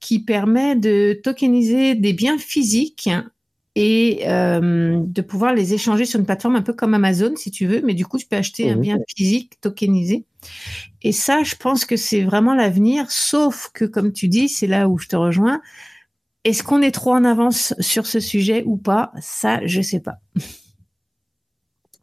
qui permet de tokeniser des biens physiques et euh, de pouvoir les échanger sur une plateforme un peu comme Amazon si tu veux, mais du coup tu peux acheter un mmh bien physique tokenisé. Et ça, je pense que c'est vraiment l'avenir, sauf que comme tu dis, c'est là où je te rejoins. Est-ce qu'on est trop en avance sur ce sujet ou pas? Ça, je sais pas.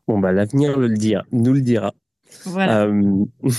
Bon bah l'avenir le dira, nous le dira. Voilà. Euh, et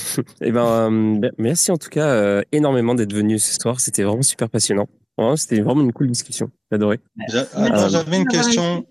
eh ben, euh, ben, merci en tout cas euh, énormément d'être venu ce soir. C'était vraiment super passionnant. C'était vraiment une cool discussion. J'ai adoré. J'avais une question.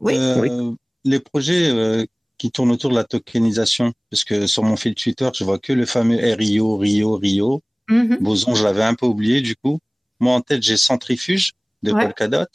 Oui. Euh, les projets euh, qui tournent autour de la tokenisation, parce que sur mon fil Twitter, je vois que le fameux Rio, Rio, Rio. Mm-hmm. Boson, je l'avais un peu oublié du coup. Moi, en tête, j'ai Centrifuge de ouais. Polkadot.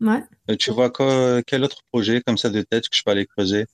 Ouais. Euh, tu vois quoi, quel autre projet comme ça de tête que je peux aller creuser?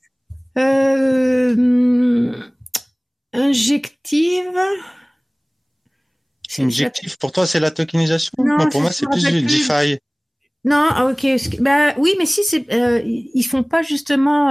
Injective. Injectif, pour toi, c'est la tokenisation? Non, pour moi, c'est plus du DeFi. Non, ah, ok. Bah, oui, mais si, c'est, euh, ils font pas justement.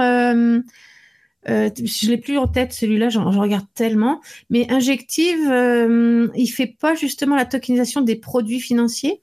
Euh, je l'ai plus en tête celui-là, j'en, regarde tellement. Mais Injective, euh, il fait pas justement la tokenisation des produits financiers?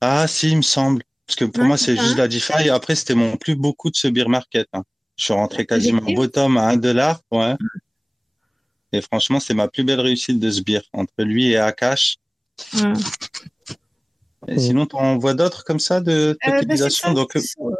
Ah, si, il me semble. Parce que pour moi, c'est juste la DeFi. Après, c'était mon plus beaucoup de ce beer market. Hein. Je suis rentré quasiment bottom à 1 dollar. Ouais. Et franchement, c'est ma plus belle réussite de ce beer entre lui et Akash. Et sinon, tu en vois d'autres comme ça de euh, bah,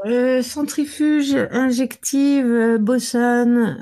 euh, Centrifuge, Injective, Boson,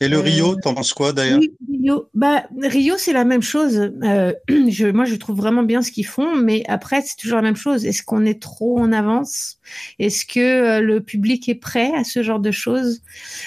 et le Rio, euh, t'en penses quoi d'ailleurs? Rio, bah, Rio c'est la même chose. Euh, je, moi, je trouve vraiment bien ce qu'ils font, mais après, c'est toujours la même chose. Est-ce qu'on est trop en avance? Est-ce que euh, le public est prêt à ce genre de choses?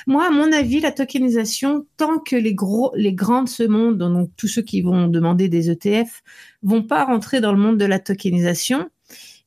Moi, à mon avis, la tokenisation, tant que les gros, les grands de ce monde, donc tous ceux qui vont demander des ETF, vont pas rentrer dans le monde de la tokenisation,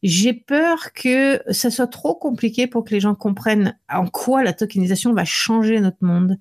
j'ai peur que ça soit trop compliqué pour que les gens comprennent en quoi la tokenisation va changer notre monde.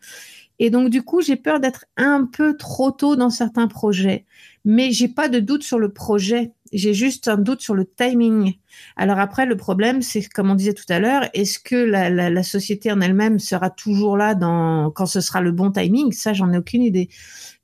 Et donc, du coup, j'ai peur d'être un peu trop tôt dans certains projets. Mais j'ai pas de doute sur le projet. J'ai juste un doute sur le timing. Alors après, le problème, c'est comme on disait tout à l'heure, est-ce que la, société en elle-même sera toujours là dans, quand ce sera le bon timing? Ça, j'en ai aucune idée.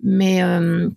Mais euh,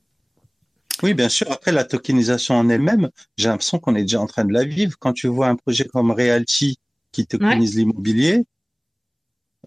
oui, bien sûr. Après, la tokenisation en elle-même, j'ai l'impression qu'on est déjà en train de la vivre. Quand tu vois un projet comme Realty qui tokenise l'immobilier,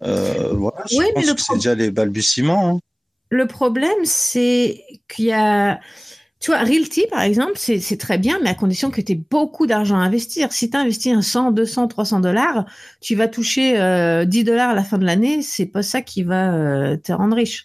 voilà, je pense que c'est déjà les balbutiements. Hein. Le problème, c'est qu'il y a. Tu vois, Realty, par exemple, c'est très bien, mais à condition que tu aies beaucoup d'argent à investir. Si tu investis un 100, 200, 300 dollars, tu vas toucher 10 euh, dollars à la fin de l'année. C'est pas ça qui va euh, te rendre riche.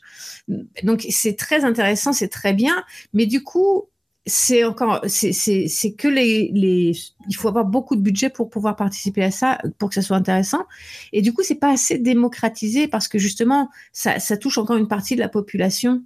Donc, c'est très intéressant, c'est très bien. Mais du coup, c'est encore, c'est que les, les, il faut avoir beaucoup de budget pour pouvoir participer à ça, pour que ça soit intéressant. Et du coup, c'est pas assez démocratisé parce que justement, ça, ça touche encore une partie de la population.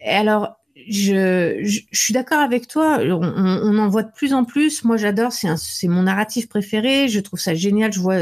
Et alors, je, je, suis d'accord avec toi. On, on, en voit de plus en plus. Moi, j'adore. C'est mon narratif préféré. Je trouve ça génial. Je vois,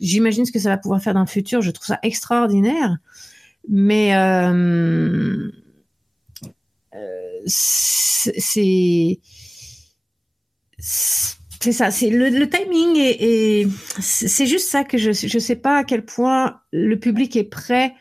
j'imagine ce que ça va pouvoir faire dans le futur. Je trouve ça extraordinaire. Mais euh, c'est c'est ça, c'est le, timing et, c'est juste ça que je je sais pas à quel point le public est prêt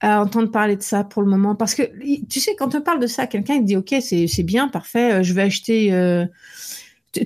à entendre parler de ça pour le moment. Parce que tu sais quand on parle de ça quelqu'un dit ok c'est c'est bien parfait euh, je vais acheter euh,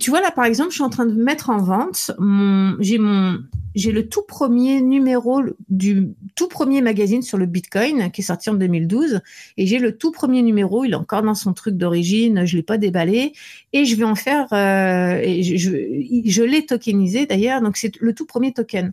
tu vois là par exemple je suis en train de mettre en vente mon j'ai mon j'ai le tout premier numéro du tout premier magazine sur le Bitcoin qui est sorti en 2012 et j'ai le tout premier numéro, il est encore dans son truc d'origine, je l'ai pas déballé et je vais en faire, euh, et je, l'ai tokenisé d'ailleurs, donc c'est le tout premier token.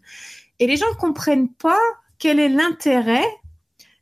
Et les gens comprennent pas quel est l'intérêt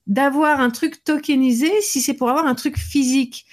d'avoir un truc tokenisé si c'est pour avoir un truc physique.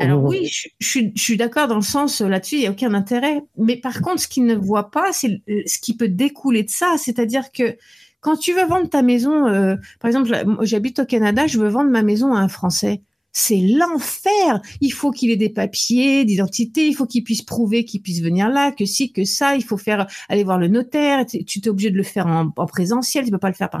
Alors oui, je, suis d'accord dans le sens euh, là-dessus, il n'y a aucun intérêt. Mais par contre, ce qu'ils ne voient pas, c'est ce qui peut découler de ça. C'est-à-dire que quand tu veux vendre ta maison, euh, par exemple, j'habite au Canada, je veux vendre ma maison à un Français. C'est l'enfer. Il faut qu'il ait des papiers d'identité, il faut qu'il puisse prouver qu'il puisse venir là, que si, que ça. Il faut faire aller voir le notaire. Tu es obligé de le faire en, en présentiel, tu peux pas le faire par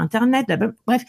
internet. Bref,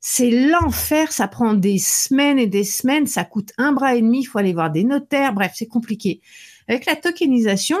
c'est l'enfer, ça prend des semaines et des semaines, ça coûte un bras et demi, il faut aller voir des notaires, bref, c'est compliqué. Avec la tokenisation,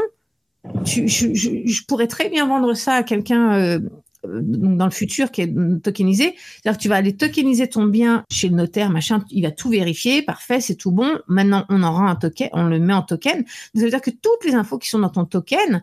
je, pourrais très bien vendre ça à quelqu'un euh, dans le futur qui est tokenisé. C'est-à-dire que tu vas aller tokeniser ton bien chez le notaire, machin, il va tout vérifier, parfait, c'est tout bon. Maintenant, on en rend un token, on le met en token. Ça veut dire que toutes les infos qui sont dans ton token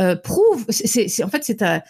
euh, prouvent, c'est en fait, c'est ta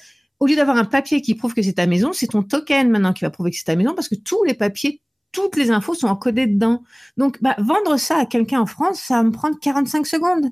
au lieu d'avoir un papier qui prouve que c'est ta maison, c'est ton token maintenant qui va prouver que c'est ta maison parce que tous les papiers, toutes les infos sont encodées dedans. Donc, bah, vendre ça à quelqu'un en France, ça va me prendre 45 secondes.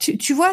Tu, vois,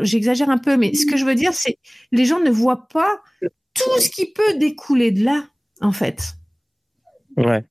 j'exagère un peu, mais ce que je veux dire, c'est les gens ne voient pas tout ce qui peut découler de là, en fait. Ouais.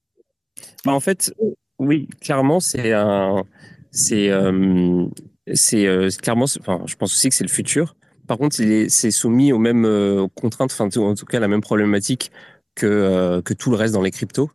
Bah, en fait, oui, clairement, c'est un. C'est. Euh, euh, clairement. Je pense aussi que c'est le futur. Par contre, c'est soumis aux mêmes euh, contraintes, enfin, en tout cas, la même problématique que, euh, que tout le reste dans les cryptos.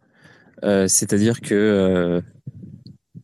Euh, c'est-à-dire que,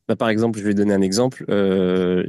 bah, par exemple, je vais donner un exemple.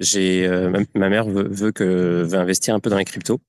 j'ai ma, mère veut, que veut investir un peu dans les cryptos.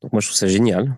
Donc moi, je trouve ça génial.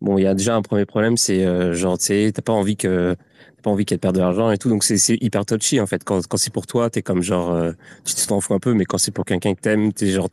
Bon, il y a déjà un premier problème, c'est genre, tu sais, t'as pas envie que pas envie qu'elle perde de l'argent et tout. Donc c'est hyper touchy en fait. Quand, quand c'est pour toi, t'es comme genre, tu t'en fous un peu, mais quand c'est pour quelqu'un que t'aimes, t'es genre,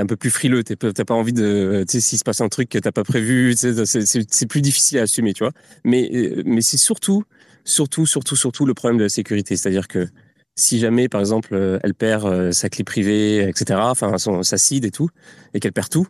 un peu plus frileux, t'as pas envie de, tu sais, s'il se passe un truc que t'as pas prévu, c'est plus difficile à assumer, tu vois. Mais, euh, mais c'est surtout, surtout, surtout, surtout le problème de la sécurité. C'est-à-dire que si jamais, par exemple, euh, elle perd euh, sa clé privée, etc., enfin, son, sa seed et tout, et qu'elle perd tout,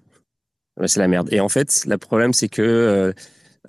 bah, c'est la merde. Et en fait, le problème, c'est que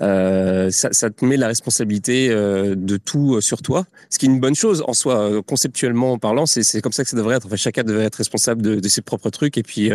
euh, ça, ça, te met la responsabilité euh, de tout euh, sur toi, ce qui est une bonne chose en soi, conceptuellement parlant, c'est comme ça que ça devrait être. En fait, chacun devrait être responsable de, de ses propres trucs et puis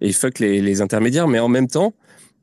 et fuck les, les, intermédiaires, mais en même temps,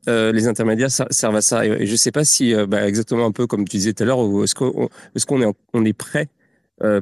les intermédiaires servent à ça. Et, je sais pas si, bah, exactement un peu comme tu disais tout à l'heure, est-ce qu'on est, qu'on est, on est prêt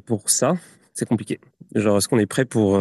pour ça? C'est compliqué. Genre, est-ce qu'on est prêt pour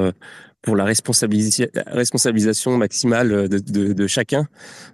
pour la responsabilisation maximale de, de, de chacun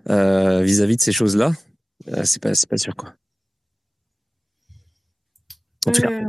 vis-à-vis -vis de ces choses-là? euh, c'est pas, pas sûr, quoi. Euh,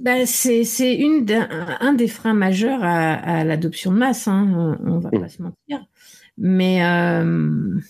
bah, c'est un des freins majeurs à, l'adoption de masse, hein, on, va mm. pas se mentir. Mais, euh,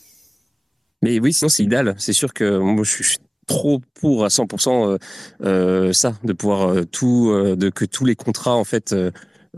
Mais oui, sinon c'est idéal. C'est sûr que moi, je, suis trop pour à 100% ça, de pouvoir tout, de que tous les contrats en fait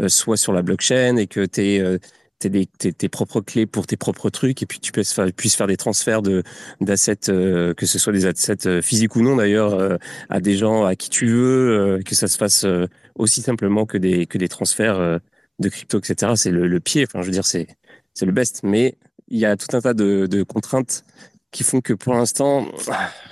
soient sur la blockchain et que tu aies tes, tes, propres clés pour tes propres trucs et puis tu puisses faire, des transferts de d'assets, que ce soit des assets physiques ou non d'ailleurs, à des gens à qui tu veux, que ça se fasse aussi simplement que des que des transferts de crypto, etc. C'est le, le, pied. Enfin, je veux dire, c'est c'est le best. Mais il y a tout un tas de, de contraintes qui font que pour l'instant,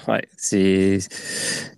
ouais, c'est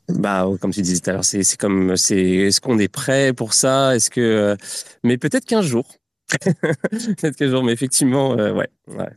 bah comme tu disais tout à l'heure, c'est c'est comme c'est est-ce qu'on est prêt pour ça? Est-ce que mais peut-être qu'un jour, peut-être qu'un jour, mais effectivement, euh, ouais, ouais.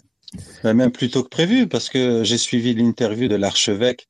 Bah, même plus tôt que prévu, parce que j'ai suivi l'interview de l'archevêque,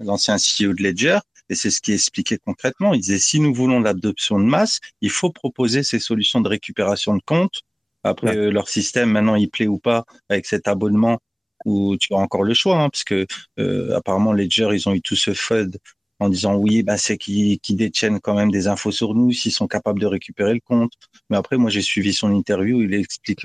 l'ancien CEO de Ledger, et c'est ce qui expliqué concrètement. Il disait si nous voulons l'adoption de masse, il faut proposer ces solutions de récupération de comptes. Après, euh, leur système, maintenant, il plaît ou pas avec cet abonnement où tu as encore le choix, hein, parce que euh, apparemment Ledger, ils ont eu tout ce FUD en disant oui, bah, c'est qu'ils qui détiennent quand même des infos sur nous, s'ils sont capables de récupérer le compte. Mais après, moi, j'ai suivi son interview, il explique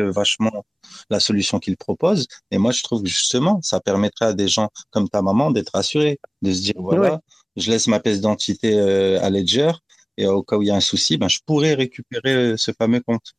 vachement la solution qu'il propose. Et moi, je trouve que justement, ça permettrait à des gens comme ta maman d'être rassurés, de se dire, voilà, je laisse ma pièce d'identité euh, à Ledger et au cas où il y a un souci, ben, je pourrais récupérer euh, ce fameux compte.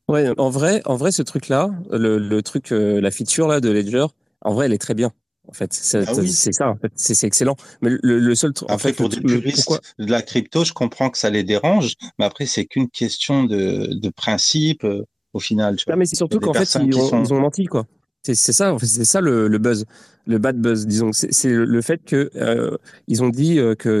Ouais, en vrai, en vrai, ce truc-là, le, le truc, euh, la feature là de Ledger, en vrai, elle est très bien. En fait, c'est ah ça. En fait, c'est excellent. Mais le, le seul en fait, pour des puristes de la crypto, je comprends que ça les dérange, mais après, c'est qu'une question de, de principe au final. Tu vois. mais c'est surtout qu'en fait, ils ont, ils ont, menti, quoi. C'est ça, c'est ça le, le, buzz, le bad buzz, disons. C'est le fait que euh, ils ont dit que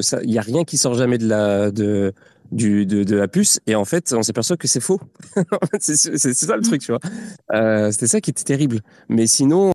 ça, il y a rien qui sort jamais de la de du, de, de la puce et en fait on s'aperçoit que c'est faux c'est ça le truc tu vois euh, c'était ça qui était terrible mais sinon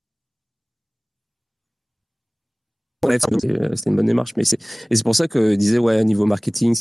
c'était une bonne démarche. Mais c'est, et c'est pour ça que je disais, ouais, niveau marketing,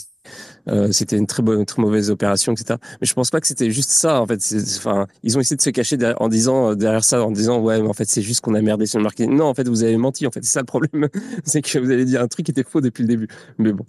euh, c'était une très bonne, très mauvaise opération, etc. Mais je pense pas que c'était juste ça, en fait. enfin, ils ont essayé de se cacher derrière, en disant, derrière ça, en disant, ouais, mais en fait, c'est juste qu'on a merdé sur le marketing. Non, en fait, vous avez menti, en fait. C'est ça le problème. c'est que vous avez dit un truc qui était faux depuis le début. Mais bon.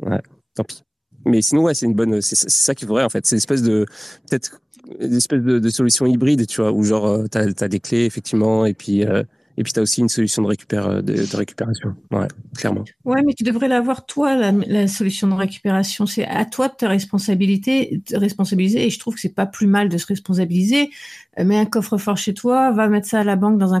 Ouais, tant pis. Mais sinon, ouais, c'est une bonne, c'est, ça qu'il faudrait, en fait. C'est une espèce de, peut-être, une espèce de, de, solution hybride, tu vois, où genre, euh, t'as, as des clés, effectivement, et puis, euh, et puis, tu as aussi une solution de, récupère, euh, de, de, récupération. Ouais, clairement. Ouais, mais tu devrais l'avoir, toi, la, la, solution de récupération. C'est à toi de te responsabiliser, te responsabiliser. Et je trouve que c'est pas plus mal de se responsabiliser. Euh, mets un coffre-fort chez toi, va mettre ça à la banque dans un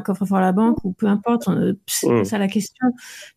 coffre-fort à la banque ou peu importe. Euh, c'est mmh. ça la question.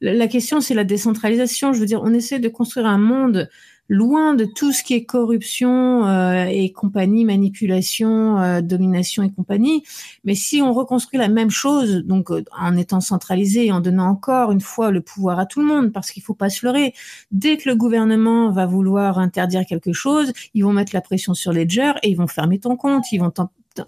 La, la question, c'est la décentralisation. Je veux dire, on essaie de construire un monde loin de tout ce qui est corruption euh, et compagnie, manipulation, euh, domination et compagnie. Mais si on reconstruit la même chose, donc euh, en étant centralisé et en donnant encore une fois le pouvoir à tout le monde, parce qu'il faut pas se leurrer, dès que le gouvernement va vouloir interdire quelque chose, ils vont mettre la pression sur Ledger et ils vont fermer ton compte, ils vont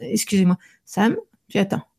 excusez-moi, Sam, tu attends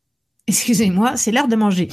excusez-moi, c'est l'heure de manger.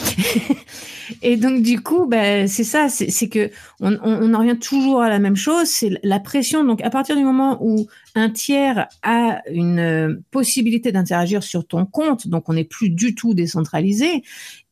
et donc du coup, ben, c'est ça, c'est que on, on, en revient toujours à la même chose, c'est la pression. Donc à partir du moment où un tiers a une euh, possibilité d'interagir sur ton compte, donc on n'est plus du tout décentralisé,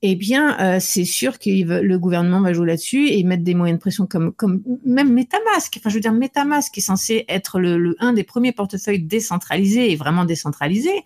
eh bien, euh, c'est sûr que le gouvernement va jouer là-dessus et mettre des moyens de pression comme, comme même MetaMask. Enfin, je veux dire, MetaMask est censé être le, le un des premiers portefeuilles décentralisés et vraiment décentralisés.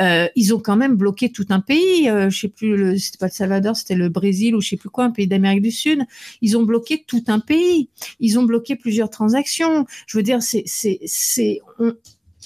Euh, ils ont quand même bloqué tout un pays. Euh, je sais plus, c'était pas le Salvador, c'était le Brésil ou je sais plus quoi, un pays d'Amérique du Sud. Ils ont bloqué tout un pays. Ils ont bloqué plusieurs transactions. Je veux dire, c'est, c'est, c'est,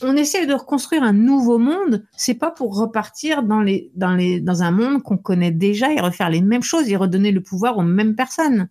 on essaie de reconstruire un nouveau monde, c'est pas pour repartir dans les dans les dans un monde qu'on connaît déjà et refaire les mêmes choses et redonner le pouvoir aux mêmes personnes.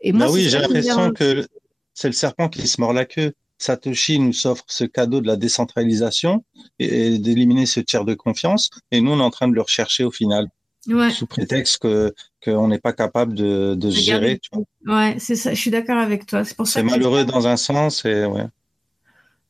Et moi, bah oui, j'ai l'impression que c'est le serpent qui se mord la queue. Satoshi nous offre ce cadeau de la décentralisation et, d'éliminer ce tiers de confiance, et nous on est en train de le rechercher au final. Sous prétexte que qu'on n'est pas capable de, de gérer. Tu Ouais, c'est ça. Je suis d'accord avec toi. C'est pour ça. C'est malheureux dans un sens et ouais.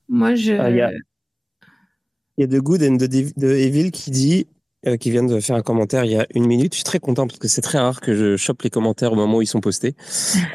Moi, je. Ah, il y, a, y a The Good and the, Evil qui dit, euh, qui vient de faire un commentaire il y a une minute. Je suis très content parce que c'est très rare que je chope les commentaires au moment où ils sont postés.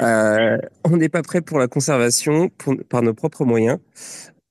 Euh, on n'est pas prêt pour la conservation par nos propres moyens.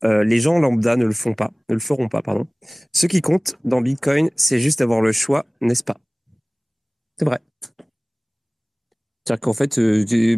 Euh, les gens lambda ne le font pas, ne le feront pas, pardon. Ce qui compte dans Bitcoin, c'est juste d'avoir le choix, n'est-ce pas? C'est vrai. C'est-à-dire qu'en fait,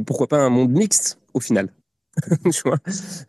pourquoi pas un monde mixte au final? tu vois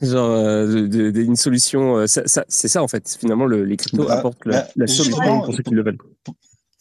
genre euh, une solution euh, ça, c'est ça en fait finalement le, les cryptos bah, apportent la, bah, solution pour ceux qui le veulent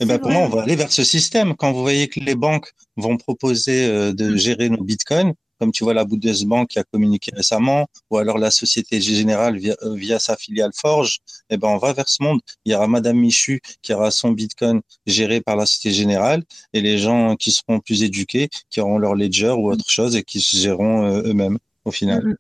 Eh ben, pour moi, on va aller vers ce système. Quand vous voyez que les banques vont proposer euh, de mm. gérer nos bitcoins, comme tu vois la Bundesbank qui a communiqué récemment, ou alors la Société Générale via, euh, via sa filiale Forge, eh ben, on va vers ce monde. Il y aura Madame Michu qui aura son bitcoin géré par la Société Générale et les gens qui seront plus éduqués, qui auront leur ledger ou autre chose et qui se géreront euh, eux-mêmes au final. Mm,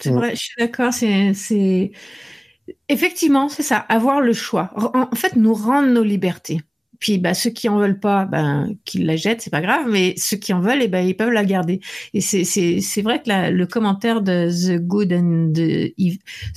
c'est vrai, je suis d'accord. C'est effectivement, c'est ça, avoir le choix. En fait, nous rendre nos libertés. Puis bah, ceux qui en veulent pas, ben qu'ils la jettent, c'est pas grave. Mais ceux qui en veulent, eh ben ils peuvent la garder. Et c'est c'est vrai que le commentaire de the good and the,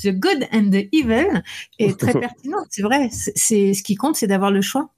the good and the evil est très pertinent. C'est vrai. C'est ce qui compte, c'est d'avoir le choix.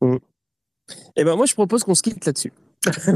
Mm. Et eh ben moi je propose qu'on se quitte là-dessus.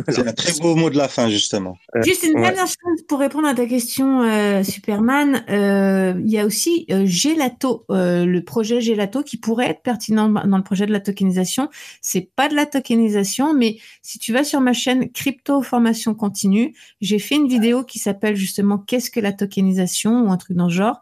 C'est un très beau mot de la fin, justement. Euh, Juste une dernière chose pour répondre à ta question, euh, Superman. Euh, il y a aussi Gelato, le projet Gelato, qui pourrait être pertinent dans le projet de la tokenisation. C'est pas de la tokenisation, mais si tu vas sur ma chaîne Crypto Formation Continue, j'ai fait une vidéo qui s'appelle justement Qu'est-ce que la tokenisation? ou un truc dans ce genre.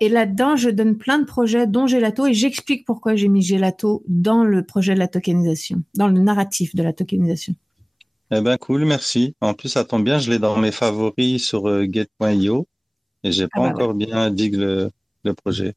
Et là-dedans, je donne plein de projets, dont Gelato, et j'explique pourquoi j'ai mis Gelato dans le projet de la tokenisation, dans le narratif de la tokenisation. Eh ben cool, merci. En plus, ça tombe bien, je l'ai dans mes favoris sur euh, get.io et j'ai pas ah bah encore bien dit le, le projet.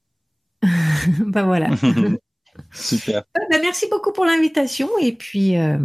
bah voilà. Super. Bah, merci beaucoup pour l'invitation et puis euh,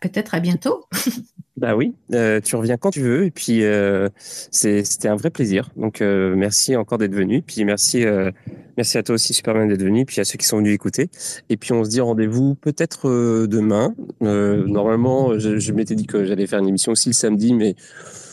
peut-être à bientôt. Bah oui, euh, tu reviens quand tu veux. Et puis, euh, c'était un vrai plaisir. Donc, euh, merci encore d'être venu. Puis, merci, euh, merci à toi aussi, Superman, d'être venu. Puis, à ceux qui sont venus écouter. Et puis, on se dit rendez-vous peut-être demain. normalement, je, je m'étais dit que j'allais faire une émission aussi le samedi, mais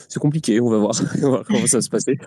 c'est compliqué. On va voir, on va voir comment ça va se passer.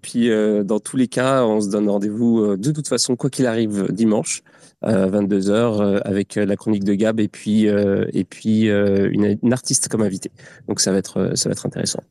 puis, dans tous les cas, on se donne rendez-vous de toute façon, quoi qu'il arrive, dimanche. 22h euh, avec euh, la chronique de Gab et puis euh, et puis une, une, artiste comme invité. Donc ça va être ça va être intéressant.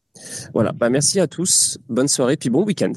Voilà. Bah merci à tous. Bonne soirée puis bon week-end.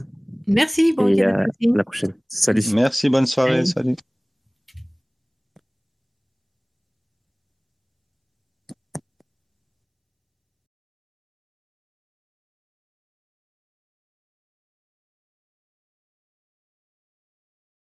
Merci. Bon week-end. à la prochaine. Salut. Merci. Bonne soirée. Salut.